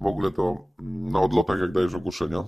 W ogóle to na odlotach, jak dajesz ogłoszenia,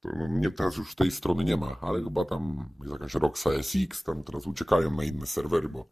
to no, nie, teraz już tej strony nie ma, ale chyba tam jest jakaś Roxa SX, tam teraz uciekają na inne serwery, bo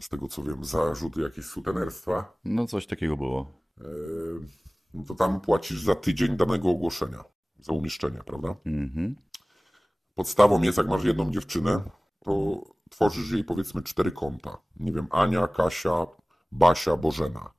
z tego co wiem, zarzuty jakieś sutenerstwa. No coś takiego było. No to tam płacisz za tydzień danego ogłoszenia, za umieszczenie, prawda? Mhm. Podstawą jest, jak masz jedną dziewczynę, to tworzysz jej powiedzmy cztery konta. Nie wiem, Ania, Kasia, Basia, Bożena.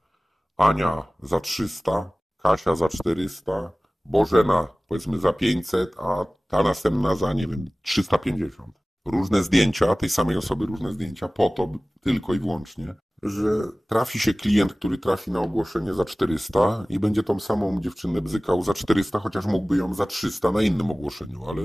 Ania za 300, Kasia za 400, Bożena powiedzmy za 500, a ta następna za, nie wiem, 350. Różne zdjęcia tej samej osoby, różne zdjęcia po to tylko i wyłącznie, że trafi się klient, który trafi na ogłoszenie za 400 i będzie tą samą dziewczynę bzykał za 400, chociaż mógłby ją za 300 na innym ogłoszeniu, ale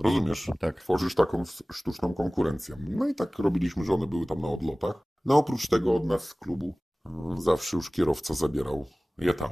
rozumiesz? Tak. Tworzysz taką sztuczną konkurencję. No i tak robiliśmy, że one były tam na odlotach. No oprócz tego od nas z klubu mm, zawsze już kierowca zabierał je tam.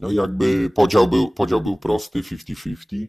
No jakby podział był, podział był prosty, 50-50,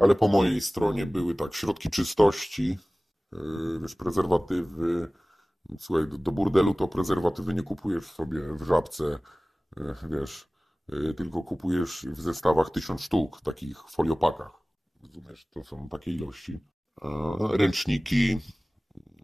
ale po mojej stronie były tak środki czystości, e, wiesz, prezerwatywy, Słuchaj, do, do burdelu to prezerwatywy nie kupujesz sobie w żabce, e, wiesz, e, tylko kupujesz w zestawach tysiąc sztuk, takich foliopakach. Rozumiesz, to są takie ilości. Ręczniki,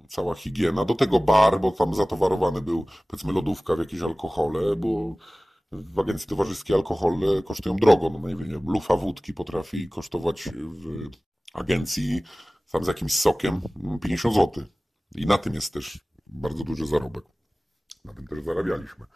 cała higiena. Do tego bar, bo tam zatowarowany był, powiedzmy, lodówka w jakieś alkohole, bo w agencji towarzyskiej alkohole kosztują drogo. No nie wiem, lufa wódki potrafi kosztować w agencji sam z jakimś sokiem 50 zł. I na tym jest też bardzo duży zarobek. Na tym też zarabialiśmy.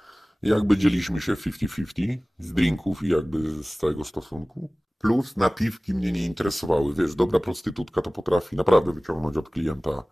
I jakby dzieliśmy się 50-50 z drinków i jakby z całego stosunku. Plus napiwki mnie nie interesowały. Wiesz, dobra prostytutka to potrafi naprawdę wyciągnąć od klienta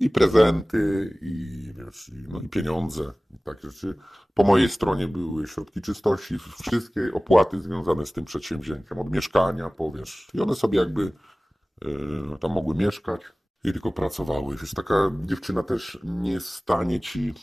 i prezenty, i, wiesz, i, no, i pieniądze, i takie rzeczy. Po mojej stronie były środki czystości, wszystkie opłaty związane z tym przedsięwzięciem, od mieszkania, powiesz. I one sobie jakby y, tam mogły mieszkać i tylko pracowały. Wiesz, taka dziewczyna też nie stanie ci,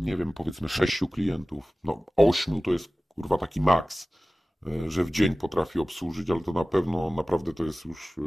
nie wiem, powiedzmy sześciu klientów, no ośmiu to jest kurwa taki maks, że w dzień potrafi obsłużyć, ale to na pewno, naprawdę to jest już, e,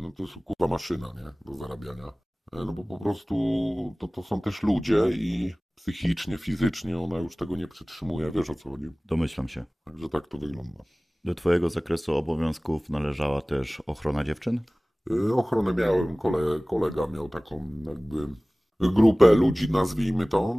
no to jest kurwa maszyna, nie, do zarabiania. E, no bo po prostu to, to są też ludzie i psychicznie, fizycznie ona już tego nie przetrzymuje, wiesz o co chodzi. Domyślam się. Także tak to wygląda. Do Twojego zakresu obowiązków należała też ochrona dziewczyn? Ochronę miałem, kole, kolega miał taką jakby grupę ludzi, nazwijmy to.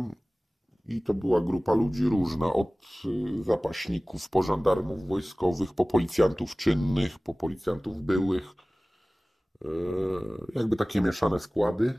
I to była grupa ludzi różna, od y, zapaśników, po żandarmów wojskowych, po policjantów czynnych, po policjantów byłych. Y, jakby takie mieszane składy.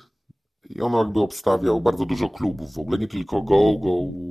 I on jakby obstawiał bardzo dużo klubów w ogóle, nie tylko Go, Go,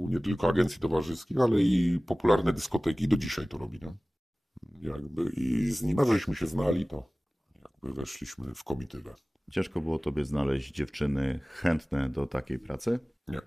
nie tylko agencji towarzyskich, ale i popularne dyskoteki do dzisiaj to robi, nie? Jakby i z nim, żeśmy się znali, to weszliśmy w komitywę. Ciężko było tobie znaleźć dziewczyny chętne do takiej pracy? Nie.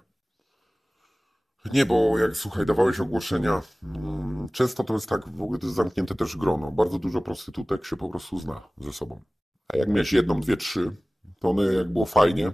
Nie, bo jak słuchaj, dawałeś ogłoszenia, mm, często to jest tak, w ogóle to jest zamknięte też grono. Bardzo dużo prostytutek się po prostu zna ze sobą. A jak miałeś jedną, dwie, trzy, to one jak było fajnie,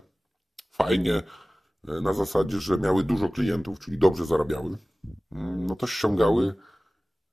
fajnie e, na zasadzie, że miały dużo klientów, czyli dobrze zarabiały, mm, no to ściągały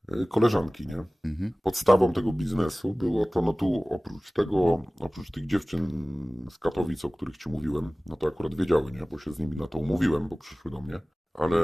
e, koleżanki, nie? Mhm. Podstawą tego biznesu było to, no tu oprócz tego, oprócz tych dziewczyn z Katowic, o których ci mówiłem, no to akurat wiedziały, nie? Bo się z nimi na to umówiłem, bo przyszły do mnie. Ale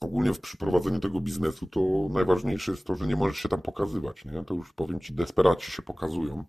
ogólnie w przyprowadzeniu tego biznesu to najważniejsze jest to, że nie możesz się tam pokazywać, nie? To już powiem ci, desperaci się pokazują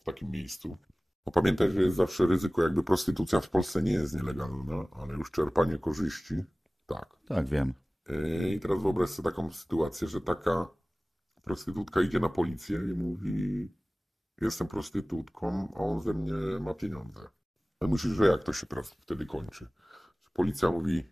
w takim miejscu. Bo pamiętaj, że jest zawsze ryzyko, jakby prostytucja w Polsce nie jest nielegalna, ale już czerpanie korzyści, tak. Tak, wiem. Yy, I teraz wyobraź sobie taką sytuację, że taka prostytutka idzie na policję i mówi jestem prostytutką, a on ze mnie ma pieniądze. A myślisz, że jak to się teraz wtedy kończy? Policja mówi,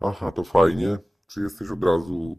aha, to fajnie, czy jesteś od razu,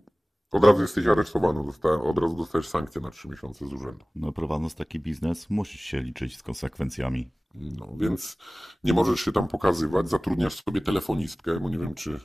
od razu jesteś aresztowany, dosta- od razu dostajesz sankcję na trzy miesiące z urzędu. No prowadząc taki biznes, musisz się liczyć z konsekwencjami. No, więc nie możesz się tam pokazywać, zatrudniasz sobie telefonistkę, bo nie wiem, czy,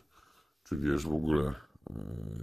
czy wiesz w ogóle, e,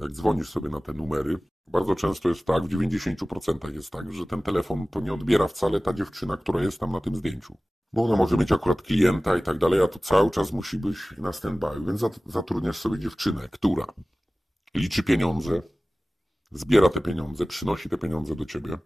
jak dzwonisz sobie na te numery. Bardzo często jest tak, w 90% jest tak, że ten telefon to nie odbiera wcale ta dziewczyna, która jest tam na tym zdjęciu. Bo ona może mieć akurat klienta i tak dalej, a to cały czas musi być na stand-by, więc zat- zatrudniasz sobie dziewczynę, która liczy pieniądze, zbiera te pieniądze, przynosi te pieniądze do ciebie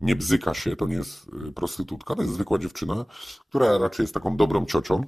nie bzyka się, to nie jest y, prostytutka, to jest zwykła dziewczyna, która raczej jest taką dobrą ciocią.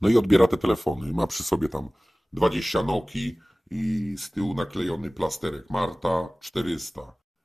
No i odbiera te telefony. Ma przy sobie tam 20 Noki i z tyłu naklejony plasterek Marta 400,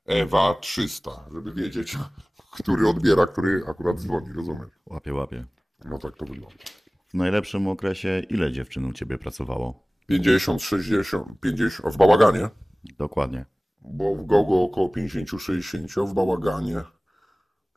Ewa 300, żeby wiedzieć, który odbiera, który akurat dzwoni, rozumiesz? Łapie, łapie. No tak to wygląda. W najlepszym okresie ile dziewczyn u ciebie pracowało? 50, 60, 50, a w bałaganie, Dokładnie. bo w Gogo około 50-60, a w bałaganie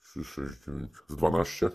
3, 6, 9, z 12.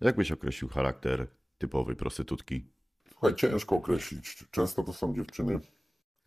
Jak byś określił charakter typowej prostytutki? Słuchaj, ciężko określić. Często to są dziewczyny,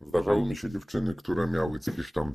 zdarzały mi się dziewczyny, które miały jakichś tam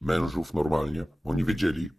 mężów normalnie. Oni wiedzieli,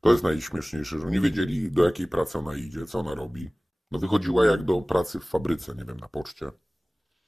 to jest najśmieszniejsze, że oni wiedzieli do jakiej pracy ona idzie, co ona robi. No wychodziła jak do pracy w fabryce, nie wiem, na poczcie.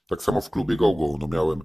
Tak samo w klubie GoGo, no miałem,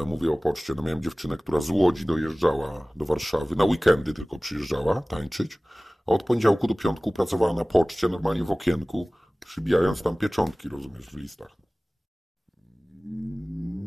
e, mówię o poczcie, no miałem dziewczynę, która z Łodzi dojeżdżała do Warszawy, na weekendy tylko przyjeżdżała tańczyć, a od poniedziałku do piątku pracowała na poczcie, normalnie w okienku, przybijając tam pieczątki, rozumiesz, w listach.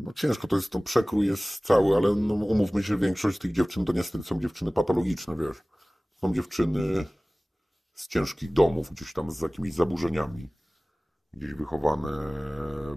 No ciężko, to jest, to przekrój jest cały, ale no, umówmy się, większość tych dziewczyn to niestety są dziewczyny patologiczne, wiesz. Są dziewczyny z ciężkich domów, gdzieś tam z jakimiś zaburzeniami, gdzieś wychowane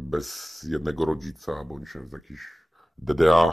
bez jednego rodzica, bądź z jakichś DDA.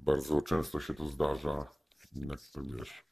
Bardzo często się to zdarza. Jak to wiesz.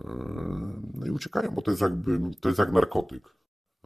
Yy, No i uciekają, bo to jest jakby, to jest jak narkotyk.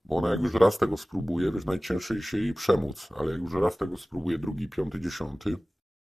Bo ona jak już raz tego spróbuje, wiesz, najciężej się jej przemóc, ale jak już raz tego spróbuje drugi, piąty, dziesiąty,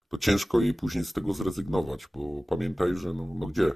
to ciężko jej później z tego zrezygnować, bo pamiętaj, że no, no gdzie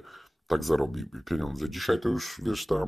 tak zarobi pieniądze. Dzisiaj to już, wiesz, ta,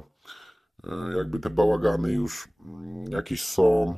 e, jakby te bałagany już mm, jakieś są,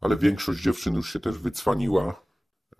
ale większość dziewczyn już się też wycwaniła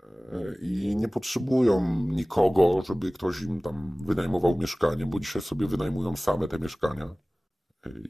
e, i nie potrzebują nikogo, żeby ktoś im tam wynajmował mieszkanie, bo dzisiaj sobie wynajmują same te mieszkania.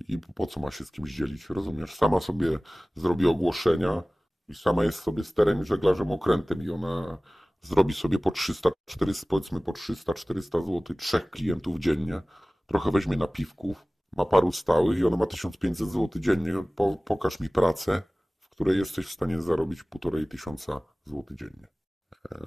I po co ma się z kimś dzielić, rozumiesz? Sama sobie zrobi ogłoszenia i sama jest sobie sterem i żeglarzem okrętem i ona zrobi sobie po 300, 400, powiedzmy po 300, 400 zł, trzech klientów dziennie, trochę weźmie napiwków, ma paru stałych i ona ma 1500 zł dziennie. Po, pokaż mi pracę, w której jesteś w stanie zarobić półtorej tysiąca zł dziennie.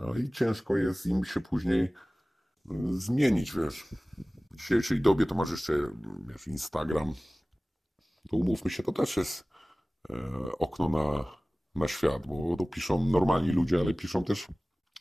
No i ciężko jest im się później zmienić, wiesz. W dzisiejszej dobie to masz jeszcze wiesz, Instagram. To umówmy się, to też jest e, okno na, na świat, bo to piszą normalni ludzie, ale piszą też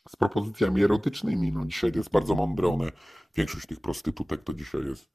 z propozycjami erotycznymi. No dzisiaj to jest bardzo mądre, one, większość tych prostytutek to dzisiaj jest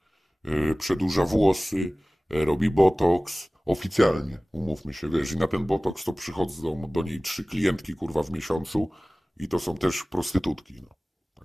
e, przedłuża włosy, e, robi botoks, oficjalnie, umówmy się, wiesz, i na ten botoks to przychodzą do niej trzy klientki, kurwa, w miesiącu i to są też prostytutki, no.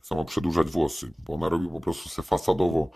Samo przedłużać włosy, bo ona robi po prostu se fasadowo,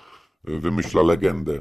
e, wymyśla legendę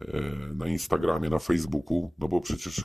e, na Instagramie, na Facebooku, no bo przecież e,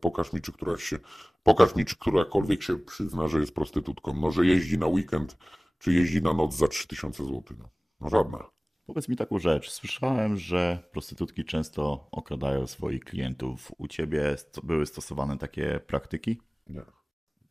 pokaż mi, czy któraś się, pokaż mi, czy którakolwiek się przyzna, że jest prostytutką, no, że jeździ na weekend, czy jeździ na noc za 3000 zł, no. no żadna. Powiedz mi taką rzecz. Słyszałem, że prostytutki często okradają swoich klientów. U ciebie były stosowane takie praktyki? Nie.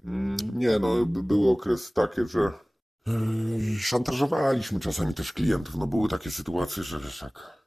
Mm, Nie, no, by- był okres takie, że szantażowaliśmy czasami też klientów. No, były takie sytuacje, że wiesz jak.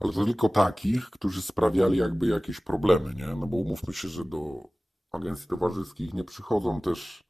Ale to tylko takich, którzy sprawiali jakby jakieś problemy, nie? No bo umówmy się, że do agencji towarzyskich nie przychodzą też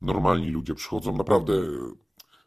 normalni ludzie, przychodzą naprawdę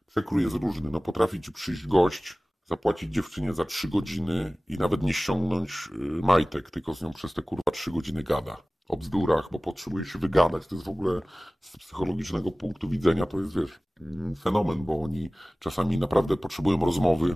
przekrój jest różny. No potrafi ci przyjść gość, zapłacić dziewczynie za trzy godziny i nawet nie ściągnąć y, majtek, tylko z nią przez te kurwa trzy godziny gada. O bzdurach, bo potrzebuje się wygadać. To jest w ogóle z psychologicznego punktu widzenia to jest, wiesz, mm, fenomen, bo oni czasami naprawdę potrzebują rozmowy.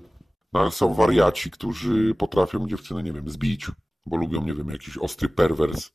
No ale są wariaci, którzy potrafią dziewczynę, nie wiem, zbić, bo lubią, nie wiem, jakiś ostry perwers,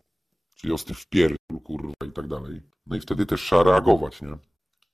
czyli ostry wpierdol, kurwa i tak dalej. No i wtedy też trzeba reagować, nie?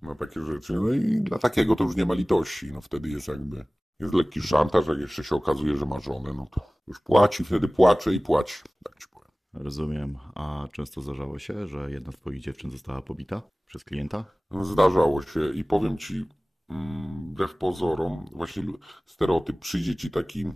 Na takie rzeczy. No i dla takiego to już nie ma litości. No wtedy jest jakby, jest lekki szantaż, jak jeszcze się okazuje, że ma żonę, no to już płaci, wtedy płacze i płaci. Tak ci. Rozumiem. A często zdarzało się, że jedna z twoich dziewczyn została pobita przez klienta? Zdarzało się i powiem ci, mm, wbrew pozorom, właśnie stereotyp, przyjdzie ci taki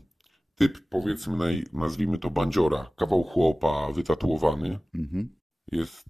typ, powiedzmy, naj, nazwijmy to bandziora, kawał chłopa, wytatuowany, Mhm. jest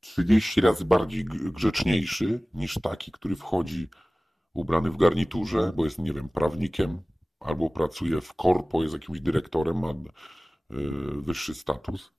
30 razy bardziej grzeczniejszy niż taki, który wchodzi ubrany w garniturze, bo jest, nie wiem, prawnikiem, albo pracuje w korpo, jest jakimś dyrektorem, ma wyższy status.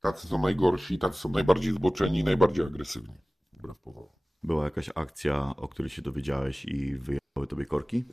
Tacy są najgorsi, tacy są najbardziej zboczeni i najbardziej agresywni. Wbrew pozorom. Była jakaś akcja, o której się dowiedziałeś i wyjechały tobie korki?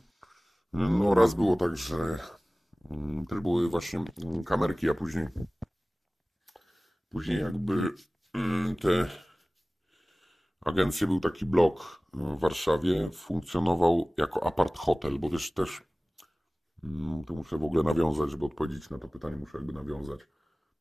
No raz było tak, że mm, też były właśnie mm, kamerki, a później później jakby mm, te agencje, był taki blok w Warszawie, funkcjonował jako apart hotel, bo wiesz też, mm, to muszę w ogóle nawiązać, żeby odpowiedzieć na to pytanie, muszę jakby nawiązać.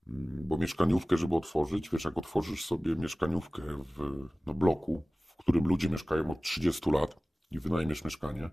Mm, Bo mieszkaniówkę, żeby otworzyć, wiesz, jak otworzysz sobie mieszkaniówkę w no, bloku, w którym ludzie mieszkają od 30 lat i wynajmiesz mieszkanie,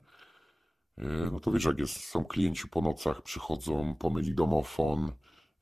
E, No to wiesz, jak jest, są klienci po nocach, przychodzą, pomyli domofon,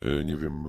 e, nie wiem,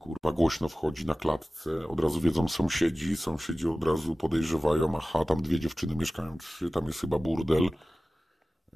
kurwa, głośno wchodzi na klatce, od razu wiedzą sąsiedzi, sąsiedzi od razu podejrzewają, aha, tam dwie dziewczyny mieszkają, trzy, tam jest chyba burdel.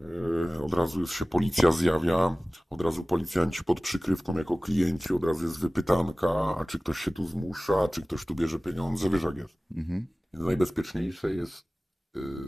E, Od razu się policja zjawia, od razu policjanci pod przykrywką jako klienci, od razu jest wypytanka, a czy ktoś się tu zmusza, czy ktoś tu bierze pieniądze, wiesz jak jest. Mhm. Najbezpieczniejsze jest,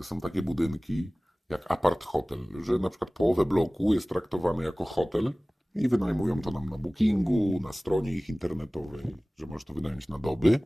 y, są takie budynki jak apart hotel, że na przykład połowę bloku jest traktowane jako hotel i wynajmują to nam na bookingu, na stronie ich internetowej, że możesz to wynająć na doby,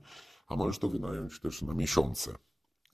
a możesz to wynająć też na miesiące.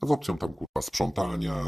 Z opcją tam kurwa sprzątania,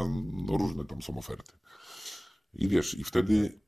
no różne tam są oferty. I wiesz, i wtedy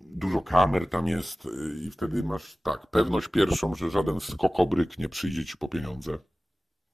dużo kamer tam jest y, i wtedy masz tak, pewność pierwszą, że żaden skokobryk nie przyjdzie ci po pieniądze.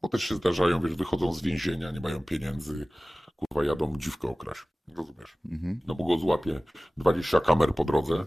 Bo też się zdarzają, wiesz, wychodzą z więzienia, nie mają pieniędzy, kurwa jadą dziwkę okraść. Rozumiesz? Mhm. No bo go złapie 20 kamer po drodze.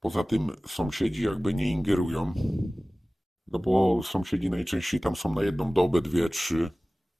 Poza tym sąsiedzi jakby nie ingerują. No bo sąsiedzi najczęściej tam są na jedną dobę, dwie, trzy.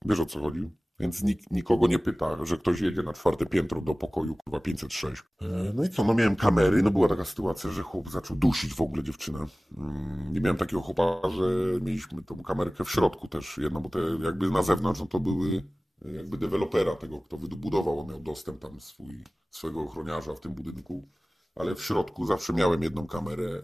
Wiesz o co chodzi? Więc nikt nikogo nie pyta, że ktoś jedzie na czwarte piętro do pokoju, kurwa 506. E, No i co, no miałem kamery, no była taka sytuacja, że chłop zaczął dusić w ogóle dziewczynę. Mm, Nie miałem takiego chłopa, że mieliśmy tą kamerkę w środku też jedną, bo te jakby na zewnątrz, no to były e, jakby dewelopera tego, kto wybudował, on miał dostęp tam swój, swojego ochroniarza w tym budynku. Ale w środku zawsze miałem jedną kamerę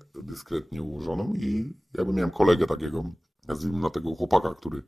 dyskretnie ułożoną i jakby miałem kolegę takiego, nazwijmy na tego chłopaka, który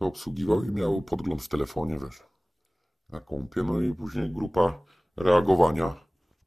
to obsługiwał i miał podgląd w telefonie, wiesz, na kompie, no i później grupa reagowania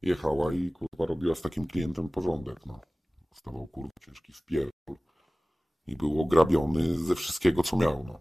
jechała i kurwa robiła z takim klientem porządek, no. Stawał kurwa ciężki wpierdol i był ograbiony ze wszystkiego, co miał, no.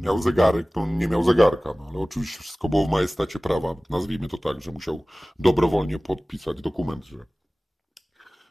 Miał zegarek, to nie miał zegarka, no ale oczywiście wszystko było w majestacie prawa, nazwijmy to tak, że musiał dobrowolnie podpisać dokument, że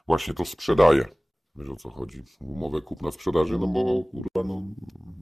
właśnie to sprzedaje. Wiesz o co chodzi? Umowę kupna sprzedaży, no bo kurwa, no,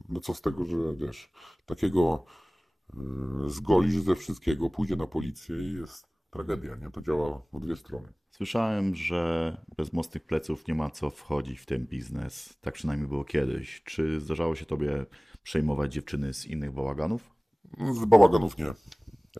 no co z tego, że wiesz, takiego yy, zgolisz ze wszystkiego, pójdzie na policję i jest tragedia, nie? To działa w dwie strony. Słyszałem, że bez mocnych pleców nie ma co wchodzić w ten biznes. Tak przynajmniej było kiedyś. Czy zdarzało się tobie przejmować dziewczyny z innych bałaganów? Z bałaganów nie.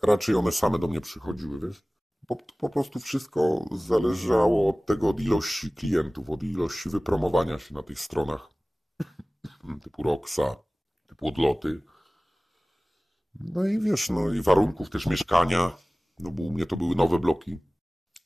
Raczej one same do mnie przychodziły, wiesz? Po, po prostu wszystko zależało od tego, od ilości klientów, od ilości wypromowania się na tych stronach typu Roxa, typu odloty. No i wiesz, no i warunków też mieszkania, no bo u mnie to były nowe bloki,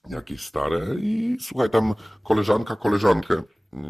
jakieś stare i słuchaj, tam koleżanka koleżankę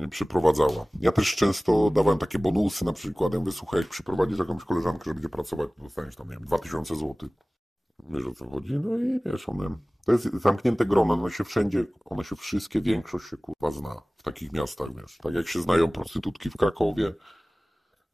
y, przyprowadzała. Ja też często dawałem takie bonusy, na przykład, ja mówię, słuchaj, jak przyprowadzisz jakąś koleżankę, że będzie pracować, to dostaniesz tam, nie wiem, 2000 zł. Wiesz o co chodzi? No i wiesz, one, to jest zamknięte grono, one się wszędzie, one się wszystkie, większość się kurwa zna w takich miastach, wiesz. Tak jak się znają prostytutki w Krakowie,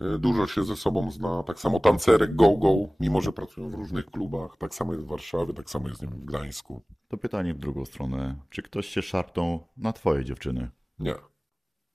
y, dużo się ze sobą zna. Tak samo tancerek go-go, mimo że pracują w różnych klubach. Tak samo jest w Warszawie, tak samo jest nie wiem, w Gdańsku. To pytanie w drugą stronę. Czy ktoś się szarpnął na twoje dziewczyny? Nie.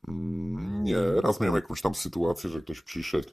Mm, Nie, raz miałem jakąś tam sytuację, że ktoś przyszedł,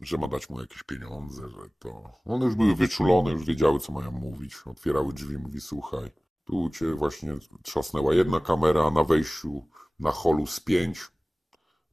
że ma dać mu jakieś pieniądze, że to... One już były wyczulone, już wiedziały, co mają mówić. Otwierały drzwi, mówi, słuchaj, tu cię właśnie trzasnęła jedna kamera na wejściu, na holu z pięć,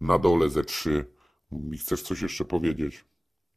na dole ze trzy. Mówi, chcesz coś jeszcze powiedzieć?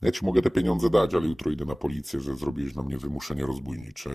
Ja ci mogę te pieniądze dać, ale jutro idę na policję, że zrobiłeś na mnie wymuszenie rozbójnicze.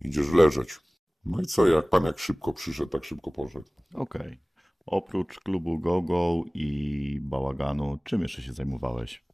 i Idziesz leżeć. No i co, jak pan jak szybko przyszedł, tak szybko poszedł. Okej. Oprócz klubu GoGo i bałaganu, czym jeszcze się zajmowałeś?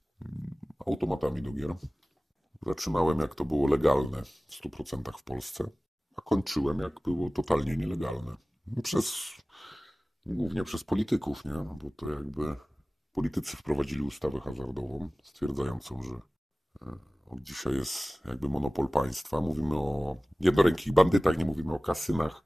automatami do gier. Zaczynałem jak to było legalne w 100% w Polsce, a kończyłem jak było totalnie nielegalne. Przez, głównie przez polityków, nie? No bo to jakby politycy wprowadzili ustawę hazardową stwierdzającą, że e, od dzisiaj jest jakby monopol państwa. Mówimy o jednorękich bandytach, nie mówimy o kasynach,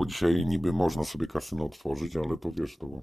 bo dzisiaj niby można sobie kasyno otworzyć, ale to wiesz, to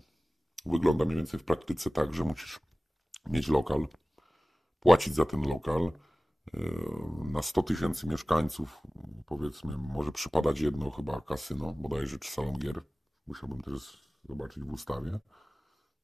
wygląda mniej więcej w praktyce tak, że musisz mieć lokal, płacić za ten lokal. Yy, Na 100 tysięcy mieszkańców, powiedzmy, może przypadać jedno chyba kasyno, bodajże, czy salon gier. Musiałbym też zobaczyć w ustawie.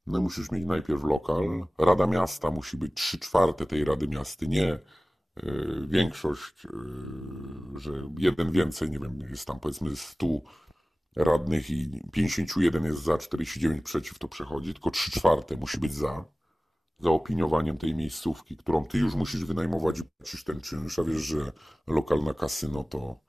No i musisz mieć najpierw lokal. Rada miasta musi być 3 czwarte tej rady miasty, nie yy, większość, yy, że jeden więcej, nie wiem, jest tam powiedzmy 100 radnych i 51 jest za, 49 przeciw, to przechodzi, tylko 3 czwarte musi być za zaopiniowaniem tej miejscówki, którą ty już musisz wynajmować i płacisz ten czynsz, a wiesz, że lokal na kasyno to,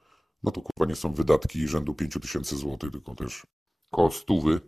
no to kurwa nie są wydatki rzędu 5000 zł, tylko też koło stówy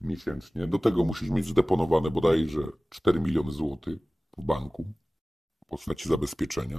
miesięcznie. Do tego musisz mieć zdeponowane bodajże 4 miliony złotych w banku w postaci zabezpieczenia.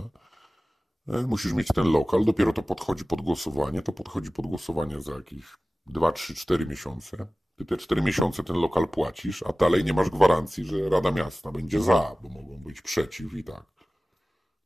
E, Musisz mieć ten lokal, dopiero to podchodzi pod głosowanie. To podchodzi pod głosowanie za jakieś 2, 3, 4 miesiące. Ty te 4 miesiące ten lokal płacisz, a dalej nie masz gwarancji, że Rada Miasta będzie za, bo mogą być przeciw i tak.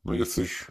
No jesteś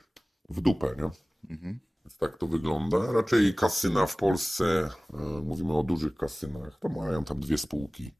w dupę, nie? Mhm. Więc tak to wygląda. Raczej kasyna w Polsce, e, mówimy o dużych kasynach, to mają tam dwie spółki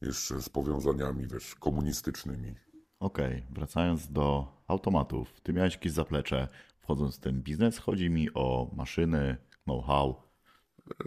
jeszcze z powiązaniami, wiesz, komunistycznymi. Okej, wracając do automatów. Ty miałeś jakieś zaplecze wchodząc w ten biznes. Chodzi mi o maszyny, know-how.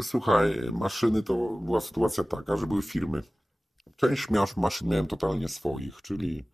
Słuchaj, maszyny to była sytuacja taka, że były firmy. Część miasz, maszyn miałem totalnie swoich, czyli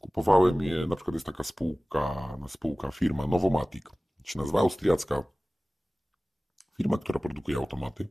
kupowałem je, na przykład jest taka spółka, spółka, firma Novomatic, się nazywa austriacka firma, która produkuje automaty.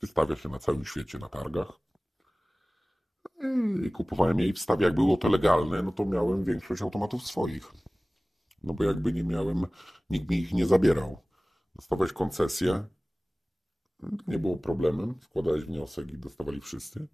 Wystawia się na całym świecie na targach. I kupowałem je i wstawia, jak było to legalne, no to miałem większość automatów swoich. No bo jakby nie miałem, nikt mi ich nie zabierał. Dostawałeś koncesję, nie było problemem. Wkładałeś wniosek i dostawali wszyscy.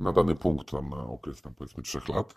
Na dany punkt, tam na okres tam powiedzmy trzech lat,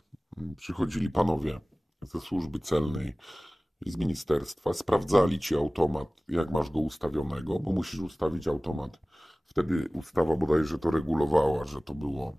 przychodzili panowie ze służby celnej z ministerstwa, sprawdzali ci automat, jak masz go ustawionego, bo musisz ustawić automat. Wtedy ustawa bodajże to regulowała, że to było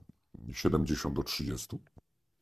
70 do 30,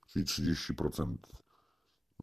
czyli 30%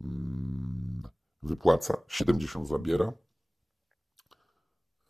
mm, wypłaca, 70 zabiera.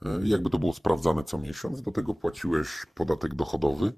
E, Jakby to było sprawdzane co miesiąc, do tego płaciłeś podatek dochodowy,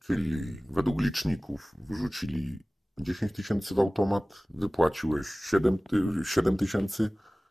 czyli według liczników wrzucili 10 tysięcy w automat, wypłaciłeś 7, ty- 7 tysięcy,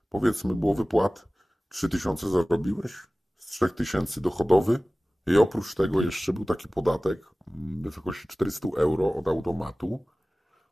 powiedzmy było wypłat, 3 tysiące zarobiłeś, z 3 tysięcy dochodowy i oprócz tego jeszcze był taki podatek w wysokości 400 euro od automatu.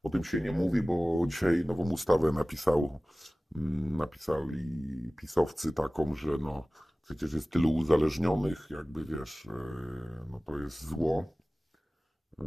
O tym się nie mówi, bo dzisiaj nową ustawę napisał, napisali pisowcy taką, że no przecież jest tylu uzależnionych, jakby wiesz, e, no to jest zło. E,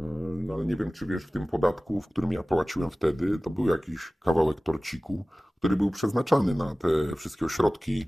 No ale nie wiem, czy wiesz, w tym podatku, w którym ja płaciłem wtedy, to był jakiś kawałek torciku, który był przeznaczany na te wszystkie ośrodki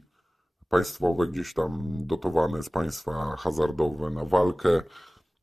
państwowe, gdzieś tam dotowane z państwa hazardowe, na walkę,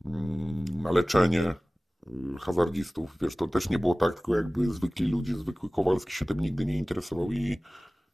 mm, na leczenie hazardzistów. Wiesz, to też nie było tak, tylko jakby zwykli ludzie, zwykły Kowalski się tym nigdy nie interesował i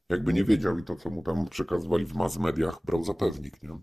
jakby nie wiedział i to, co mu tam przekazywali w mass mediach, brał za pewnik, nie?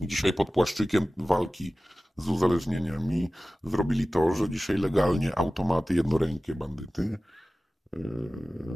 I dzisiaj pod płaszczykiem walki z uzależnieniami zrobili to, że dzisiaj legalnie automaty, jednorękie bandyty yy,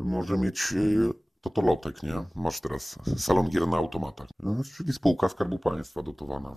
może mieć yy, totolotek, nie? Masz teraz salon gier na automatach. No, czyli spółka Skarbu Państwa dotowana.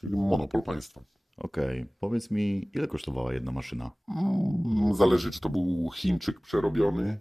Czyli monopol państwa. Okej, powiedz mi, ile kosztowała jedna maszyna? Mm, Zależy, czy to był Chińczyk przerobiony,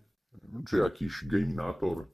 czy jakiś Gaminator,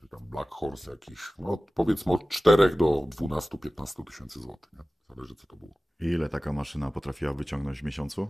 czy tam Black Horse jakiś. No, powiedzmy od 4 do 12-15 tysięcy złotych. nie? Zależy, co to było. Ile taka maszyna potrafiła wyciągnąć w miesiącu?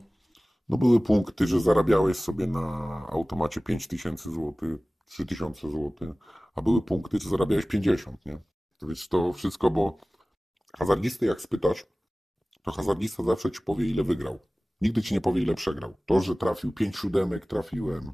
No były punkty, że zarabiałeś sobie na automacie 5 tysięcy złotych, 3 tysiące złotych, a były punkty, że zarabiałeś 50, nie? To wiesz, to wszystko, bo hazardzisty jak spytasz, to hazardzista zawsze ci powie, ile wygrał. Nigdy ci nie powie, ile przegrał. To, że trafił 5 siódemek, trafiłem,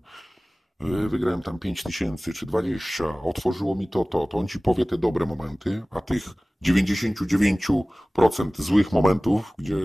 yy, wygrałem tam 5 tysięcy czy 20, otworzyło mi to, to, to on ci powie te dobre momenty, a tych 99% złych momentów, gdzie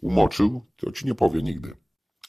umoczył, to ci nie powie nigdy.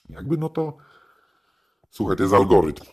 Jakby no to, słuchaj, to jest algorytm.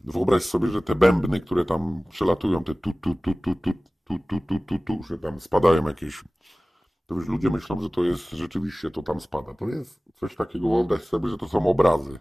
Wyobraź sobie, że te bębny, które tam przelatują, te tu, tu, tu, tu, tu, tu, tu, tu, tu, tu, że tam spadają jakieś, to wiesz, ludzie myślą, że to jest rzeczywiście, to tam spada. To jest coś takiego, wyobraź sobie, że to są obrazy.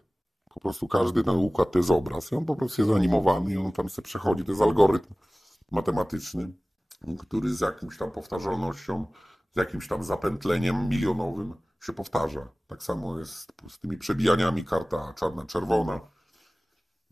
Po prostu każdy ten układ to jest obraz i on po prostu jest animowany i on tam sobie przechodzi. To jest algorytm matematyczny, który z jakimś tam powtarzalnością, z jakimś tam zapętleniem milionowym się powtarza. Tak samo jest z tymi przebijaniami karta czarna, czerwona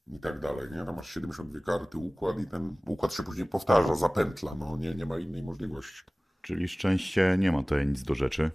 i tak dalej. Nie? Tam masz 72 karty, układ i ten układ się później powtarza, zapętla. No nie, nie ma innej możliwości. Czyli szczęście nie ma tutaj nic do rzeczy.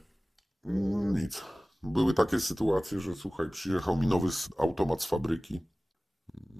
Mm, Nic. Były takie sytuacje, że słuchaj, przyjechał mi nowy automat z fabryki.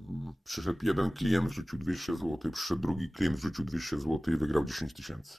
Mm, Przyszedł jeden klient, wrzucił 200 zł, przyszedł drugi klient, wrzucił 200 zł i wygrał 10 tysięcy.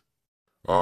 A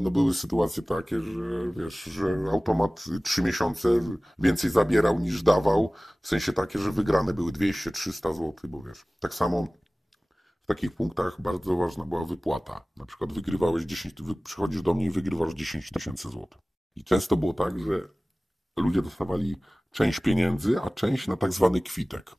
no były sytuacje takie, że wiesz, że automat 3 miesiące więcej zabierał niż dawał. W sensie takie, że wygrane były 200-300 zł, bo wiesz. Tak samo w takich punktach bardzo ważna była wypłata. Na przykład wygrywałeś 10, wy, przychodzisz do mnie i wygrywasz 10 tysięcy złotych. I często było tak, że ludzie dostawali część pieniędzy, a część na tak zwany kwitek.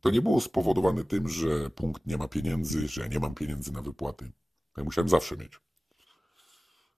To nie było spowodowane tym, że punkt nie ma pieniędzy, że nie mam pieniędzy na wypłaty. Ja musiałem zawsze mieć.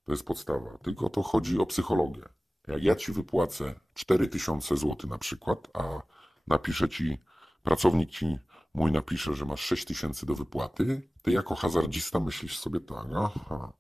To jest podstawa. Tylko to chodzi o psychologię. Jak ja ci wypłacę 4000 zł na przykład, a napiszę ci, pracownik ci mój napisze, że masz 6000 do wypłaty, ty jako hazardzista myślisz sobie tak, aha,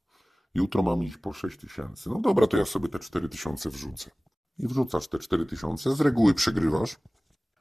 jutro mam iść po 6000. No dobra, to ja sobie te 4000 wrzucę. I wrzucasz te 4000, z reguły przegrywasz,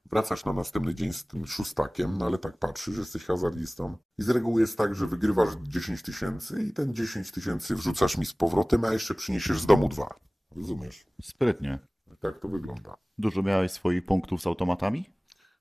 wracasz na następny dzień z tym szóstakiem, no ale tak patrzysz, że jesteś hazardzistą. I z reguły jest tak, że wygrywasz 10 tysięcy i ten 10 tysięcy wrzucasz mi z powrotem, a jeszcze przyniesiesz z domu dwa. Rozumiesz? Sprytnie. Tak to wygląda. Dużo miałeś swoich punktów z automatami?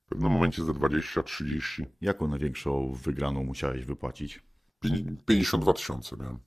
W pewnym momencie za 20-30. Jaką największą wygraną musiałeś wypłacić? Pię- 52 tysiące miałem.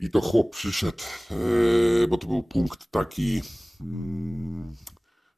I to chłop przyszedł, e, bo to był punkt taki mm,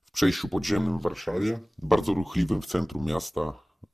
w przejściu podziemnym w Warszawie, bardzo ruchliwym w centrum miasta.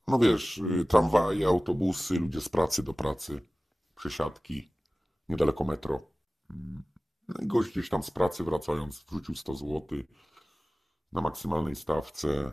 No wiesz, y, tramwaje, autobusy, ludzie z pracy do pracy, przesiadki, niedaleko metro. No i gość gdzieś tam z pracy wracając wrzucił 100 zł na maksymalnej stawce.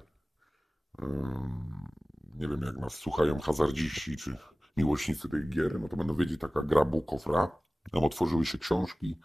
Nie wiem, jak nas słuchają hazardziści czy miłośnicy tych gier, no to będą wiedzieć taka gra Bukowra. Tam otworzyły się książki,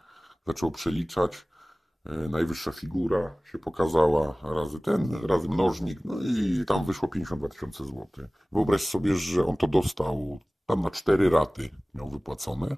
zaczął przeliczać. e, Najwyższa figura się pokazała, razy ten, razy mnożnik, no i tam wyszło 52 tysiące złotych. Wyobraź sobie, że on to dostał tam na cztery raty miał wypłacone.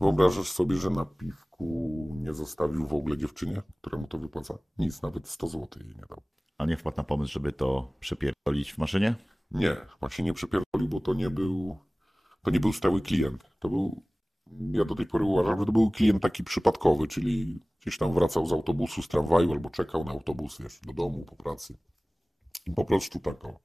Wyobrażasz sobie, że na piwku nie zostawił w ogóle dziewczynie, która mu to wypłaca? Nic, nawet 100 złotych jej nie dał. A nie wpadł na pomysł, żeby to przepierdolić w maszynie? Nie, się nie przepierdolił, bo to nie był, to nie był stały klient. To był, ja do tej pory uważam, że to był klient taki przypadkowy, czyli gdzieś tam wracał z autobusu, z tramwaju albo czekał na autobus, wiesz, do domu po pracy. I po prostu tak o,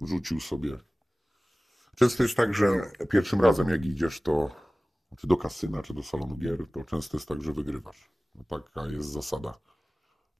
rzucił sobie. Często jest tak, że pierwszym razem jak idziesz, to czy do kasyna, czy do salonu gier, to często jest tak, że wygrywasz. No, taka jest zasada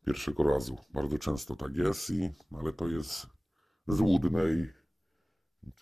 pierwszego razu. Bardzo często tak jest, i, ale to jest złudne i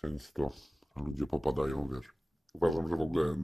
często ludzie popadają, wiesz. Uważam, że w ogóle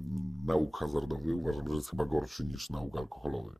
nauk hazardowy uważam, że jest chyba gorszy niż nauk alkoholowy.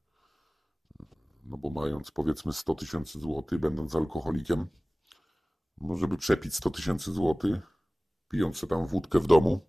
No bo mając powiedzmy 100 tysięcy złotych, będąc alkoholikiem, no żeby przepić 100 tysięcy złotych, pijąc sobie tam wódkę w domu,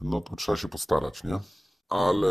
no to trzeba się postarać, nie? Ale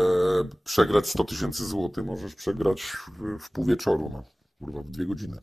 przegrać 100 tysięcy złotych możesz przegrać w, w pół wieczoru, no. Kurwa, w dwie godziny.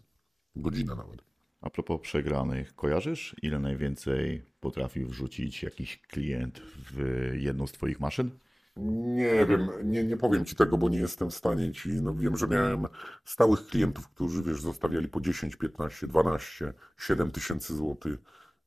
Godzinę nawet. A propos przegranych, kojarzysz, ile najwięcej potrafił wrzucić jakiś klient w jedną z twoich maszyn? Nie wiem, nie, nie powiem ci tego, bo nie jestem w stanie ci. No wiem, że miałem stałych klientów, którzy wiesz, zostawiali po 10, 15, 12, 7 tysięcy złotych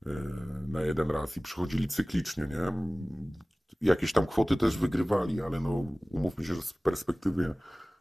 e, na jeden raz i przychodzili cyklicznie, nie? Jakieś tam kwoty też wygrywali, ale no umówmy się, że z perspektywy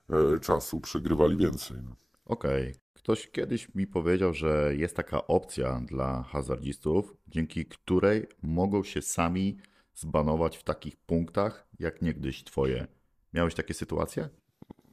e, czasu przegrywali więcej. No. Okej. Ktoś kiedyś mi powiedział, że jest taka opcja dla hazardzistów, dzięki której mogą się sami zbanować w takich punktach, jak niegdyś twoje. Miałeś takie sytuacje?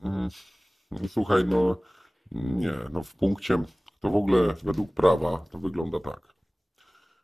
Mm, no Słuchaj, no nie, no w punkcie, to w ogóle według prawa to wygląda tak.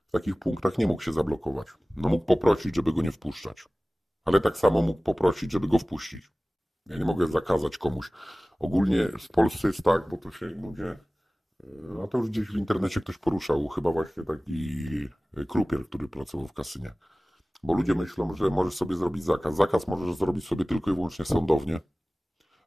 W takich punktach nie mógł się zablokować. No mógł poprosić, żeby go nie wpuszczać. Ale tak samo mógł poprosić, żeby go wpuścić. Ja nie mogę zakazać komuś. Ogólnie w Polsce jest tak, bo to się ludzie... A to już gdzieś w internecie ktoś poruszał, chyba właśnie taki krupier, który pracował w kasynie. Bo ludzie myślą, że możesz sobie zrobić zakaz. Zakaz możesz zrobić sobie tylko i wyłącznie sądownie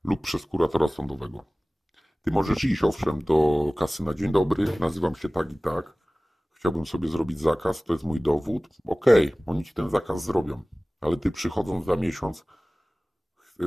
lub przez kuratora sądowego. Ty możesz iść, owszem, do kasy na dzień dobry, nazywam się tak i tak, chciałbym sobie zrobić zakaz, to jest mój dowód. Okej, oni ci ten zakaz zrobią, ale ty przychodząc za miesiąc,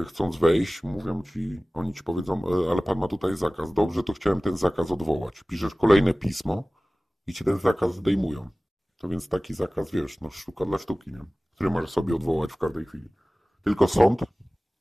chcąc wejść, mówią ci, oni ci powiedzą, "E, ale pan ma tutaj zakaz. Dobrze, to chciałem ten zakaz odwołać. Piszesz kolejne pismo i ci ten zakaz zdejmują. To więc taki zakaz, wiesz, no sztuka dla sztuki, nie? który możesz sobie odwołać w każdej chwili. Tylko sąd,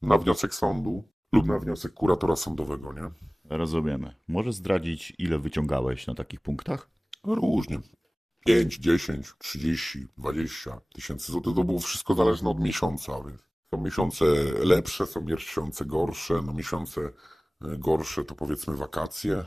na wniosek sądu lub na wniosek kuratora sądowego, nie? Rozumiemy. Możesz zdradzić, ile wyciągałeś na takich punktach? No Różnie. 5, 10, 30, 20 tysięcy złotych. To było wszystko zależne od miesiąca. Więc są miesiące lepsze, są miesiące gorsze. No miesiące e, gorsze to powiedzmy wakacje.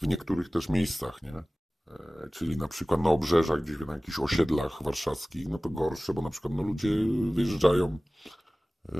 W niektórych też miejscach, nie? E, Czyli na przykład na obrzeżach, gdzieś na jakichś osiedlach warszawskich, no to gorsze, bo na przykład no, ludzie wyjeżdżają e,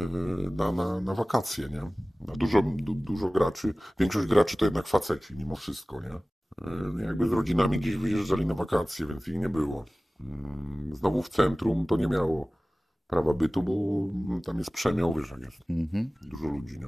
na, na, na wakacje, nie? Na dużo, du, dużo graczy. Większość graczy to jednak faceci, mimo wszystko, nie? Jakby z rodzinami gdzieś wyjeżdżali na wakacje, więc ich nie było. Mm, Znowu w centrum to nie miało prawa bytu, bo tam jest przemiał, wiesz, jak jest Mhm. dużo ludzi, nie?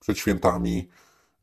Przed świętami,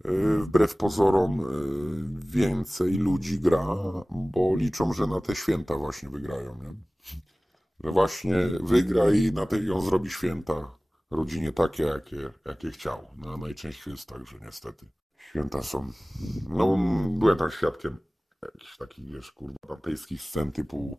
y, wbrew pozorom, y, więcej ludzi gra, bo liczą, że na te święta właśnie wygrają, nie? Że właśnie wygra i na te, on zrobi święta rodzinie takie, jakie, jakie chciał. No, najczęściej jest tak, że niestety święta są. No, byłem tam świadkiem jakichś takich, wiesz, kurwa, scen typu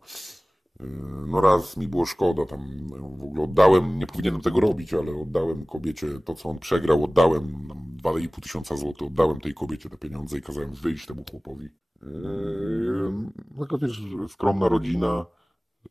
No raz mi było szkoda, tam w ogóle oddałem, nie powinienem tego robić, ale oddałem kobiecie to, co on przegrał, oddałem nam 2,5 tysiąca złotych, oddałem tej kobiecie te pieniądze i kazałem wyjść temu chłopowi. Yy, Taka wiesz, skromna rodzina,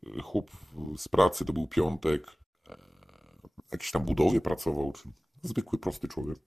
yy, chłop z pracy, to był piątek, yy, jakiś tam budowie pracował, czy zwykły, prosty człowiek.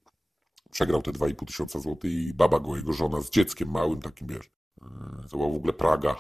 Przegrał te 2,5 tysiąca złotych i baba go, jego żona z dzieckiem małym takim, wiesz, yy, to była w ogóle Praga.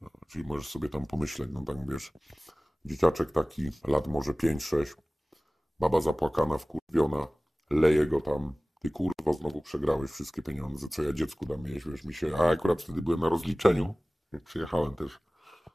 No, Czyli możesz sobie tam pomyśleć, no tak wiesz, dzieciaczek taki, lat może 5-6, baba zapłakana, wkurwiona, leje go tam, ty kurwa znowu przegrałeś wszystkie pieniądze, co ja dziecku dam wiesz, mi się, a akurat wtedy byłem na rozliczeniu, przyjechałem też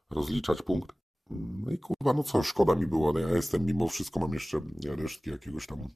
rozliczać punkt. No i kurwa, no co, szkoda mi było, ale ja jestem, mimo wszystko mam jeszcze resztki jakiegoś tam y,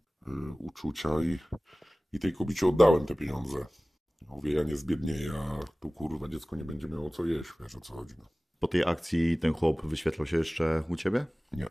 uczucia i, i tej kobiecie oddałem te pieniądze. Mówię, ja nie zbiednieję, a tu kurwa dziecko nie będzie miało co jeść, wiesz o co chodzi. No. Po tej akcji ten chłop wyświetlał się jeszcze u ciebie? Nie,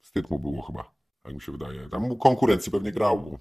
wstyd mu było chyba, jak mi się wydaje. Tam mu konkurencji pewnie grał, bo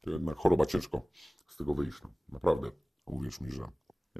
to jednak choroba ciężko z tego wyjść. No. Naprawdę, uwierz mi, że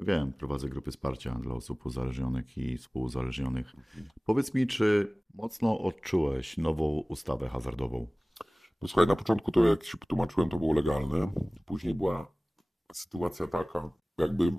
Wiem, prowadzę grupy wsparcia dla osób uzależnionych i współuzależnionych. Powiedz mi, czy mocno odczułeś nową ustawę hazardową? No słuchaj, na początku to jak ci tłumaczyłem, to było legalne. Później była sytuacja taka, jakby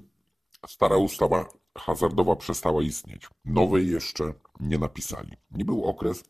stara ustawa hazardowa przestała istnieć. Nowej jeszcze nie napisali. Nie był okres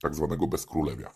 tak zwanego bezkrólewia.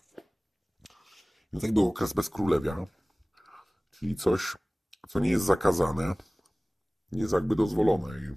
Więc jak był okres bezkrólewia, czyli coś, co nie jest zakazane, nie jest jakby dozwolone i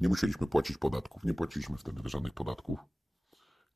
nie musieliśmy płacić podatków. Nie płaciliśmy wtedy żadnych podatków.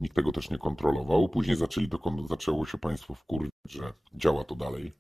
Nikt tego też nie kontrolował. Później zaczęli kon- zaczęło się państwo wkurwić, że działa to dalej,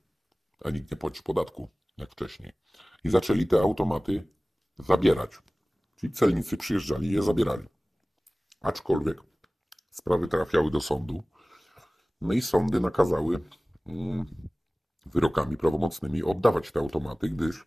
a nikt nie płaci podatku jak wcześniej. I zaczęli te automaty zabierać. Czyli celnicy przyjeżdżali i je zabierali. Aczkolwiek sprawy trafiały do sądu. No i sądy nakazały mm, wyrokami prawomocnymi oddawać te automaty, gdyż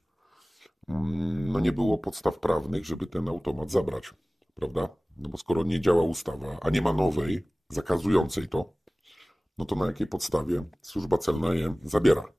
mm, no nie było podstaw prawnych, żeby ten automat zabrać. Prawda? No bo skoro nie działa ustawa, a nie ma nowej zakazującej to, no to na jakiej podstawie służba celna je zabiera.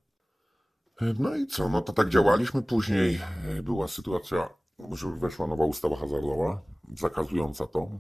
No i co, no to tak działaliśmy. Później była sytuacja, że weszła nowa ustawa hazardowa, zakazująca to.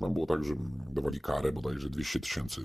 No było tak, że dawali karę bodajże 200 tysięcy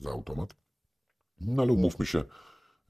za automat. No ale umówmy się,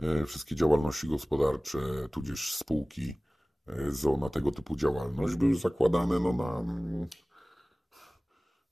e, wszystkie działalności gospodarcze, tudzież spółki e, ZO na tego typu działalność były zakładane no, na,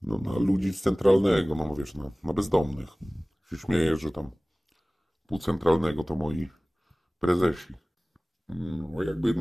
no, na ludzi z centralnego, no wiesz, na, na bezdomnych. Się śmieję, że tam pół centralnego to moi prezesi. Mm, jakby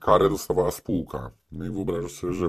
karę dostawała spółka. No i wyobrażasz sobie, że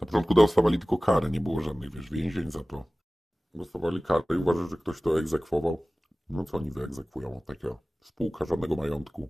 na początku dostawali tylko karę, nie było żadnych, wiesz, więzień za to. Dostawali karę i uważasz, że ktoś to egzekwował. No co oni wyegzekwują? Taka spółka, żadnego majątku.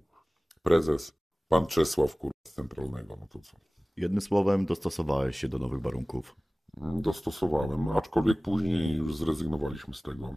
Prezes, pan Czesław, kurwa, z centralnego, no to co? Jednym słowem, dostosowałeś się do nowych warunków. dostosowałem, aczkolwiek później już zrezygnowaliśmy z tego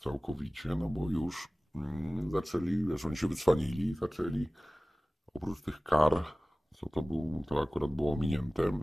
całkowicie, no bo już mm, zaczęli, wiesz, oni się wycwanili, zaczęli oprócz tych kar, co to był, to akurat było ominięte,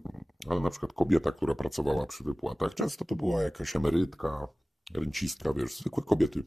ale na przykład kobieta, która pracowała przy wypłatach, często to była jakaś emerytka, rencistka, wiesz, zwykłe kobiety,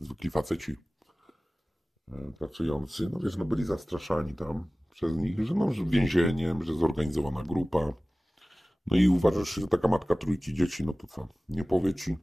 zwykli faceci e, pracujący, no wiesz, no byli zastraszani tam przez nich, że no, że więzieniem, że zorganizowana grupa, no i uważasz, że taka matka trójki dzieci, no to co? Nie powie ci,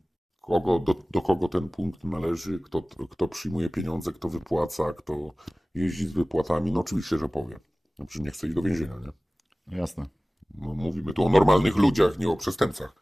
kogo, do, do kogo ten punkt należy, kto, kto przyjmuje pieniądze, kto wypłaca, kto jeździ z wypłatami. No oczywiście, że powie. Znaczy nie chce iść do więzienia, nie? No jasne. No, mówimy tu o normalnych ludziach, nie o przestępcach.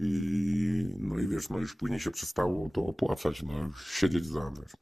I, no i wiesz, no już później się przestało to opłacać, no siedzieć za, wiesz,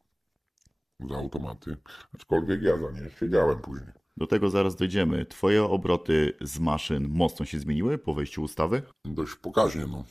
za automaty. Aczkolwiek ja za nie siedziałem później. Do tego zaraz dojdziemy. Twoje obroty z maszyn mocno się zmieniły po wejściu ustawy? dość pokaźnie. No.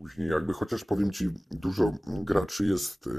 Później jakby, chociaż powiem Ci, dużo graczy jest y,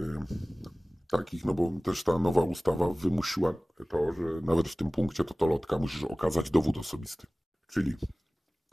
takich, no bo też ta nowa ustawa wymusiła to, że nawet w tym punkcie totolotka musisz okazać dowód osobisty. Czyli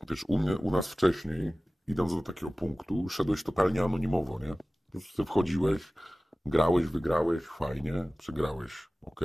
też u mnie, u nas wcześniej, idąc do takiego punktu, szedłeś totalnie anonimowo, nie? Po prostu wchodziłeś, grałeś, wygrałeś, fajnie, przegrałeś, ok.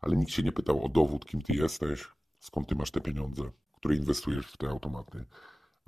Ale nikt się nie pytał o dowód, kim ty jesteś, skąd ty masz te pieniądze, które inwestujesz w te automaty.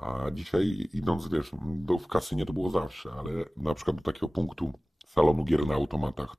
A dzisiaj idąc, wiesz, do, w kasynie to było zawsze, ale na przykład do takiego punktu salonu gier na automatach,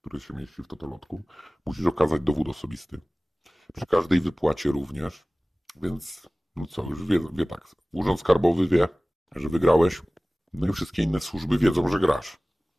który się mieści w totolotku, musisz okazać dowód osobisty. Przy każdej wypłacie również, więc no co, już wie, wie tak, Urząd Skarbowy wie, że wygrałeś, no i wszystkie inne służby wiedzą, że grasz,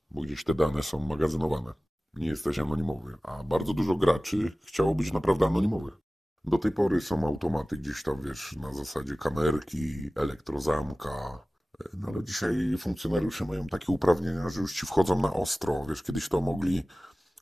bo gdzieś te dane są magazynowane. Nie jesteś anonimowy, a bardzo dużo graczy chciało być naprawdę anonimowych. Do tej pory są automaty gdzieś tam, wiesz, na zasadzie kamerki, elektrozamka. No ale dzisiaj funkcjonariusze mają takie uprawnienia, że już ci wchodzą na ostro. Wiesz, kiedyś to mogli,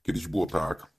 kiedyś było tak,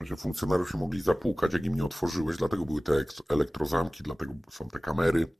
że funkcjonariusze mogli zapukać, jak im nie otworzyłeś, dlatego były te ek- elektrozamki, dlatego są te kamery.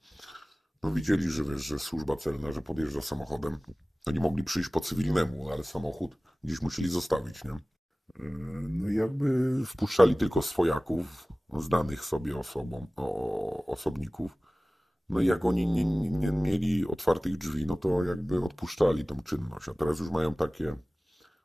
No widzieli, że wiesz, że służba celna, że podjeżdża samochodem. Oni mogli przyjść po cywilnemu, ale samochód gdzieś musieli zostawić, nie? Yy, No i jakby wpuszczali tylko swojaków, znanych sobie osobom, o, osobników. No i jak oni nie, nie, nie mieli otwartych drzwi, no to jakby odpuszczali tą czynność. A teraz już mają takie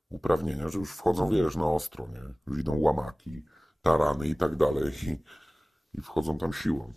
uprawnienia, że już wchodzą, wiesz, na ostro, nie? Już idą łamaki, tarany i tak dalej i, i wchodzą tam siłą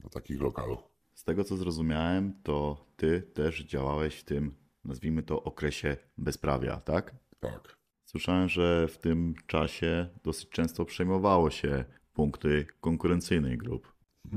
do takich lokalów. Z tego co zrozumiałem, to ty też działałeś w tym, nazwijmy to, okresie bezprawia, tak? Tak. Słyszałem, że w tym czasie dosyć często przejmowało się punkty konkurencyjnych grup.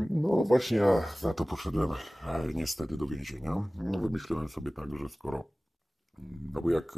No właśnie ja za to poszedłem e, niestety do więzienia. No, wymyśliłem sobie tak, że skoro, no bo jak,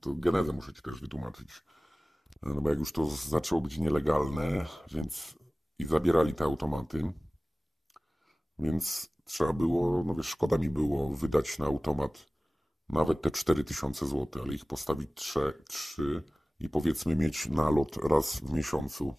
to genezę muszę Ci też wytłumaczyć, E, no bo jak już to zaczęło być nielegalne, więc i zabierali te automaty, więc trzeba było, no wiesz, szkoda mi było wydać na automat nawet te 4000 zł, ale ich postawić 3, 3 i powiedzmy mieć nalot raz w miesiącu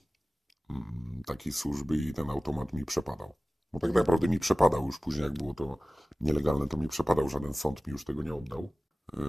takiej służby i ten automat mi przepadał. Bo tak naprawdę mi przepadał już później, jak było to nielegalne, to mi przepadał, żaden sąd mi już tego nie oddał. Yy,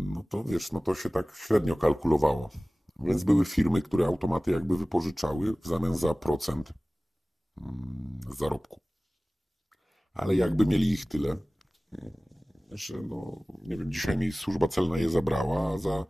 No to wiesz, no to się tak średnio kalkulowało. Więc były firmy, które automaty jakby wypożyczały w zamian za procent mm, zarobku. Ale jakby mieli ich tyle, że no, nie wiem, dzisiaj mi służba celna je zabrała, za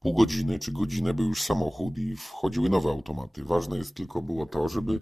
pół godziny czy godzinę był już samochód i wchodziły nowe automaty. Ważne jest tylko było to, żeby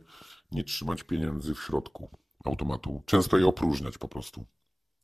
nie trzymać pieniędzy w środku automatu. Często je opróżniać po prostu.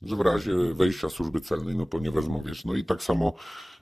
że w razie wejścia służby celnej, no to nie wezmą, wiesz. No i tak samo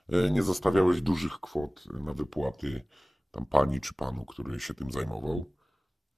e, nie zostawiałeś dużych kwot na wypłaty tam pani czy panu, który się tym zajmował.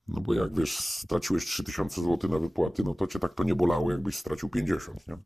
No bo jak wiesz, straciłeś 3000 zł na wypłaty, no to cię tak to nie bolało, jakbyś stracił 50, nie?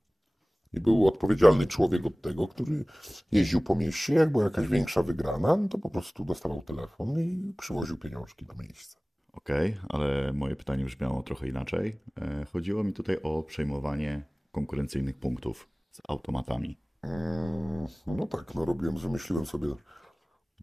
I był odpowiedzialny człowiek od tego, który jeździł po mieście, jak była jakaś większa wygrana, no to po prostu dostawał telefon i przywoził pieniążki na miejsce. Okej, ale moje pytanie brzmiało trochę inaczej. E, Chodziło mi tutaj o przejmowanie konkurencyjnych punktów z automatami. Mm, No tak, no robiłem, wymyśliłem sobie,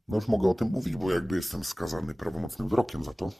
no już mogę o tym mówić, bo jakby jestem skazany prawomocnym wyrokiem za to.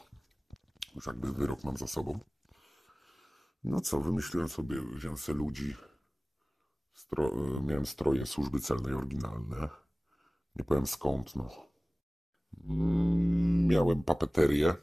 Już jakby wyrok mam za sobą. No co, wymyśliłem sobie, wziąłem ludzi, stro, miałem stroje służby celnej oryginalne. Nie powiem skąd, no. Mm, Miałem papeterię,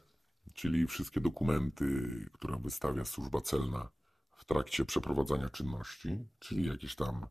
czyli wszystkie dokumenty, które wystawia służba celna w trakcie przeprowadzania czynności, czyli jakieś tam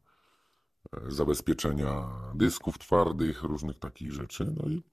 e, zabezpieczenia dysków twardych, różnych takich rzeczy. No i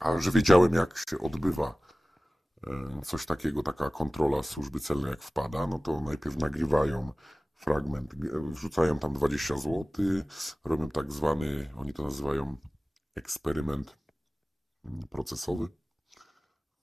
a że wiedziałem, jak się odbywa e, coś takiego, taka kontrola służby celnej, jak wpada, no to najpierw nagrywają fragment, wrzucają tam 20 zł, robią tak zwany, oni to nazywają eksperyment mm, procesowy,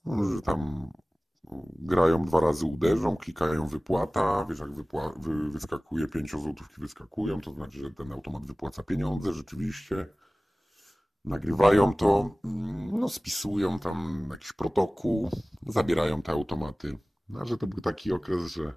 no, że tam grają dwa razy uderzą, klikają wypłata, wiesz jak wypła- wy, wyskakuje, pięciozłotówki wyskakują, to znaczy, że ten automat wypłaca pieniądze rzeczywiście. Nagrywają to, mm, no spisują tam jakiś protokół, zabierają te automaty. No, że to był taki okres, że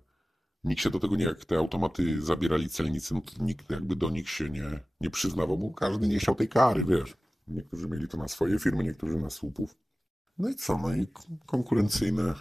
nikt się do tego nie, jak te automaty zabierali celnicy, no to nikt jakby do nich się nie, nie przyznawał, bo każdy nie chciał tej kary, wiesz. Niektórzy mieli to na swoje firmy, niektórzy na słupów. No i co, no i konkurencyjne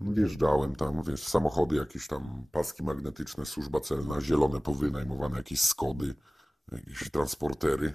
Wjeżdżałem tam, wiesz, samochody, jakieś tam paski magnetyczne, służba celna, zielone powynajmowane, jakieś skody, jakieś transportery.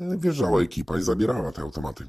E, Wjeżdżała ekipa i zabierała te automaty.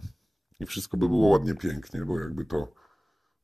I wszystko by było ładnie, pięknie, bo jakby to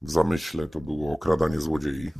w zamyśle to było okradanie złodziei.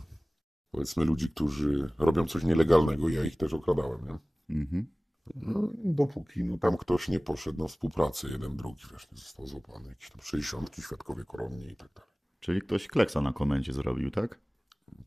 Powiedzmy ludzi, którzy robią coś nielegalnego, ja ich też okradałem, nie? Mhm. No, dopóki no, tam ktoś nie poszedł na współpracę, jeden, drugi, wiesz, nie został złapany, jakieś tam 60 świadkowie koronni i tak dalej. Czyli ktoś kleksa na komendzie zrobił, tak?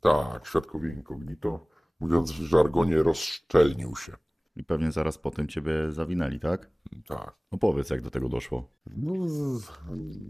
Tak, świadkowie incognito, mówiąc w żargonie, rozszczelnił się. I pewnie zaraz po tym ciebie zawinęli, tak? Tak. Opowiedz, jak do tego doszło. No,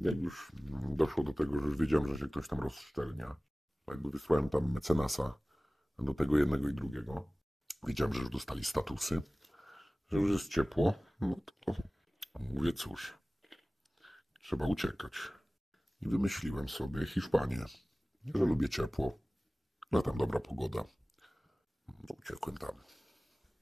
jak już doszło do tego, że już wiedziałem, że się ktoś tam rozszczelnia, jakby wysłałem tam mecenasa do tego jednego i drugiego. Wiedziałem, że już dostali statusy, że już jest ciepło. No to mówię, cóż, trzeba uciekać. I wymyśliłem sobie Hiszpanię, że lubię ciepło, że tam dobra pogoda. No, uciekłem tam.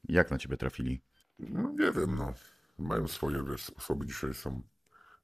Jak na ciebie trafili? No nie wiem, no. Mają swoje wiesz, sposoby. Dzisiaj są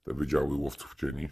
te wydziały łowców cieni.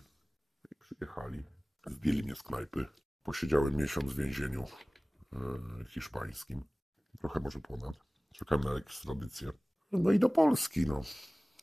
I przyjechali. Zdjęli mnie z knajpy. Posiedziałem miesiąc w więzieniu e, hiszpańskim. Trochę może ponad. Czekałem na ekstradycję. No i do Polski, no.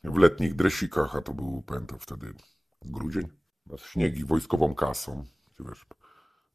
W letnich dresikach, a to był, pamiętam wtedy, grudzień. Na śniegi wojskową kasą. Wiesz,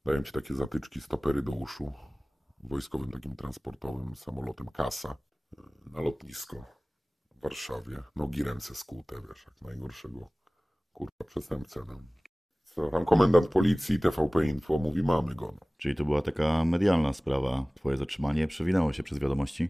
dają ci takie zatyczki, stopery do uszu. Wojskowym takim transportowym samolotem kasa na lotnisko w Warszawie. Nogi, ręce skute, wiesz, jak najgorszego kurwa przestępcę. No. Co tam komendant policji, TVP Info mówi, mamy go. No, Czyli to była taka medialna sprawa. Twoje zatrzymanie przewinęło się przez wiadomości?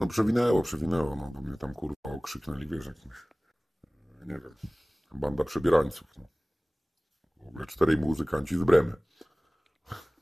no przewinęło, przewinęło, no bo mnie tam kurwa okrzyknęli, wiesz, jakimś, e, nie wiem, banda przebierańców. No. W ogóle czterej muzykanci z Bremy.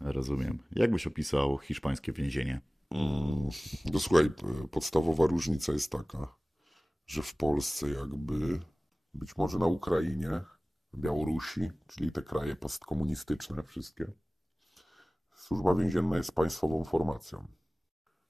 Rozumiem. Jak byś opisał hiszpańskie więzienie? Mm, No słuchaj, p- podstawowa różnica jest taka, że w Polsce jakby, być może na Ukrainie, Białorusi, czyli te kraje postkomunistyczne wszystkie, służba więzienna jest państwową formacją.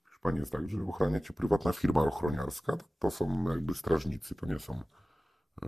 W Hiszpanii jest tak, że ochrania cię prywatna firma ochroniarska, to są jakby strażnicy, to nie są e,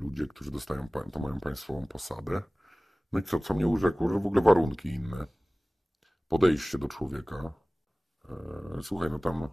ludzie, którzy dostają, to mają państwową posadę. No i co, co mnie urzekło, że w ogóle warunki inne, podejście do człowieka, E, Słuchaj, no tam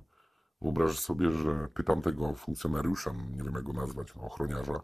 wyobraź sobie, że pytam tego funkcjonariusza, nie wiem jak go nazwać, no, ochroniarza.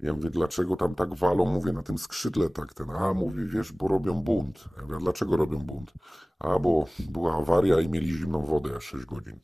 Ja mówię, dlaczego tam tak walą, mówię, na tym skrzydle tak ten, a mówi, wiesz, bo robią bunt. Ja mówię, "A dlaczego robią bunt? A, bo była awaria i mieli zimną wodę 6 godzin.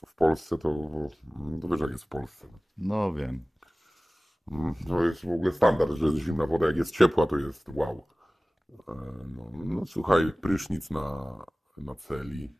To w Polsce to, to wiesz jak jest w Polsce. No wiem. Mm, To jest w ogóle standard, że jest zimna woda, jak jest ciepła, to jest wow. E, No, no słuchaj, prysznic na na celi.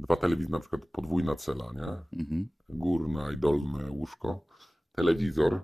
Dwa telewizory, na przykład podwójna cela, nie? Mhm. Górne i dolne łóżko. Telewizor.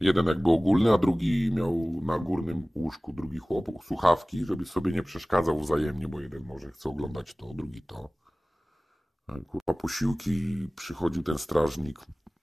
Jeden jakby ogólny, a drugi miał na górnym łóżku drugi chłop słuchawki, żeby sobie nie przeszkadzał wzajemnie, bo jeden może chce oglądać to, drugi to. A, Kurwa, posiłki, przychodził ten strażnik,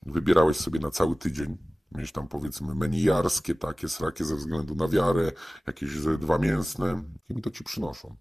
wybierałeś sobie na cały tydzień. Mieć tam powiedzmy menijarskie, takie srakie ze względu na wiarę, jakieś ze dwa mięsne. I mi to ci przynoszą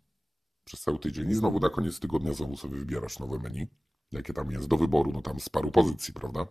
przez cały tydzień. I znowu na koniec tygodnia znowu sobie wybierasz nowe menu, jakie tam jest do wyboru, no tam z paru pozycji, prawda?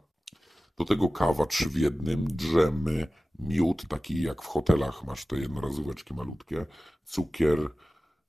Do tego kawa trzy w jednym, drzemy, miód, taki jak w hotelach masz te jednorazóweczki malutkie, cukier,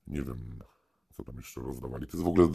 nie wiem, co tam jeszcze rozdawali. To jest w ogóle,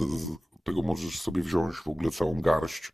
tego możesz sobie wziąć w ogóle całą garść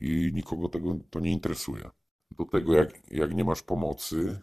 i nikogo tego to nie interesuje. Do tego jak, jak nie masz pomocy,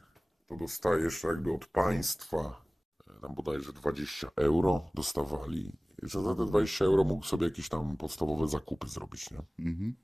to dostajesz jakby od państwa, e, tam bodajże 20 euro dostawali, że za te 20 euro mógł sobie jakieś tam podstawowe zakupy zrobić, nie? Mhm.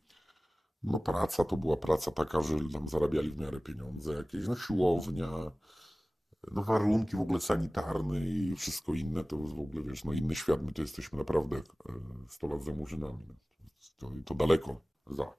No praca to była praca taka, że tam zarabiali w miarę pieniądze, jakieś no siłownia, no warunki w ogóle sanitarne i wszystko inne, to w ogóle, wiesz, no inny świat, my to jesteśmy naprawdę e, 100 lat za murzynami, no. to, to daleko za.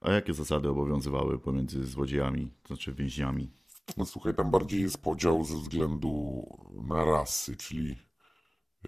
A jakie zasady obowiązywały pomiędzy złodziejami, to znaczy więźniami? No słuchaj, tam bardziej jest podział ze względu na rasy, czyli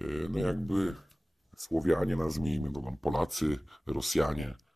e, no jakby Słowianie, nazwijmy to tam Polacy, Rosjanie, e,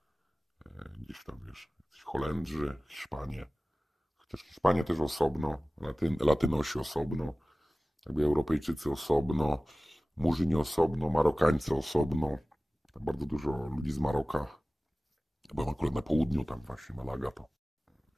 gdzieś tam wiesz, Holendrzy, Hiszpanie, chociaż Hiszpanie też osobno, Latyn, Latynosi osobno, jakby Europejczycy osobno, Murzyni osobno, Marokańcy osobno, tam bardzo dużo ludzi z Maroka, byłem akurat na południu, tam właśnie Malaga to,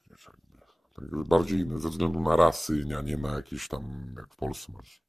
wiesz, jakby, tak bardziej ze względu na rasy, a nie na jakieś tam, jak w Polsce masz,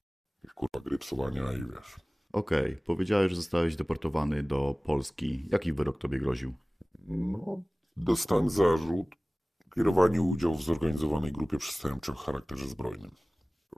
kurwa gry psowania i wiesz, Okej, powiedziałeś, że zostałeś deportowany do Polski. Jaki wyrok tobie groził? No, dostałem zarzut kierowanie udziału w zorganizowanej grupie przestępczej o charakterze zbrojnym.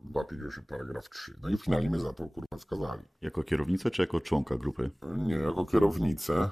258 paragraf 3. No i finalnie mnie za to kurwa skazali. Jako kierownicę czy jako członka grupy? Nie jako kierownicę,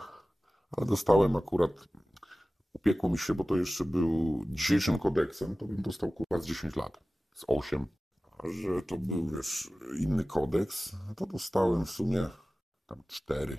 ale dostałem akurat, upiekło mi się, bo to jeszcze był dzisiejszym kodeksem, to bym dostał kurwa z 10 lat, z 8. A że to był, wiesz, inny kodeks, to dostałem w sumie tam 4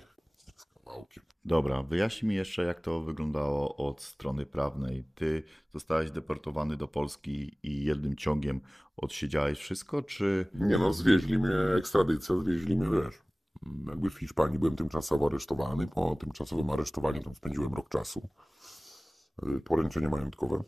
z kawałkiem. Dobra, wyjaśnij mi jeszcze, jak to wyglądało od strony prawnej. Ty zostałeś deportowany do Polski i jednym ciągiem odsiedziałeś wszystko, czy... Nie no, zwieźli mnie, ekstradycja, zwieźli mnie, wiesz. Jakby w Hiszpanii byłem tymczasowo aresztowany. Po tymczasowym aresztowaniu tam spędziłem rok czasu. Y, Poręczenie majątkowe.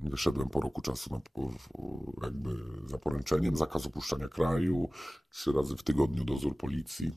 Wyszedłem po roku czasu na, w- jakby za poręczeniem, zakaz opuszczania kraju, trzy razy w tygodniu dozór policji.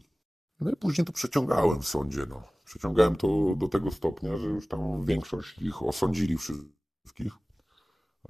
No i później to przeciągałem w sądzie, no. Przeciągałem to do tego stopnia, że już tam większość ich osądzili wszystkich.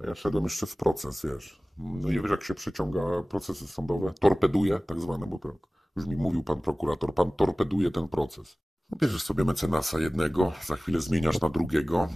A ja szedłem jeszcze w proces, wiesz. No nie wiesz, jak się przeciąga procesy sądowe. Torpeduje, tak zwane, bo tak już mi mówił pan prokurator, pan torpeduje ten proces. No, Bierzesz sobie mecenasa jednego, za chwilę zmieniasz na drugiego.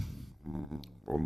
On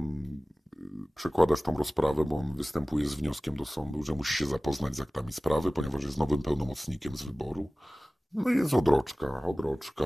y, przekładasz tą rozprawę, bo on występuje z wnioskiem do sądu, że musi się zapoznać z aktami sprawy, ponieważ jest nowym pełnomocnikiem z wyboru. No jest odroczka, odroczka.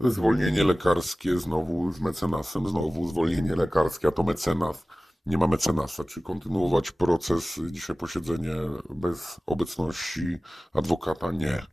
Zwolnienie lekarskie, znowu z mecenasem, znowu zwolnienie lekarskie, a to mecenas. Nie ma mecenasa. Czy kontynuować proces, dzisiaj posiedzenie bez obecności adwokata? Nie.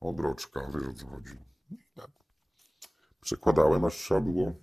Odroczka, wiesz o co chodzi. Przekładałem, aż trzeba było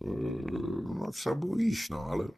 yy, no trzeba było iść, no ale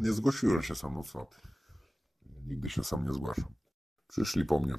nie zgłosiłem się sam, ty. Nigdy się sam nie zgłaszam. Przyszli po mnie.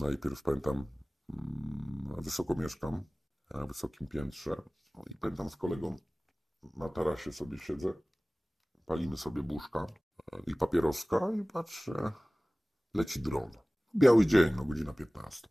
Najpierw pamiętam, mm, wysoko mieszkam, na wysokim piętrze. No i pamiętam z kolegą na tarasie sobie siedzę, palimy sobie buszka e, i papieroska i patrzę, leci dron. Biały dzień, no godzina 15.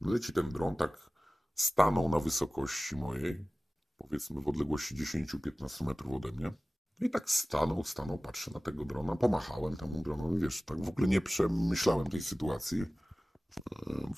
Leci ten dron, tak stanął na wysokości mojej, powiedzmy w odległości 10-15 metrów ode mnie. I tak stanął, stanął, patrzę na tego drona, pomachałem temu dronowi, wiesz, tak w ogóle nie przemyślałem tej sytuacji. E,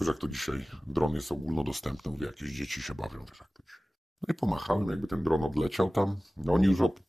Wiesz, jak to dzisiaj, dron jest ogólnodostępny, mówię, jakieś dzieci się bawią, wiesz, jak to. No i pomachałem, jakby ten dron odleciał tam. No oni już op-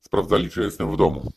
sprawdzali, czy jestem w domu,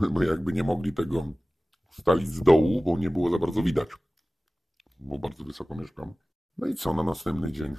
bo jakby nie mogli tego ustalić z dołu, bo nie było za bardzo widać, bo bardzo wysoko mieszkam. No i co, na następny dzień?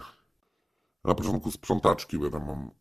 Na początku sprzątaczki, bo ja tam mam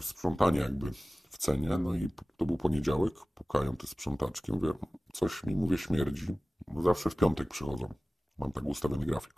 sprzątanie jakby w cenie, no i to był poniedziałek, pukają te sprzątaczki, mówię, coś mi, mówię, śmierdzi. zawsze w piątek przychodzą. Mam tak ustawiony grafik.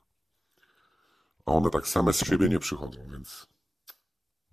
A one tak same z siebie nie przychodzą, więc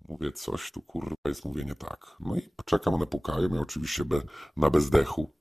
mówię, coś tu kurwa jest, mówię nie tak. No i czekam, one pukają, ja oczywiście be, na bezdechu,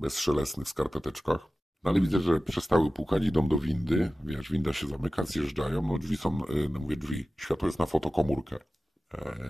bezszelestnych skarpeteczkach. No ale widzę, że przestały pukać, idą do windy, wiesz, winda się zamyka, zjeżdżają, no drzwi są, y, no mówię drzwi, światło jest na fotokomórkę,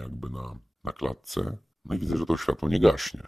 jakby na, na klatce. No i widzę, że to światło nie gaśnie.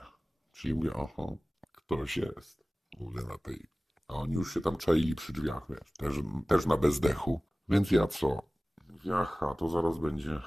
Czyli mówię, oho, ktoś jest. Mówię na tej. A oni już się tam czaili przy drzwiach, wiesz, też, też na bezdechu. Więc ja co? Mówię, aha, to zaraz będzie,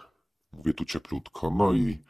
mówię tu cieplutko. No i,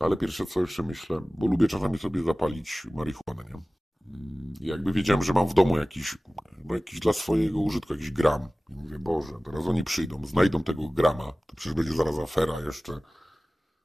ale pierwsze co jeszcze myślę, bo lubię czasami sobie zapalić marihuanę, nie? Mm, Jakby wiedziałem, że mam w domu jakiś, no jakiś dla swojego użytku jakiś gram. I mówię, Boże, teraz oni przyjdą, znajdą tego grama, to przecież będzie zaraz afera jeszcze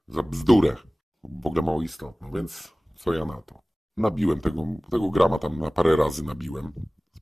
za bzdurę. W ogóle mało istotną, więc co ja na to? Nabiłem tego, tego grama tam na parę razy nabiłem.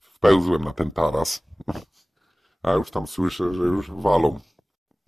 Wpełzłem na ten taras. A już tam słyszę, że już walą.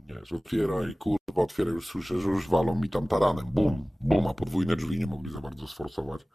Nie, że otwiera i kurwa otwiera, już słyszę, że już walą mi tam taranem. Bum, bum, a podwójne drzwi nie mogli za bardzo sforsować.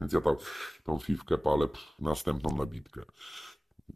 Więc ja tam tą fifkę palę, następną nabitkę.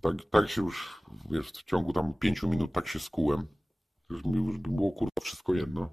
Tak, tak się już, wiesz, w ciągu tam pięciu minut tak się skułem. Już mi już było kurwa wszystko jedno.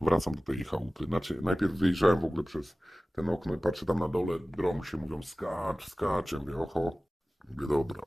Wracam do tej chałupy. Znaczy, najpierw wyjrzałem w ogóle przez ten okno i patrzę tam na dole, drąg się mówią, skacz, skacz. Ja mówię, oho. Mówię, dobra.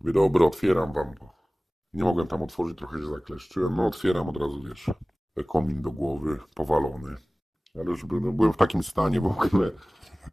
Mówię, dobra, otwieram wam. Nie mogłem tam otworzyć, trochę się zakleszczyłem. No otwieram od razu, wiesz, komin do głowy, powalony. Ale już by, no, byłem w takim stanie w ogóle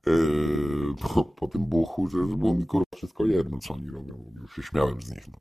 yy, po, po tym buchu, że było mi kurwa wszystko jedno, co oni robią. Już się śmiałem z nich. No.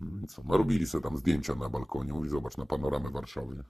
No i co, no sobie tam zdjęcia na balkonie. Mówi, zobacz, na panoramę Warszawy.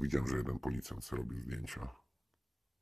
Widziałem, że jeden policjant sobie robił zdjęcia.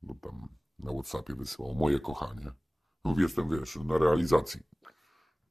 Bo tam na Whatsappie wysyłał moje kochanie. Mówi, jestem, wiesz, na realizacji.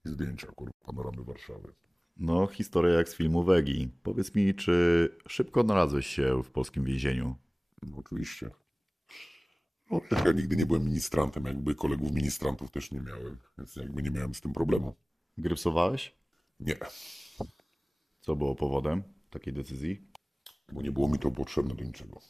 I zdjęcia, kurwa, panoramy Warszawy. No, historia jak z filmu Wegi. Powiedz mi, czy szybko odnalazłeś się w polskim więzieniu? No oczywiście. No, ja nigdy nie byłem ministrantem, jakby kolegów ministrantów też nie miałem, więc jakby nie miałem z tym problemu. Grypsowałeś? Nie, Co było powodem takiej decyzji? bo nie było mi to potrzebne do niczego.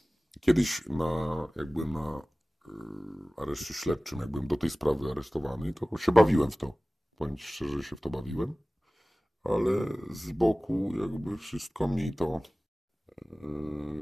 Kiedyś na, jak byłem na y, areszcie śledczym, jak byłem do tej sprawy aresztowany, to się bawiłem w to. Powiem szczerze, że się w to bawiłem, ale z boku jakby wszystko mi to,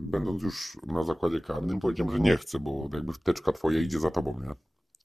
będąc już na zakładzie karnym, powiedziałem, że nie chcę, bo jakby teczka twoja idzie za tobą, nie?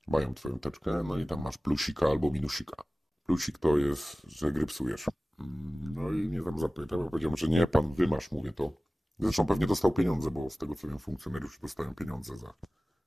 Mają twoją teczkę, no i tam masz plusika albo minusika. Plusik to jest, że grypsujesz. Mm, No i mnie tam zapytał, ja powiedziałem, że nie, pan wymasz, mówię to. Zresztą pewnie dostał pieniądze, bo z tego co wiem, funkcjonariusze dostają pieniądze za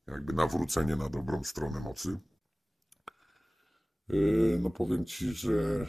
jakby nawrócenie na dobrą stronę mocy. Yy, No powiem ci, że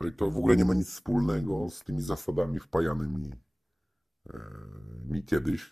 że to w ogóle nie ma nic wspólnego z tymi zasadami wpajanymi mi kiedyś.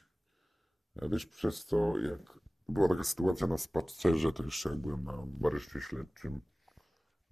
Wiesz, przez to jak była taka sytuacja na spacerze, to jeszcze jak byłem na areszcie śledczym,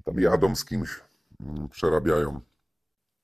tam jadą z kimś, mm, przerabiają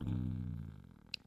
mm,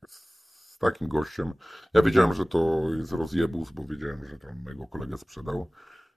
z takim gościem. Ja wiedziałem, że to jest rozjebus, bo wiedziałem, że tam mojego kolegę sprzedał.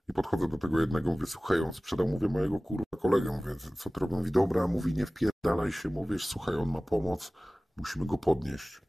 I podchodzę do tego jednego, mówię, słuchaj, on sprzedał, mówię, mojego kurwa kolegę, mówię, co ty robią? Mówi, dobra, mówi, nie wpierdalaj się, mówisz, słuchaj, on ma pomoc, musimy go podnieść.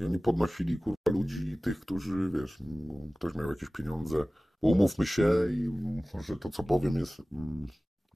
I oni podnosili, kurwa, ludzi, tych, którzy, wiesz, no, ktoś miał jakieś pieniądze. Umówmy się i może to, co powiem, jest mm,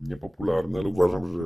niepopularne, ale uważam, że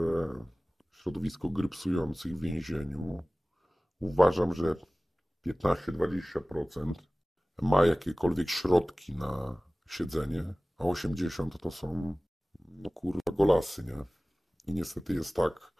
środowisko grypsujących w więzieniu, uważam, że 15-20% ma jakiekolwiek środki na siedzenie, a 80% to są, no kurwa, golasy, nie? I niestety jest tak,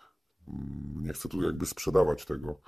mm, nie chcę tu jakby sprzedawać tego,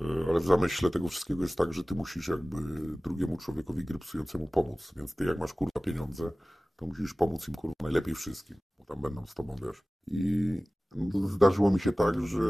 ale w zamyśle tego wszystkiego jest tak, że ty musisz jakby drugiemu człowiekowi grypsującemu pomóc, więc ty jak masz kurwa pieniądze, to musisz pomóc im kurwa najlepiej wszystkim, bo tam będą z tobą, wiesz. I no, zdarzyło mi się tak, że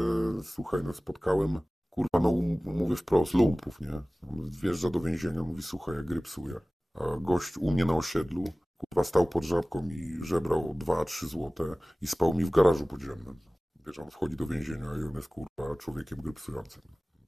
słuchaj, no spotkałem kurwa, no mówię wprost, lumpów, nie? Wjeżdża do więzienia, mówi, słuchaj, ja grypsuję. A gość u mnie na osiedlu, kurwa, stał pod żabką i żebrał 2-3 złote i spał mi w garażu podziemnym. Wiesz, on wchodzi do więzienia i on jest, kurwa, człowiekiem grypsującym.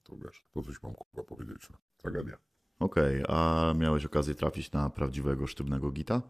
To wiesz, to coś mam, kurwa, powiedzieć. No. Tragedia. Okej, a miałeś okazję trafić na prawdziwego sztywnego gita?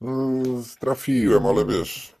No, trafiłem, ale wiesz,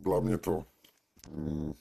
dla mnie to mm,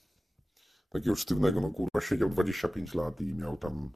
takiego sztywnego, no kurwa, siedział 25 lat i miał tam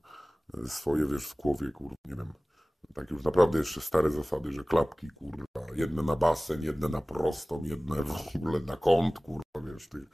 e, swoje, wiesz, w głowie, kurwa, nie wiem, Tak już naprawdę jeszcze stare zasady, że klapki, kurwa, jedne na basen, jedne na prostą, jedne w ogóle na kąt, kurwa, wiesz, ty.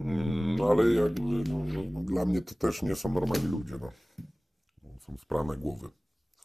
Mm, No ale jakby, no, dla mnie to też nie są normalni ludzie, no. Są sprane głowy.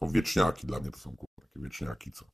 Są wieczniaki, dla mnie to są kurwa, takie wieczniaki, co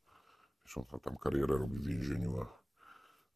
on tam karierę robi w więzieniu, a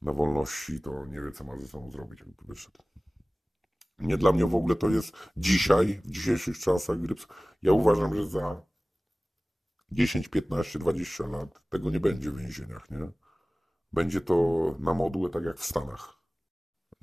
na wolności to nie wie, co ma ze sobą zrobić, jakby wyszedł. Nie dla mnie w ogóle to jest dzisiaj, w dzisiejszych czasach, gdy ps- ja uważam, że za 10, 15, 20 lat tego nie będzie w więzieniach, nie? Będzie to na modłę, tak jak w Stanach.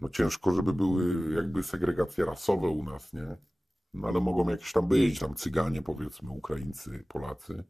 No ciężko, żeby były jakby segregacje rasowe u nas, nie? No ale mogą jakieś tam być, tam Cyganie, powiedzmy, Ukraińcy, Polacy.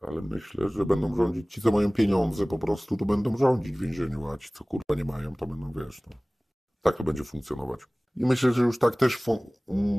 Ale myślę, że będą rządzić ci, co mają pieniądze po prostu, to będą rządzić w więzieniu, a ci, co kurwa nie mają, to będą, wiesz, no. Tak to będzie funkcjonować. I myślę, że już tak też,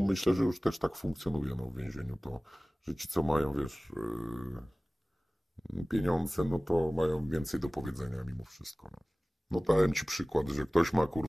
myślę, że już też tak funkcjonuje, no, w więzieniu, to, że ci, co mają, wiesz, yy, pieniądze, no to mają więcej do powiedzenia mimo wszystko, no. No dałem ci przykład, że ktoś ma, kurwa,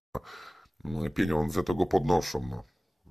pieniądze, to go podnoszą, no.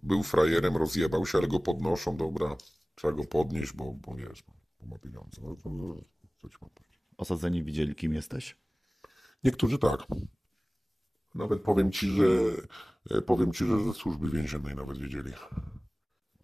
Był frajerem, rozjebał się, ale go podnoszą, dobra, trzeba go podnieść, bo, bo wiesz, no, bo ma pieniądze. No, to, no, co ci mam powiedzieć? Osadzeni widzieli, kim jesteś? Niektórzy tak. Nawet powiem ci, że powiem ci, że ze służby więziennej nawet wiedzieli.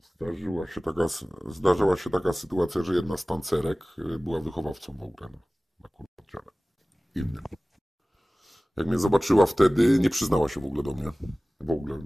Zdarzyła się taka, zdarzyła się taka sytuacja, że jedna z tancerek e, była wychowawcą w ogóle no, na kurwa. Innym. Jak mnie zobaczyła wtedy, nie przyznała się w ogóle do mnie. W ogóle.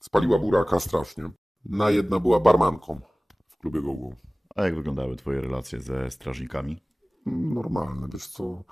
Spaliła buraka strasznie. Na jedna była barmanką w klubie Gogo. A jak wyglądały twoje relacje ze strażnikami? Normalne, wiesz co,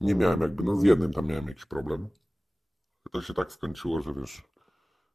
nie miałem jakby, no z jednym tam miałem jakiś problem. To się tak skończyło, że wiesz,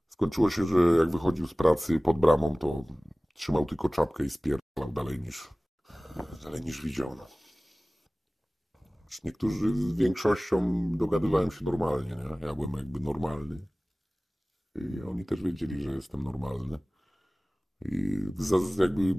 skończyło się, że jak wychodził z pracy pod bramą, to trzymał tylko czapkę i spierdalał dalej niż, dalej niż widział. No. Wiesz, Niektórzy z większością dogadywałem się normalnie, nie? Ja byłem jakby normalny. I oni też wiedzieli, że jestem normalny. I jakby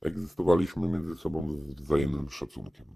egzystowaliśmy między sobą z wzajemnym szacunkiem.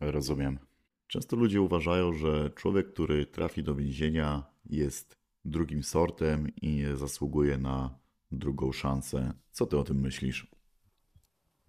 Rozumiem. Często ludzie uważają, że człowiek, który trafi do więzienia, jest drugim sortem i nie zasługuje na drugą szansę. Co ty o tym myślisz?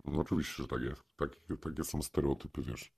No oczywiście, że tak jest. Takie, takie są stereotypy, wiesz.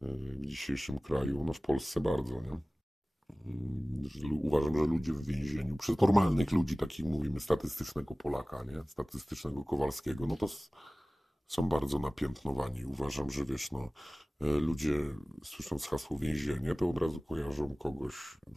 W dzisiejszym kraju, no w Polsce bardzo, nie? Uważam, że ludzie w więzieniu, przez normalnych ludzi, takich mówimy, statystycznego Polaka, nie? Statystycznego Kowalskiego, no to są bardzo napiętnowani. Uważam, że wiesz, no, yy, ludzie słysząc hasło więzienie, to od razu kojarzą kogoś,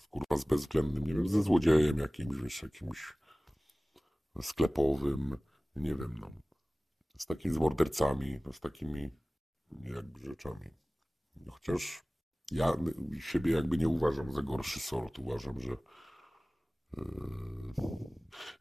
kurwa, z bezwzględnym, nie wiem, ze złodziejem jakimś, wiesz, jakimś sklepowym, nie wiem, no, z takimi z mordercami, no, z takimi jakby rzeczami. No, Chociaż ja siebie jakby nie uważam za gorszy sort. Uważam, że yy,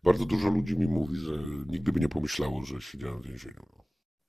bardzo dużo ludzi mi mówi, że nigdy by nie pomyślało, że siedziałem w więzieniu. No.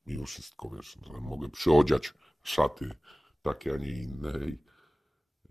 Mimo wszystko, wiesz, że mogę przyodziać szaty takie, a nie inne i,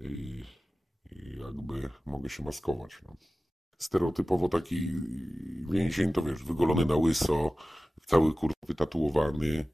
i, jakby mogę się maskować. No. Stereotypowo taki więzień to wiesz, wygolony na łyso, cały kurwa wytatuowany,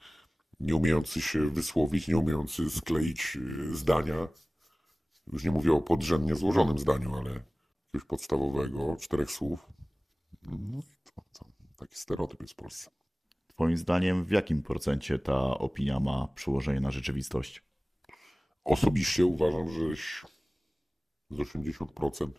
nie umiejący się wysłowić, nie umiejący skleić y, zdania. Już nie mówię o podrzędnie złożonym zdaniu, ale jakiegoś podstawowego, czterech słów. No i to, to taki stereotyp jest w Polsce. Twoim zdaniem, w jakim procencie ta opinia ma przełożenie na rzeczywistość? Osobiście uważam, że z 80%.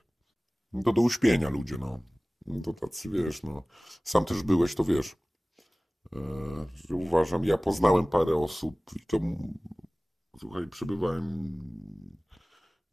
No to do uśpienia ludzie, no. No To tacy, wiesz, no. Sam też byłeś, to wiesz. Że uważam, ja poznałem parę osób i to, słuchaj, przebywałem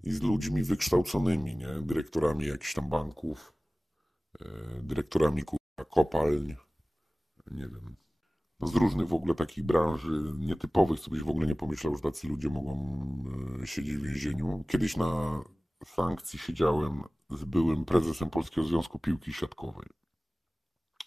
i z ludźmi wykształconymi, nie? Dyrektorami jakichś tam banków, e, dyrektorami kopalń, nie wiem, no z różnych w ogóle takich branży nietypowych, co byś w ogóle nie pomyślał, że tacy ludzie mogą e, siedzieć w więzieniu. Kiedyś na sankcji siedziałem z byłym prezesem Polskiego Związku Piłki Siatkowej.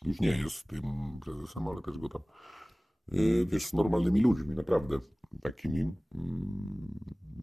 Już nie jest tym prezesem, ale też go tam, e, wiesz, z normalnymi ludźmi, naprawdę takimi. mm,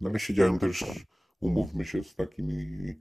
No ale siedziałem też, umówmy się, z takimi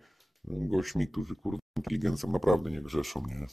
gośćmi, którzy kurwa inteligencją naprawdę nie grzeszą, nie?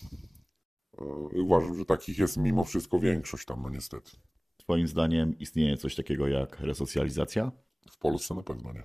E, Uważam, że takich jest mimo wszystko większość tam, no niestety. Twoim zdaniem istnieje coś takiego jak resocjalizacja? W Polsce na pewno nie.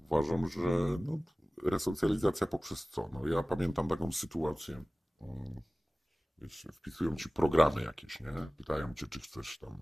Uważam, że no, resocjalizacja poprzez co? No, ja pamiętam taką sytuację. Wpisują ci programy jakieś, nie? Pytają cię, czy chcesz tam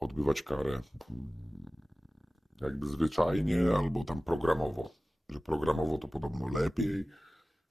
odbywać karę mm, jakby zwyczajnie albo tam programowo. Że programowo to podobno lepiej,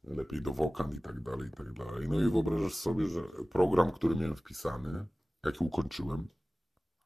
lepiej do wokan i tak dalej, i tak dalej. No i wyobrażasz sobie, że program, który miałem wpisany, jaki ukończyłem,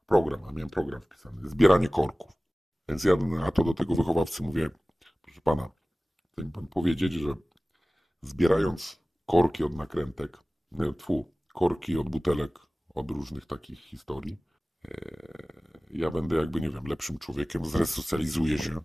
program, a miałem program wpisany, zbieranie korków. Więc ja na to do tego wychowawcy mówię, proszę pana, chce mi pan powiedzieć, że zbierając korki od nakrętek, tfu, korki od butelek, od różnych takich historii, e, ja będę jakby, nie wiem, lepszym człowiekiem, zresocjalizuję się,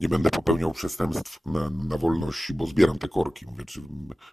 nie będę popełniał przestępstw na, na wolności, bo zbieram te korki. Mówię, czy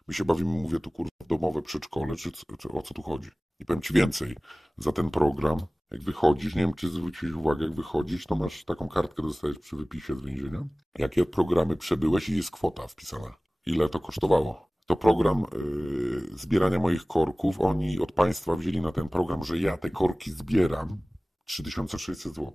my się bawimy, mówię, tu kurwa domowe przedszkole, czy, czy o co tu chodzi? I powiem ci więcej, za ten program, jak wychodzisz, nie wiem, czy zwróciłeś uwagę, jak wychodzisz, to masz taką kartkę, dostajesz przy wypisie z więzienia, jakie programy przebyłeś i jest kwota wpisana. Ile to kosztowało? To program yy, zbierania moich korków, oni od państwa wzięli na ten program, że ja te korki zbieram 3600 zł.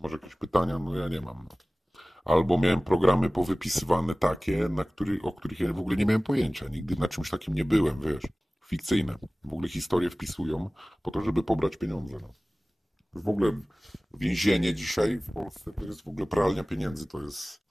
Może jakieś pytania? No ja nie mam. No. Albo miałem programy powypisywane takie, na który, o których ja w ogóle nie miałem pojęcia. Nigdy na czymś takim nie byłem, wiesz. Fikcyjne. W ogóle historie wpisują po to, żeby pobrać pieniądze. No. W ogóle więzienie dzisiaj w Polsce to jest w ogóle pralnia pieniędzy. To jest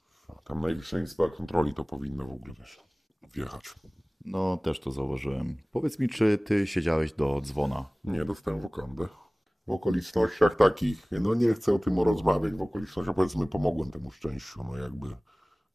tam Najwyższa Izba Kontroli to powinno w ogóle, wiesz, wjechać. No, też to zauważyłem. Powiedz mi, czy ty siedziałeś do dzwona? Nie, dostałem wokandę. W okolicznościach takich, no nie chcę o tym rozmawiać, w okolicznościach powiedzmy pomogłem temu szczęściu, no jakby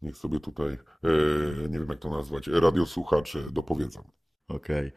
niech sobie tutaj, e, nie wiem jak to nazwać, radiosłuchacze dopowiedzą. Okej.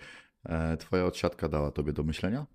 E, Twoja odsiadka dała tobie do myślenia?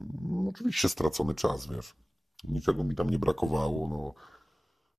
No, oczywiście stracony czas, wiesz. Niczego mi tam nie brakowało, no.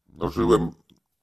no żyłem,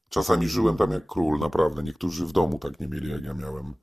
czasami żyłem tam jak król, naprawdę. Niektórzy w domu tak nie mieli, jak ja miałem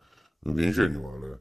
w więzieniu, ale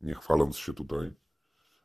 nie chwaląc się tutaj,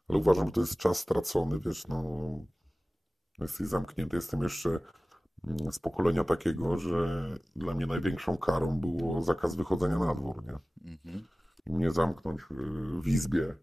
ale uważam, że to jest czas stracony, wiesz, no, jesteś zamknięty, jestem jeszcze mm, z pokolenia takiego, że dla mnie największą karą było zakaz wychodzenia na dwór, nie? Mhm. I mnie zamknąć w izbie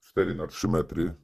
4 na 3 metry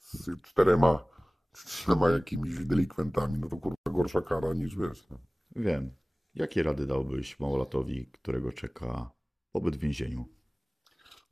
z czterema, czterema jakimiś delikwentami, no to kurwa gorsza kara niż wiesz. No. Wiem. Jakie rady dałbyś małolatowi, którego czeka pobyt w więzieniu?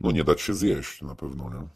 no nie dać się zjeść na pewno, nie?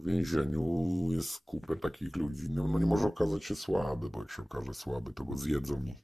W więzieniu jest kupę takich ludzi, no, no nie może okazać się słaby, bo jak się okaże słaby, to go zjedzą i,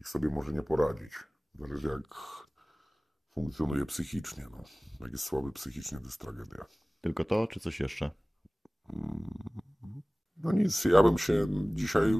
i sobie może nie poradzić. Zależy jak funkcjonuje psychicznie, no. Jak jest słaby psychicznie, to jest tragedia. Tylko to, czy coś jeszcze? No nic, ja bym się dzisiaj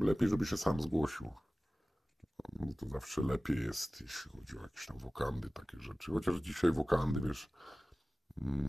lepiej, żeby się sam zgłosił. No to zawsze lepiej jest, jeśli chodzi o jakieś tam wokandy, takie rzeczy. Chociaż dzisiaj wokandy, wiesz, mm,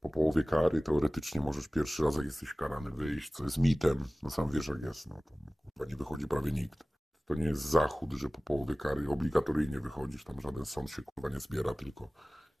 po połowie kary teoretycznie możesz pierwszy raz, jak jesteś karany, wyjść, co jest mitem. No sam wiesz, jak jest, no to kurwa, nie wychodzi prawie nikt. To nie jest zachód, że po połowie kary obligatoryjnie wychodzisz, tam żaden sąd się kurwa nie zbiera, tylko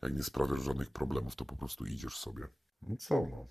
jak nie sprawiasz żadnych problemów, to po prostu idziesz sobie. No co no.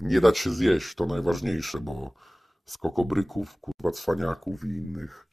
Nie dać się zjeść, to najważniejsze, bo skokobryków, kurwa cwaniaków i innych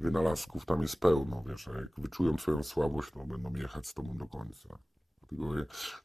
wynalazków tam jest pełno, wiesz, a jak wyczują swoją słabość, to będą jechać z tobą do końca. Dlatego ja,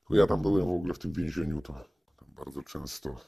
ja tam byłem w ogóle w tym więzieniu, to bardzo często e,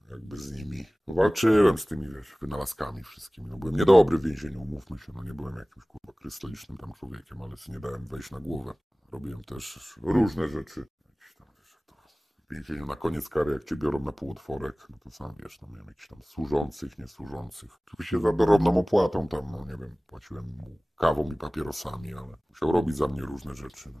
jakby z nimi walczyłem z tymi wiesz, wynalazkami wszystkimi. No byłem niedobry w więzieniu, umówmy się, no nie byłem jakimś kurwa krystalicznym tam człowiekiem, ale nie dałem wejść na głowę. Robiłem też różne rzeczy. Jakieś tam, wiesz, to w więzieniu na koniec kary, jak cię biorą na półotworek, no to sam wiesz, no miałem jakichś tam służących, niesłużących. Oczywiście za dorobną opłatą tam, no nie wiem, płaciłem mu kawą i papierosami, ale musiał robić za mnie różne rzeczy. No.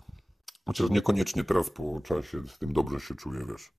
Chociaż niekoniecznie teraz po czasie z tym dobrze się czuję, wiesz,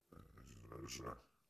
że,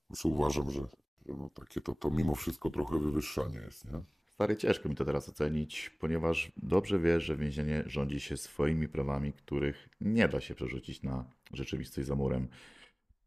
że uważam, że, że no takie to, to mimo wszystko trochę wywyższanie jest, nie? Stary, ciężko mi to teraz ocenić, ponieważ dobrze wiesz, że więzienie rządzi się swoimi prawami, których nie da się przerzucić na rzeczywistość za murem.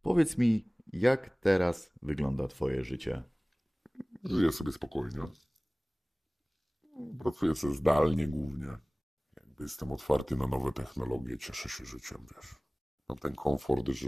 Powiedz mi, jak teraz wygląda Twoje życie? Żyję sobie spokojnie. Pracuję sobie zdalnie głównie. Jakby jestem otwarty na nowe technologie, cieszę się życiem, wiesz. Mam ten komfort, że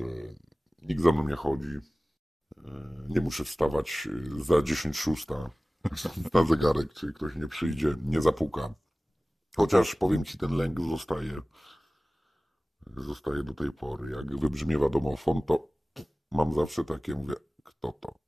nikt za mną nie chodzi. E, Nie muszę wstawać e, za 10 szósta na zegarek, czy ktoś nie przyjdzie, nie zapuka. Chociaż powiem ci, ten lęk zostaje, zostaje do tej pory. Jak wybrzmiewa domofon, to mam zawsze takie, mówię, kto to?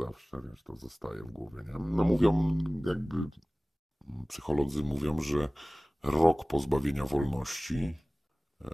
Zawsze, wiesz, to zostaje w głowie, nie? No mówią, jakby psycholodzy mówią, że rok pozbawienia wolności e,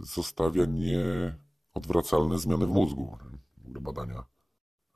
zostawia nieodwracalne zmiany w mózgu. badania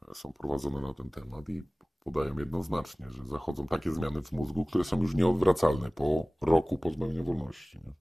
e, są prowadzone na ten temat i podają jednoznacznie, że zachodzą takie zmiany w mózgu, które są już nieodwracalne po roku pozbawienia wolności. Nie?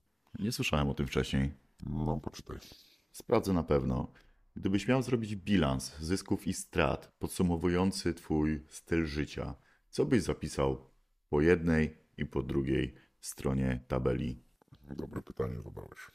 Nie słyszałem o tym wcześniej. No, poczytaj. Sprawdzę na pewno. Gdybyś miał zrobić bilans zysków i strat podsumowujący Twój styl życia, co byś zapisał po jednej i po drugiej stronie tabeli? Dobre pytanie zadałeś.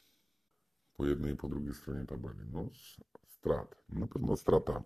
Po jednej i po drugiej stronie tabeli. No, strat. Na pewno strata.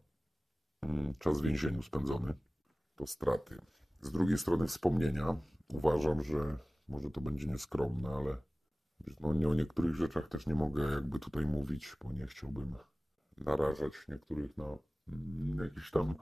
Mm, Czas w więzieniu spędzony to straty. Z drugiej strony wspomnienia. Uważam, że może to będzie nieskromne, ale no, nie o niektórych rzeczach też nie mogę jakby tutaj mówić, bo nie chciałbym narażać niektórych na mm, jakieś tam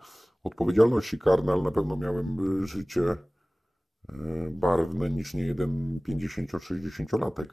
odpowiedzialności karne, ale na pewno miałem y, życie y, barwne niż nie jeden 50-60-latek.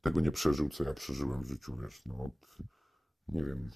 Tego nie przeżył, co ja przeżyłem w życiu, wiesz, no od, nie wiem,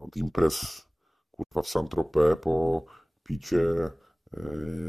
od imprez, kurwa, w Saint-Tropez po picie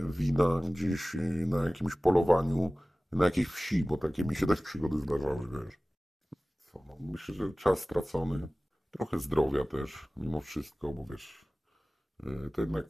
wina gdzieś e, na jakimś polowaniu, na jakiejś wsi, bo takie mi się też przygody zdarzały, wiesz. Co, no, myślę, że czas stracony, trochę zdrowia też, mimo wszystko, bo wiesz, e, to jednak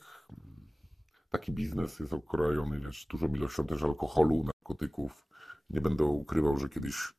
taki biznes jest okrojony, wiesz, dużą ilością też alkoholu, narkotyków. Nie będę ukrywał, że kiedyś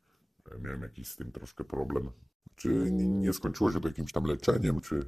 e, miałem jakiś z tym troszkę problem. Czy nie, skończyło się to jakimś tam leczeniem, czy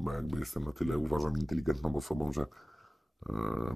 bo jakby jestem na tyle, uważam, inteligentną osobą, że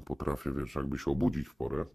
potrafię, wiesz, jakby się obudzić w porę.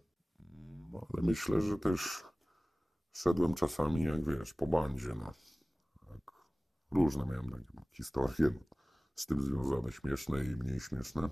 No, ale myślę, że też szedłem czasami, jak wiesz, po bandzie, no. Tak, różne miałem takie historie z tym związane, śmieszne i mniej śmieszne.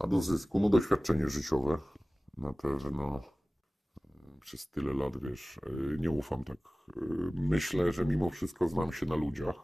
A do zysku, no doświadczenie życiowe na pewno e, przez tyle lat, wiesz, e, nie ufam tak. E, Myślę, że mimo wszystko znam się na ludziach.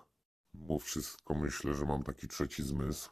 Mimo wszystko myślę, że mam taki trzeci zmysł,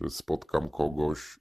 że spotkam kogoś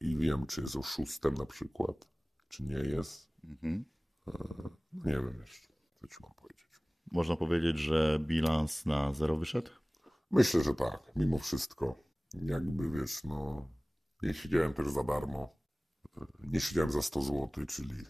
i wiem, czy jest oszustem na przykład, czy nie jest. Mhm. No nie wiem jeszcze, co ci mam powiedzieć. Można powiedzieć, że bilans na zero wyszedł? Myślę, że tak, mimo wszystko. Jakby wiesz, no, nie siedziałem też za darmo. Nie siedziałem za 100 zł, czyli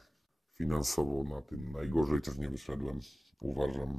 finansowo na tym najgorzej też nie wyszedłem. Uważam.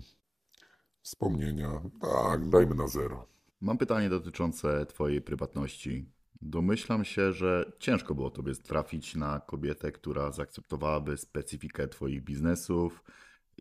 Wspomnienia, tak, dajmy na zero. Mam pytanie dotyczące Twojej prywatności. Domyślam się, że ciężko było Tobie trafić na kobietę, która zaakceptowałaby specyfikę Twoich biznesów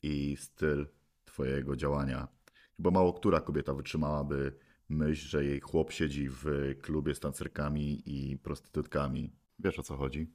i styl Twojego działania. Chyba mało która kobieta wytrzymałaby myśl, że jej chłop siedzi w klubie z tancerkami i prostytutkami. Wiesz o co chodzi?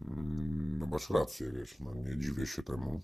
Mm, No masz rację, wiesz, no nie dziwię się temu.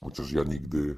Chociaż ja nigdy,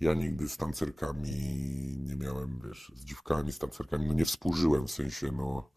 ja nigdy z tancerkami nie miałem, wiesz, z dziwkami, z tancerkami, no nie współżyłem, w sensie, no,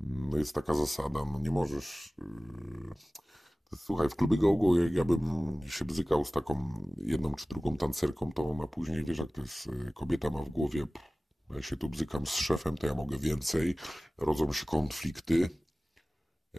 no jest taka zasada, no nie możesz, yy, słuchaj, w klubie go jak ja bym się bzykał z taką jedną czy drugą tancerką, to ona później, wiesz, jak to jest, yy, kobieta ma w głowie, pff, ja się tu bzykam z szefem, to ja mogę więcej, rodzą się konflikty,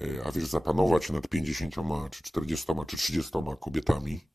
E, A wiesz, zapanować nad 50, czy 40, czy 30 kobietami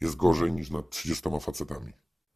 jest gorzej niż nad 30 facetami.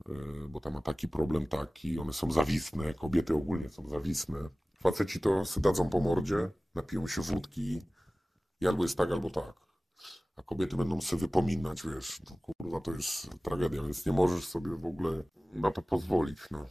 E, Bo tam ma taki problem taki, one są zawisne, kobiety ogólnie są zawisne. Faceci to dadzą po mordzie, napiją się wódki i albo jest tak, albo tak. A kobiety będą sobie wypominać, wiesz, no kurwa, to jest tragedia, więc nie możesz sobie w ogóle na to pozwolić, no.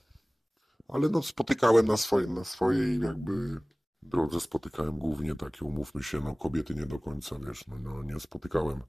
Ale no spotykałem na, swoje, na swojej jakby drodze spotykałem głównie takie, umówmy się, no kobiety nie do końca, wiesz, no, no nie spotykałem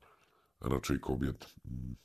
raczej kobiet, mm,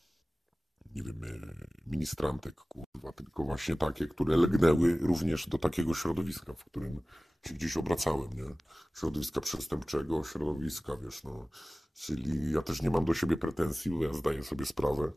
nie wiem, e, ministrantek, kurwa, tylko właśnie takie, które lgnęły również do takiego środowiska, w którym się gdzieś obracałem, nie? Środowiska przestępczego, środowiska, wiesz, no, czyli ja też nie mam do siebie pretensji, bo ja zdaję sobie sprawę,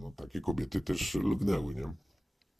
no takie kobiety też lgnęły, nie?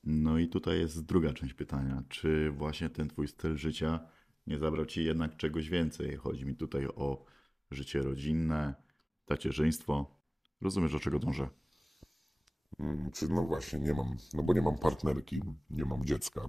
No i tutaj jest druga część pytania. Czy właśnie ten twój styl życia nie zabrał ci jednak czegoś więcej? Chodzi mi tutaj o życie rodzinne, tacierzyństwo. Rozumiesz, do czego dążę? Mm, no właśnie, nie mam, no bo nie mam partnerki, nie mam dziecka.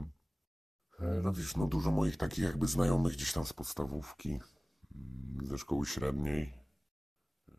E, No wiesz, no dużo moich takich jakby znajomych gdzieś tam z podstawówki, mm, ze szkoły średniej. E,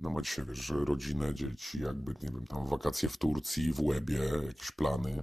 No ma dzisiaj, wiesz, rodzinę, dzieci, jakby, nie wiem, tam wakacje w Turcji, w Łebie, jakieś plany.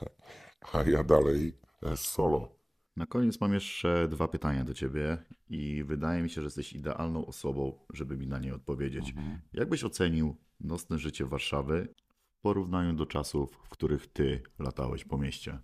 A ja dalej e, solo. Na koniec mam jeszcze dwa pytania do ciebie i wydaje mi się, że jesteś idealną osobą, żeby mi na nie odpowiedzieć. Jak byś ocenił nocne życie Warszawy w porównaniu do czasów, w których ty latałeś po mieście?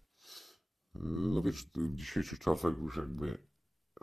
No wiesz, w dzisiejszych czasach już jakby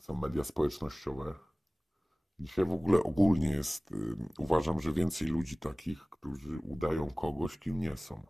są media społecznościowe. Dzisiaj w ogóle ogólnie jest, uważam, że więcej ludzi takich, którzy udają kogoś, kim nie są.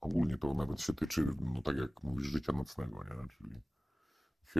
Ogólnie to nawet się tyczy, no tak jak mówisz, życia nocnego, nie? Czyli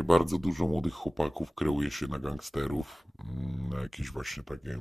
bardzo dużo młodych chłopaków kreuje się na gangsterów, mm, na jakieś właśnie takie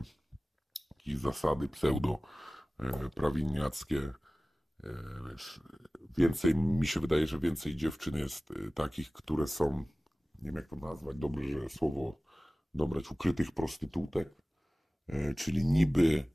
jakieś zasady pseudo e, prawilniackie. E, Wiesz, więcej, mi się wydaje, że więcej dziewczyn jest e, takich, które są, nie wiem jak to nazwać, dobrze, słowo dobrać, ukrytych prostytutek, czyli niby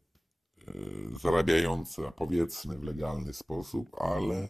zarabiające, powiedzmy w legalny sposób, ale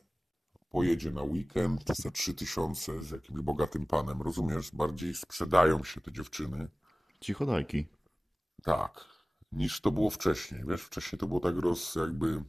pojedzie na weekend za 3000 z jakimś bogatym panem, rozumiesz? Bardziej sprzedają się te dziewczyny. Cichodajki. Tak, niż to było wcześniej. Wiesz, wcześniej to było tak roz, jakby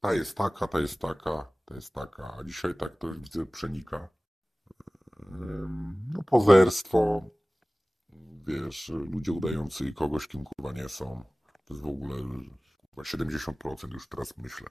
ta jest taka, ta jest taka, ta jest taka, a dzisiaj tak to widzę przenika. No pozerstwo, wiesz, ludzie udający kogoś, kim kurwa nie są. To jest w ogóle kurwa 70% już teraz myślę.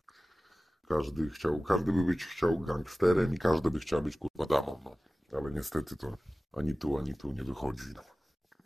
Każdy chciał, każdy by być chciał gangsterem i każdy by chciał być kurwa damą, no. Ale niestety to ani tu, ani tu nie wychodzi. No.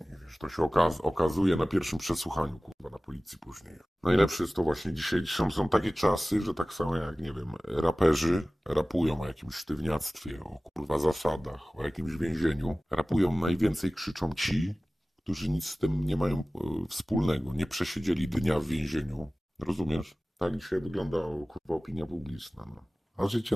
I wiesz, to się okaz okazuje na pierwszym przesłuchaniu, kurwa, na policji później. Najlepsze jest to właśnie dzisiaj, dzisiaj są takie czasy, że tak samo jak, nie wiem, raperzy rapują o jakimś sztywniactwie, o kurwa zasadach, o jakimś więzieniu. Rapują najwięcej, krzyczą ci, którzy nic z tym nie mają e, wspólnego, nie przesiedzieli dnia w więzieniu. Rozumiesz? Tak dzisiaj wygląda kurwa opinia publiczna. No. A życie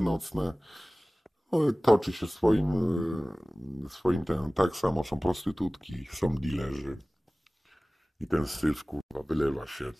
nocne no, toczy się swoim, e, swoim ten, tak samo są prostytutki, są dealerzy. I ten syf, kurwa, wylewa się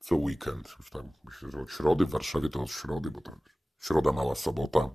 co weekend. Już tam myślę, że od środy, w Warszawie to od środy, bo to środa, mała sobota.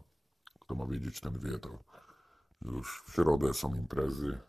Kto ma wiedzieć, ten wie, to już w środę są imprezy,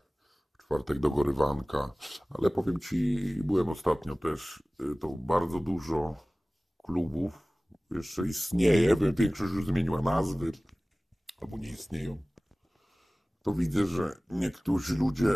w czwartek dogorywanka. Ale powiem Ci, byłem ostatnio też, y, to bardzo dużo klubów jeszcze istnieje, większość już zmieniła nazwy, albo nie istnieją. To widzę, że niektórzy ludzie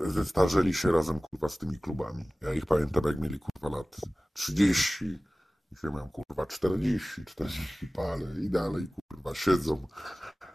e, zestarzeli się razem kurwa z tymi klubami. Ja ich pamiętam jak mieli kurwa lat 30, dzisiaj mają kurwa 40, 40 parę i dalej kurwa siedzą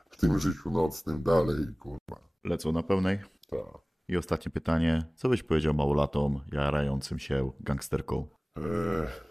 w tym życiu nocnym dalej kurwa. Lecą na pełnej? Tak. I ostatnie pytanie. Co byś powiedział małolatom jarającym się gangsterką? E,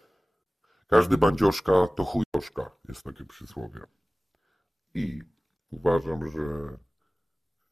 każdy bandzioszka to chujoszka, jest takie przysłowie. I uważam, że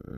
e,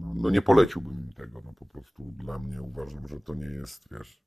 no, no nie poleciłbym im tego, no po prostu dla mnie uważam, że to nie jest, wiesz,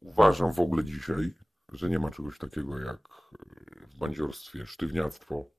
uważam w ogóle dzisiaj, że nie ma czegoś takiego jak e, w bandziorstwie sztywniactwo,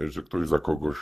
e, że ktoś za kogoś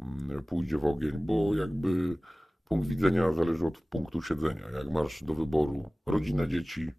mm, pójdzie w ogień, bo jakby punkt widzenia zależy od punktu siedzenia. Jak masz do wyboru rodzinę, dzieci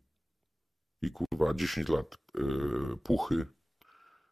i kurwa 10 lat yy, puchy,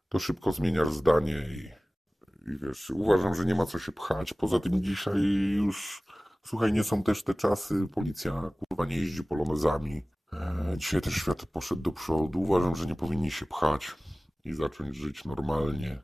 to szybko zmieniasz zdanie i, i wiesz, uważam, że nie ma co się pchać. Poza tym dzisiaj już, słuchaj, nie są też te czasy, policja kurwa nie jeździ polonezami. E, dzisiaj też świat poszedł do przodu. Uważam, że nie powinni się pchać i zacząć żyć normalnie.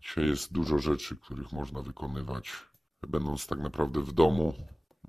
Dzisiaj jest dużo rzeczy, których można wykonywać, będąc tak naprawdę w domu.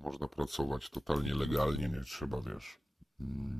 Można pracować totalnie legalnie, nie trzeba, wiesz,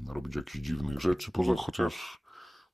robić jakichś dziwnych rzeczy. Poza chociaż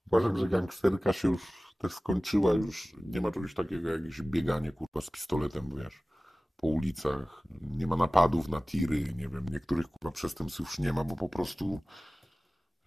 uważam, że gangsterka się już też skończyła, już nie ma czegoś takiego jak jakieś bieganie kurwa z pistoletem, wiesz, po ulicach. Nie ma napadów na tiry, nie wiem, niektórych kurwa przestępstw już nie ma, bo po prostu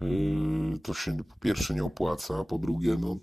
yy, to się po pierwsze nie opłaca, a po drugie, no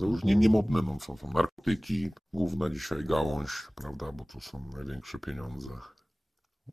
to już nie, niemodne, no są, są narkotyki, główna dzisiaj gałąź, prawda, bo to są największe pieniądze.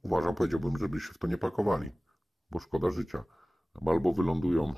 Uważam, powiedziałbym, żeby się w to nie pakowali, bo szkoda życia. Albo wylądują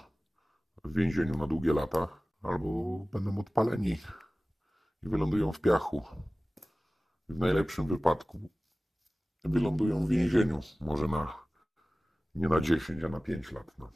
w więzieniu na długie lata, albo będą odpaleni i wylądują w piachu. W najlepszym wypadku wylądują w więzieniu, może na nie na 10, a na 5 lat. No.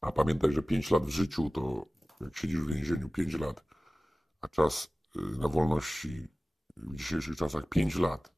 A pamiętaj, że 5 lat w życiu to jak siedzisz w więzieniu 5 lat, a czas y, na wolności w dzisiejszych czasach 5 lat.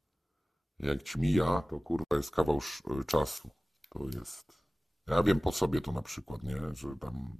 Jak ci mija, to kurwa jest kawał y, czasu. To jest. Ja wiem po sobie to na przykład, nie? Że tam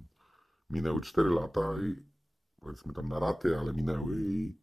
minęły 4 lata i powiedzmy tam na raty, ale minęły i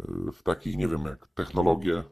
y, w takich, nie wiem, jak technologie,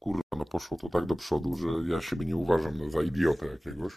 kurwa, no poszło to tak do przodu, że ja siebie nie uważam za idiotę jakiegoś.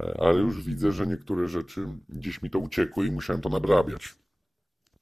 E, Ale już widzę, że niektóre rzeczy gdzieś mi to uciekły i musiałem to nabrabiać.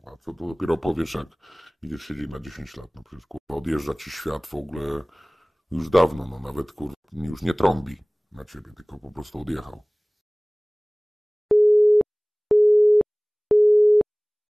A co tu dopiero powiesz, jak idziesz siedzieć na 10 lat? No przecież kurwa, odjeżdża ci świat w ogóle już dawno, no nawet kurwa już nie trąbi na ciebie, tylko po prostu odjechał.